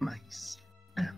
Mas. é.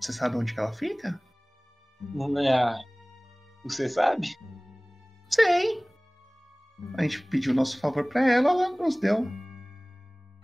Você sabe onde que ela fica? Não é Você sabe? Sei. A gente pediu nosso favor pra ela, ela nos deu.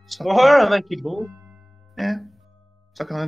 Só que- mas que bom. É. Só que ela.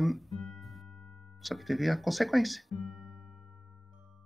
Só que teve a consequência.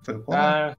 Foi o colar.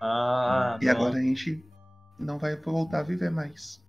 Ah. Ah, e bom. agora a gente não vai voltar a viver mais.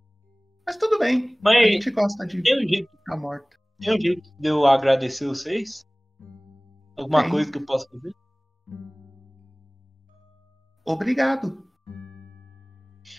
Mas tudo bem. Mas a gente gosta de tem um jeito, ficar morta. tem um jeito de eu agradecer vocês? Alguma Tem. coisa que eu possa fazer? Obrigado.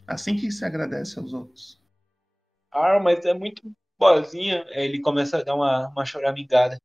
Assim que se agradece aos outros. Ah, mas é muito boazinha. Aí ele começa a dar uma, uma choramingada.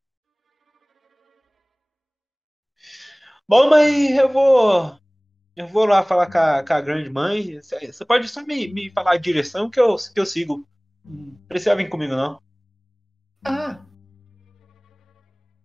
Bom, mas eu vou. Eu vou lá falar com a, com a grande mãe. Você você pode só me, me falar a direção que eu, que eu sigo. Não precisa vir comigo, não. Ah!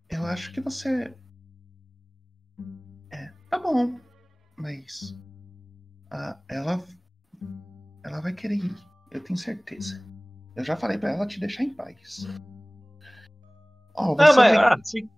Eu acho que você. É, tá bom. Mas. ah, ela. Ela vai querer ir. Eu tenho certeza. Eu já falei pra ela te deixar em paz. Ó, Ah, mas vai- ah, se,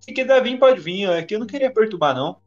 se quiser vir, pode vir. É que eu não queria perturbar, não.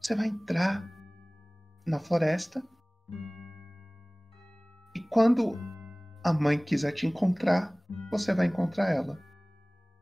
Você vai entrar na floresta. E quando a mãe quiser te encontrar, você vai encontrar ela.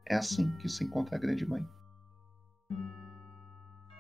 É assim que se encontra a grande mãe.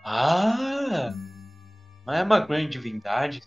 Ah! Mas é uma grande divindade.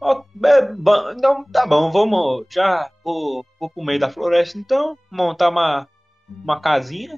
Ó, é, então tá bom, vamos. Já vou, vou pro meio da floresta então, montar uma, uma casinha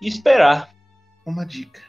e esperar. Uma dica.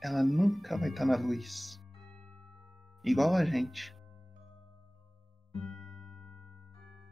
Ela nunca vai estar na luz. Igual a gente.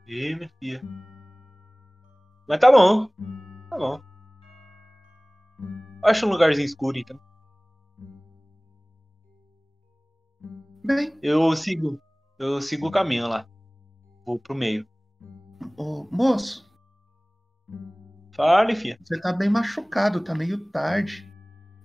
Ih, minha filha. Mas tá bom. Tá bom. Acha um lugarzinho escuro então. Bem, Eu sigo. Eu sigo o caminho lá. Vou pro meio. ô, moço, Fale, filha. você tá bem machucado, tá meio tarde.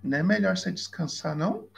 Não é melhor você descansar, não?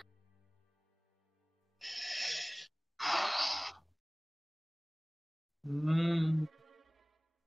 Hum.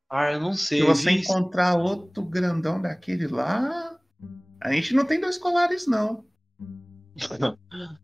Ah, eu não sei. Se você encontrar outro grandão daquele lá. A gente não tem dois colares, não.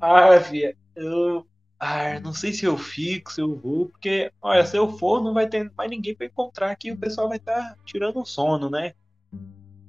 ah, filha, eu. Ah, não sei se eu fico, se eu vou, porque, olha, se eu for, não vai ter mais ninguém pra encontrar aqui, o pessoal vai estar tirando um sono, né?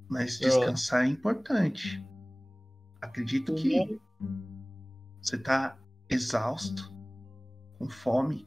Mas Eu- descansar é importante. Acredito que você tá exausto, com fome.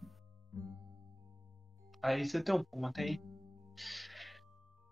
Aí você tem um ponto aí.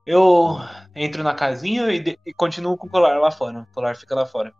Eu entro na casinha e, de- e continuo com o colar lá fora. O colar fica lá fora.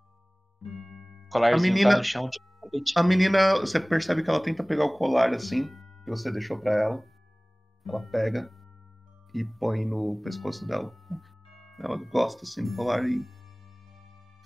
Colarzinho A menina- tá no chão. tipo. A menina, você percebe que ela tenta pegar o colar assim, que você deixou pra ela. Ela pega e põe no pescoço dela. Ela gosta assim do colar e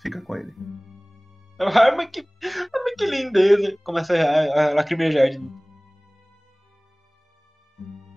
fica com ele. Ai, mas que, mas que lindeza. Começa a, a lacrimejar de.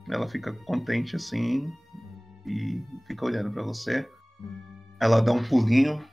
Ela fica contente assim e fica olhando pra você. Ela dá um pulinho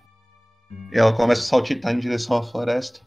e ela começa a saltitar em direção à floresta.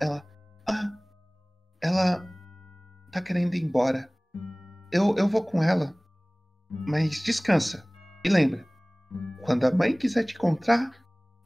Ela, ah, ela tá querendo ir embora. Eu, eu vou com ela, mas descansa. E lembra, quando a mãe quiser te encontrar,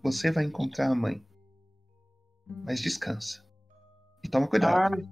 você vai encontrar a mãe. Mas descansa. E toma cuidado. Ah,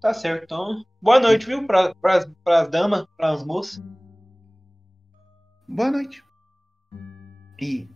tá certo, então. Boa noite, viu? Pra, pras, pras damas, pras moças. Boa noite. E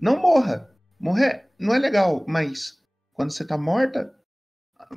não morra. Morrer não é legal, mas quando você tá morta,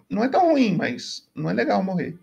não é tão ruim, mas não é legal morrer.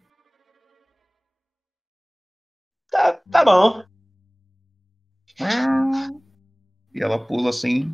Tá, tá bom. E ela pula assim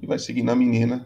e vai seguindo a menina.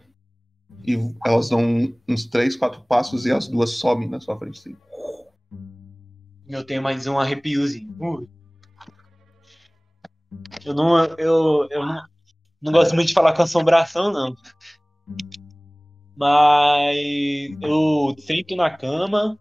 E elas dão uns três, quatro passos e as duas sobem na sua frente. Assim. Eu tenho mais um arrepiozinho. Ui. Eu não, eu, eu não, não gosto muito de falar com assombração, não. Mas eu sento na cama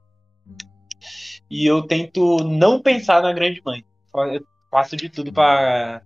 e eu tento não pensar na grande mãe. Com faço de tudo pra,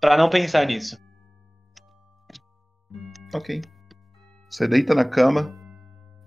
pra não pensar nisso. Ok. Você deita na cama.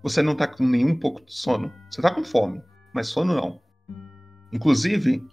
Você não tá com nenhum pouco de sono. Você tá com fome, mas sono não. Inclusive,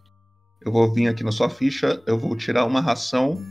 eu vou vir aqui na sua ficha, eu vou tirar uma ração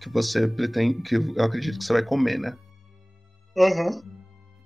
que você pretende, que eu acredito que você vai comer, né? Uhum.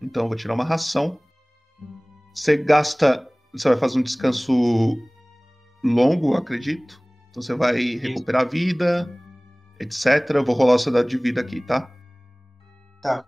Então eu vou tirar uma ração. Você gasta, você vai fazer um descanso longo, eu acredito. Então você vai recuperar a vida, etc. Eu vou rolar a sua dado de vida aqui, tá? Tá.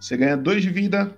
Você ganha 2 de vida.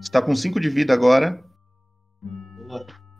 Você tá com 5 de vida agora.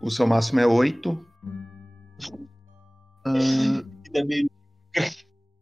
O seu máximo é 8. Meio-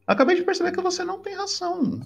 Acabei de perceber que você não tem ração.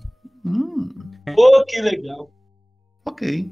Hum, Pô, que legal. ok.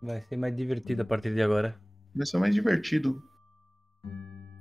Vai ser mais divertido a partir de agora. Vai ser mais divertido.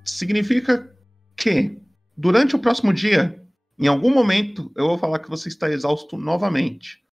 Significa que, durante o próximo dia, em algum momento, eu vou falar que você está exausto novamente.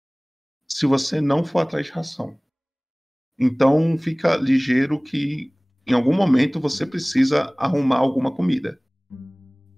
Se você não for atrás de ração. Então, fica ligeiro que, em algum momento, você precisa arrumar alguma comida.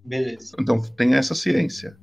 Beleza. Então, tenha essa ciência.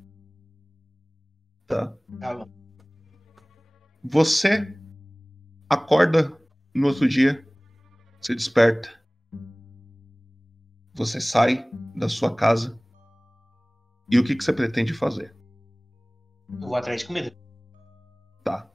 Tá? Tá bom. Você acorda no outro dia, você desperta, você sai da sua casa e o que, que você pretende fazer? Eu vou atrás de comida. Tá.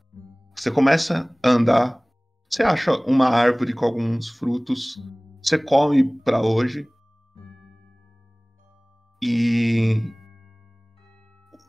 Você começa a andar, você acha uma árvore com alguns frutos, você come para hoje e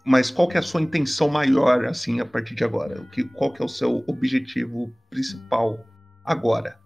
mas qual que é a sua intenção maior assim a partir de agora? O que qual que é o seu objetivo principal agora?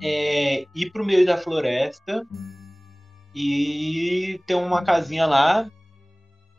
É ir pro meio da floresta e ter uma casinha lá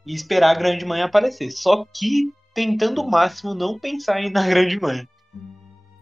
e esperar a grande mãe aparecer. Só que tentando o máximo não pensar em na grande mãe.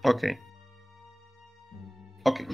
Ok. Ok.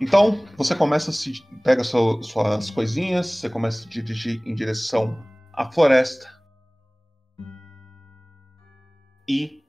Então, você começa a se. pega sua- suas coisinhas, você começa a se dirigir em direção à floresta. E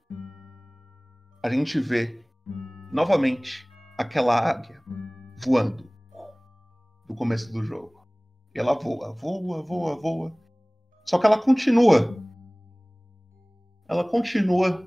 a gente vê novamente aquela águia voando do começo do jogo. E ela voa, voa, voa, voa. Só que ela continua. Ela continua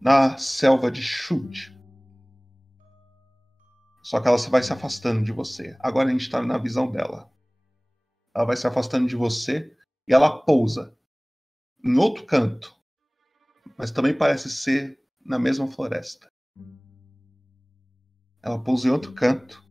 na selva de chute. Só que ela vai se afastando de você. Agora a gente tá na visão dela. Ela vai se afastando de você e ela pousa em outro canto. Mas também parece ser na mesma floresta. Ela pousa em outro canto.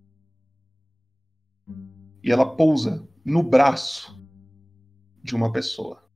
E ela pousa no braço de uma pessoa.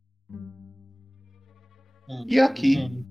E aqui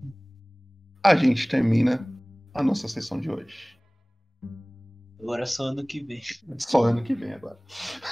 a gente termina a nossa sessão de hoje. Agora só ano que vem. Só ano que vem agora.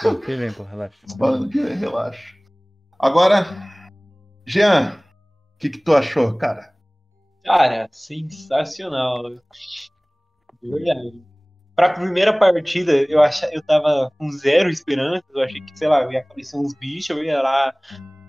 Ano que vem, pô, relaxa. Só ano que vem, relaxa. Agora, Jean, o que, que tu achou, cara? Cara, sensacional. De verdade. Pra primeira partida, eu, acha, eu tava com zero esperança. Eu achei que, sei lá, ia aparecer uns bichos, eu ia lá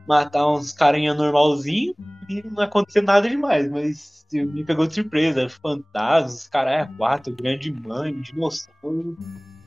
matar uns carinha normalzinho e não aconteceu nada demais, mas me pegou de surpresa. Fantasmas, caralho, quatro, grande mãe, dinossauro,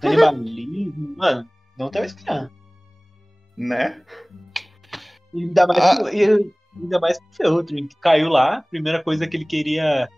canibalismo. Mano, não tava esperando. Né? E ainda mais, e ainda mais que o Feltrin, que caiu lá, primeira coisa que ele queria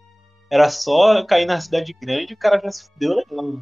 era só cair na cidade grande, o cara já se fudeu legal.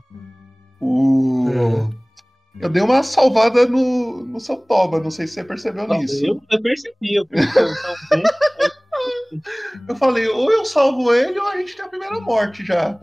O... Eu dei uma salvada no, no seu Toba, não sei se você percebeu nisso. Eu, eu percebi, eu percebi. Eu falei, ou eu salvo ele ou a gente tem a primeira morte já.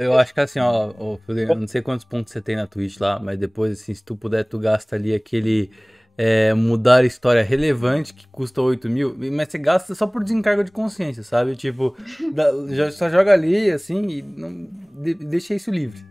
Eu acho que assim, ó, ó Felipe, eu não sei quantos pontos você tem na Twitch lá, mas depois, assim, se tu puder, tu gasta ali aquele é, mudar história relevante que custa 8 mil, mas você gasta só por desencargo de consciência, sabe? Tipo, já- só joga ali, assim, e não, de- deixa isso livre,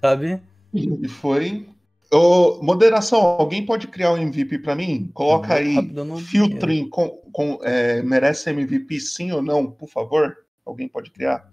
sabe? E foi. Ô, moderação, alguém pode criar um MVP pra mim? Coloca aí, filtering com, com, é, merece MVP sim ou não, por favor? Alguém pode criar?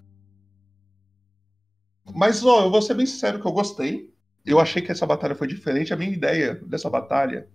Mas, ó, eu vou ser bem sincero que eu gostei. Eu achei que essa batalha foi diferente. A minha ideia dessa batalha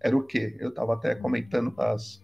era o quê? Eu tava até comentando com, as-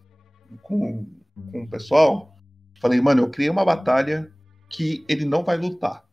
com, com o pessoal. Falei, mano, eu criei uma batalha que ele não vai lutar.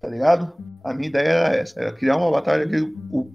Tá ligado? A minha ideia era essa, era criar uma batalha que o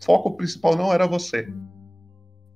foco principal não era você.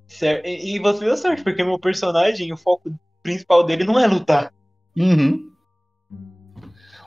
Certo. E e você deu sorte, porque meu personagem, o foco principal dele não é lutar. Uhum.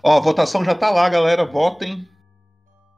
Ó, a votação já tá lá, galera. Votem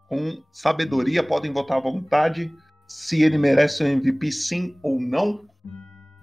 com sabedoria, podem votar à vontade. Se ele merece o MVP, sim ou não.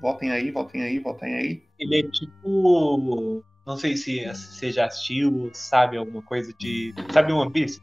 Votem aí, votem aí, votem aí. Ele é tipo. Não sei se você já assistiu, sabe alguma coisa de. Sabe One Piece?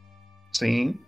Sim.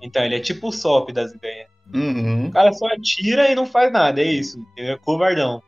Então, ele é tipo o Sop das ideias. Uhum. O cara só atira e não faz nada, é isso. Ele é covardão.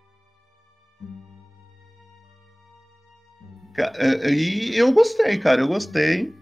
É, E eu gostei, cara, eu gostei.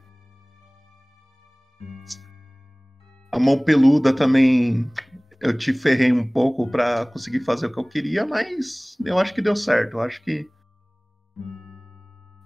A mão peluda também eu te ferrei um pouco pra conseguir fazer o que eu queria, mas eu acho que deu certo. Eu asso que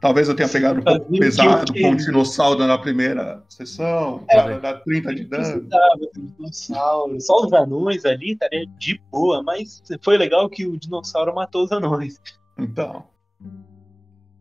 talvez eu tenha pegado um pouco que pesado com o dinossauro na primeira sessão, o cara dá 30 de dano. Dinossauro. Só os anões ali estaria de boa, mas foi legal que o dinossauro matou os anões. Então.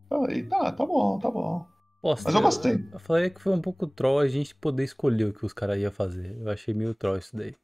Falei, tá, tá bom, tá bom. Posso Mas eu gostei. Eu falei que foi um pouco troll a gente poder escolher o que os caras iam fazer. Eu achei meio troll isso daí.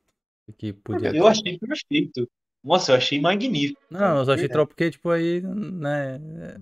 Que podia Eu achei perfeito. Nossa, eu achei magnífico. Não, eu só achei troll porque, tipo, aí, né?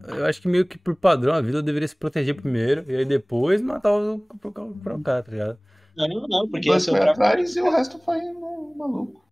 Eu acho que meio que por padrão a vila deveria se proteger primeiro e aí depois matar o pro, pro, pro cara, tá ligado? Não, não, não, porque Dois é foi o atrás e o resto foi no maluco.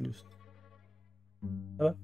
Justo. Tá bom.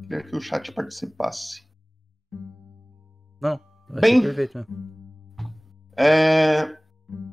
Queria que o chat participasse. Não, Bem- perfeito mesmo. É...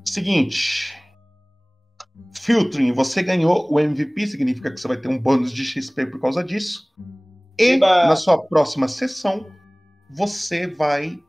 Seguinte. Filtering, você ganhou o MVP, significa que você vai ter um bônus de XP por causa disso. E Eba! na sua próxima sessão, você vai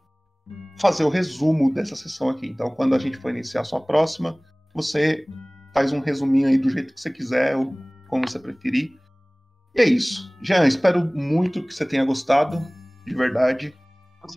fazer o resumo dessa sessão aqui. Então, quando a gente for iniciar a sua próxima, você faz um resuminho aí do jeito que você quiser, ou como você preferir. E é isso. Jean, espero muito que você tenha gostado, de verdade.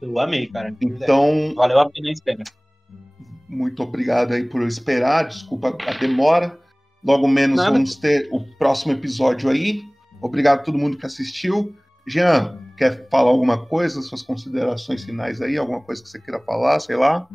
Eu amei, cara. Então, Valeu a pena a espera. muito obrigado aí por esperar. Desculpa a demora. Logo menos Nada. vamos ter o próximo episódio aí. Obrigado a todo mundo que assistiu. Jean, quer falar alguma coisa? Suas considerações finais aí? Alguma coisa que você queira falar? Sei lá.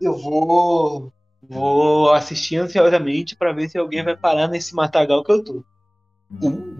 Eu vou. Vou assistir ansiosamente pra ver se alguém vai parar nesse matagal que eu tô.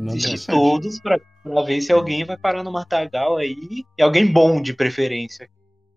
Assistir interessante. todos pra, pra ver se alguém vai parar no matagal aí. E alguém bom de preferência.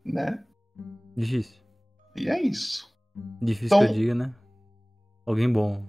Né? Difícil. E é isso. Difícil Então- que eu diga, né? Alguém bom.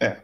É.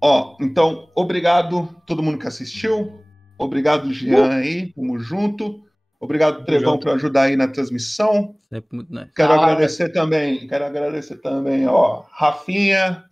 Ó, então, obrigado todo mundo que assistiu. Obrigado, Jean, aí. Tamo junto. Obrigado, Trevão, por ajudar aí na transmissão. Sempre muito nice. Quero Ah, agradecer também, quero agradecer também, ó, Rafinha,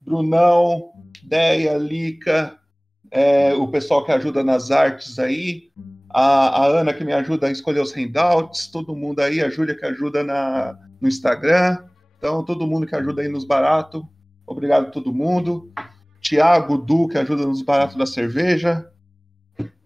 Brunão, Deia, Lica, é, o pessoal que ajuda nas artes aí, a, a Ana que me ajuda a escolher os handouts, todo mundo aí, a Júlia que ajuda na, no Instagram, então todo mundo que ajuda aí nos baratos, obrigado a todo mundo. Tiago, Du, que ajuda nos baratos da cerveja.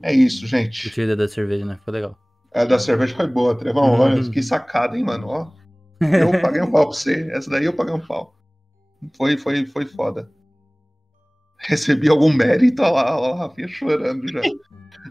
É isso, gente. Curti a ideia da cerveja, né? Foi legal. A da cerveja foi boa, Trevão. Uhum. Olha, que sacada, hein, mano? Ó, eu paguei um pau pra você. Essa daí eu paguei um pau. Foi, foi, foi foda. Recebi algum mérito, olha lá, olha lá, Rafinha chorando já.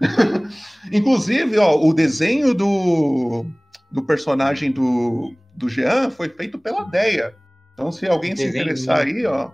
Inclusive, ó, o desenho do, do personagem do, do Jean foi feito pela Deia. Então, se alguém se Desenho. interessar aí, ó,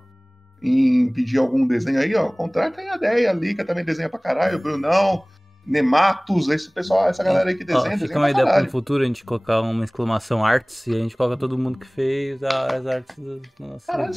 em pedir algum desenho aí, ó, contrata aí a Deia, a Lica também desenha pra caralho, o Brunão, Nematos, esse pessoal, essa galera aí que Ó, desenha, fica desenha uma ideia para caralho. o futuro a gente colocar uma exclamação arts e a gente coloca todo mundo que fez as artes do nosso. Caralho,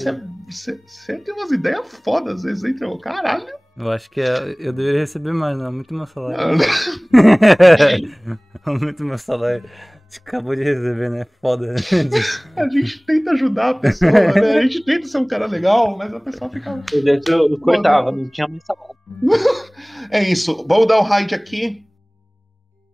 você, tem umas ideias fodas às vezes, Trevor? Caralho. Eu acho que é- eu deveria receber mais, não. Muito meu salário. Muito meu salário. Você acabou de receber, né? Foda. A gente tenta ajudar a pessoa, né? A gente tenta ser um cara legal, mas a pessoa fica. Eu, eu, eu cortava, não tinha mais salário. É isso. Vou dar o raid aqui.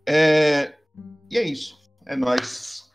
É... E é isso. É nóis.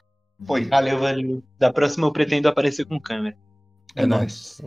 Foi. Valeu, valeu. Da próxima eu pretendo aparecer com câmera. É nóis.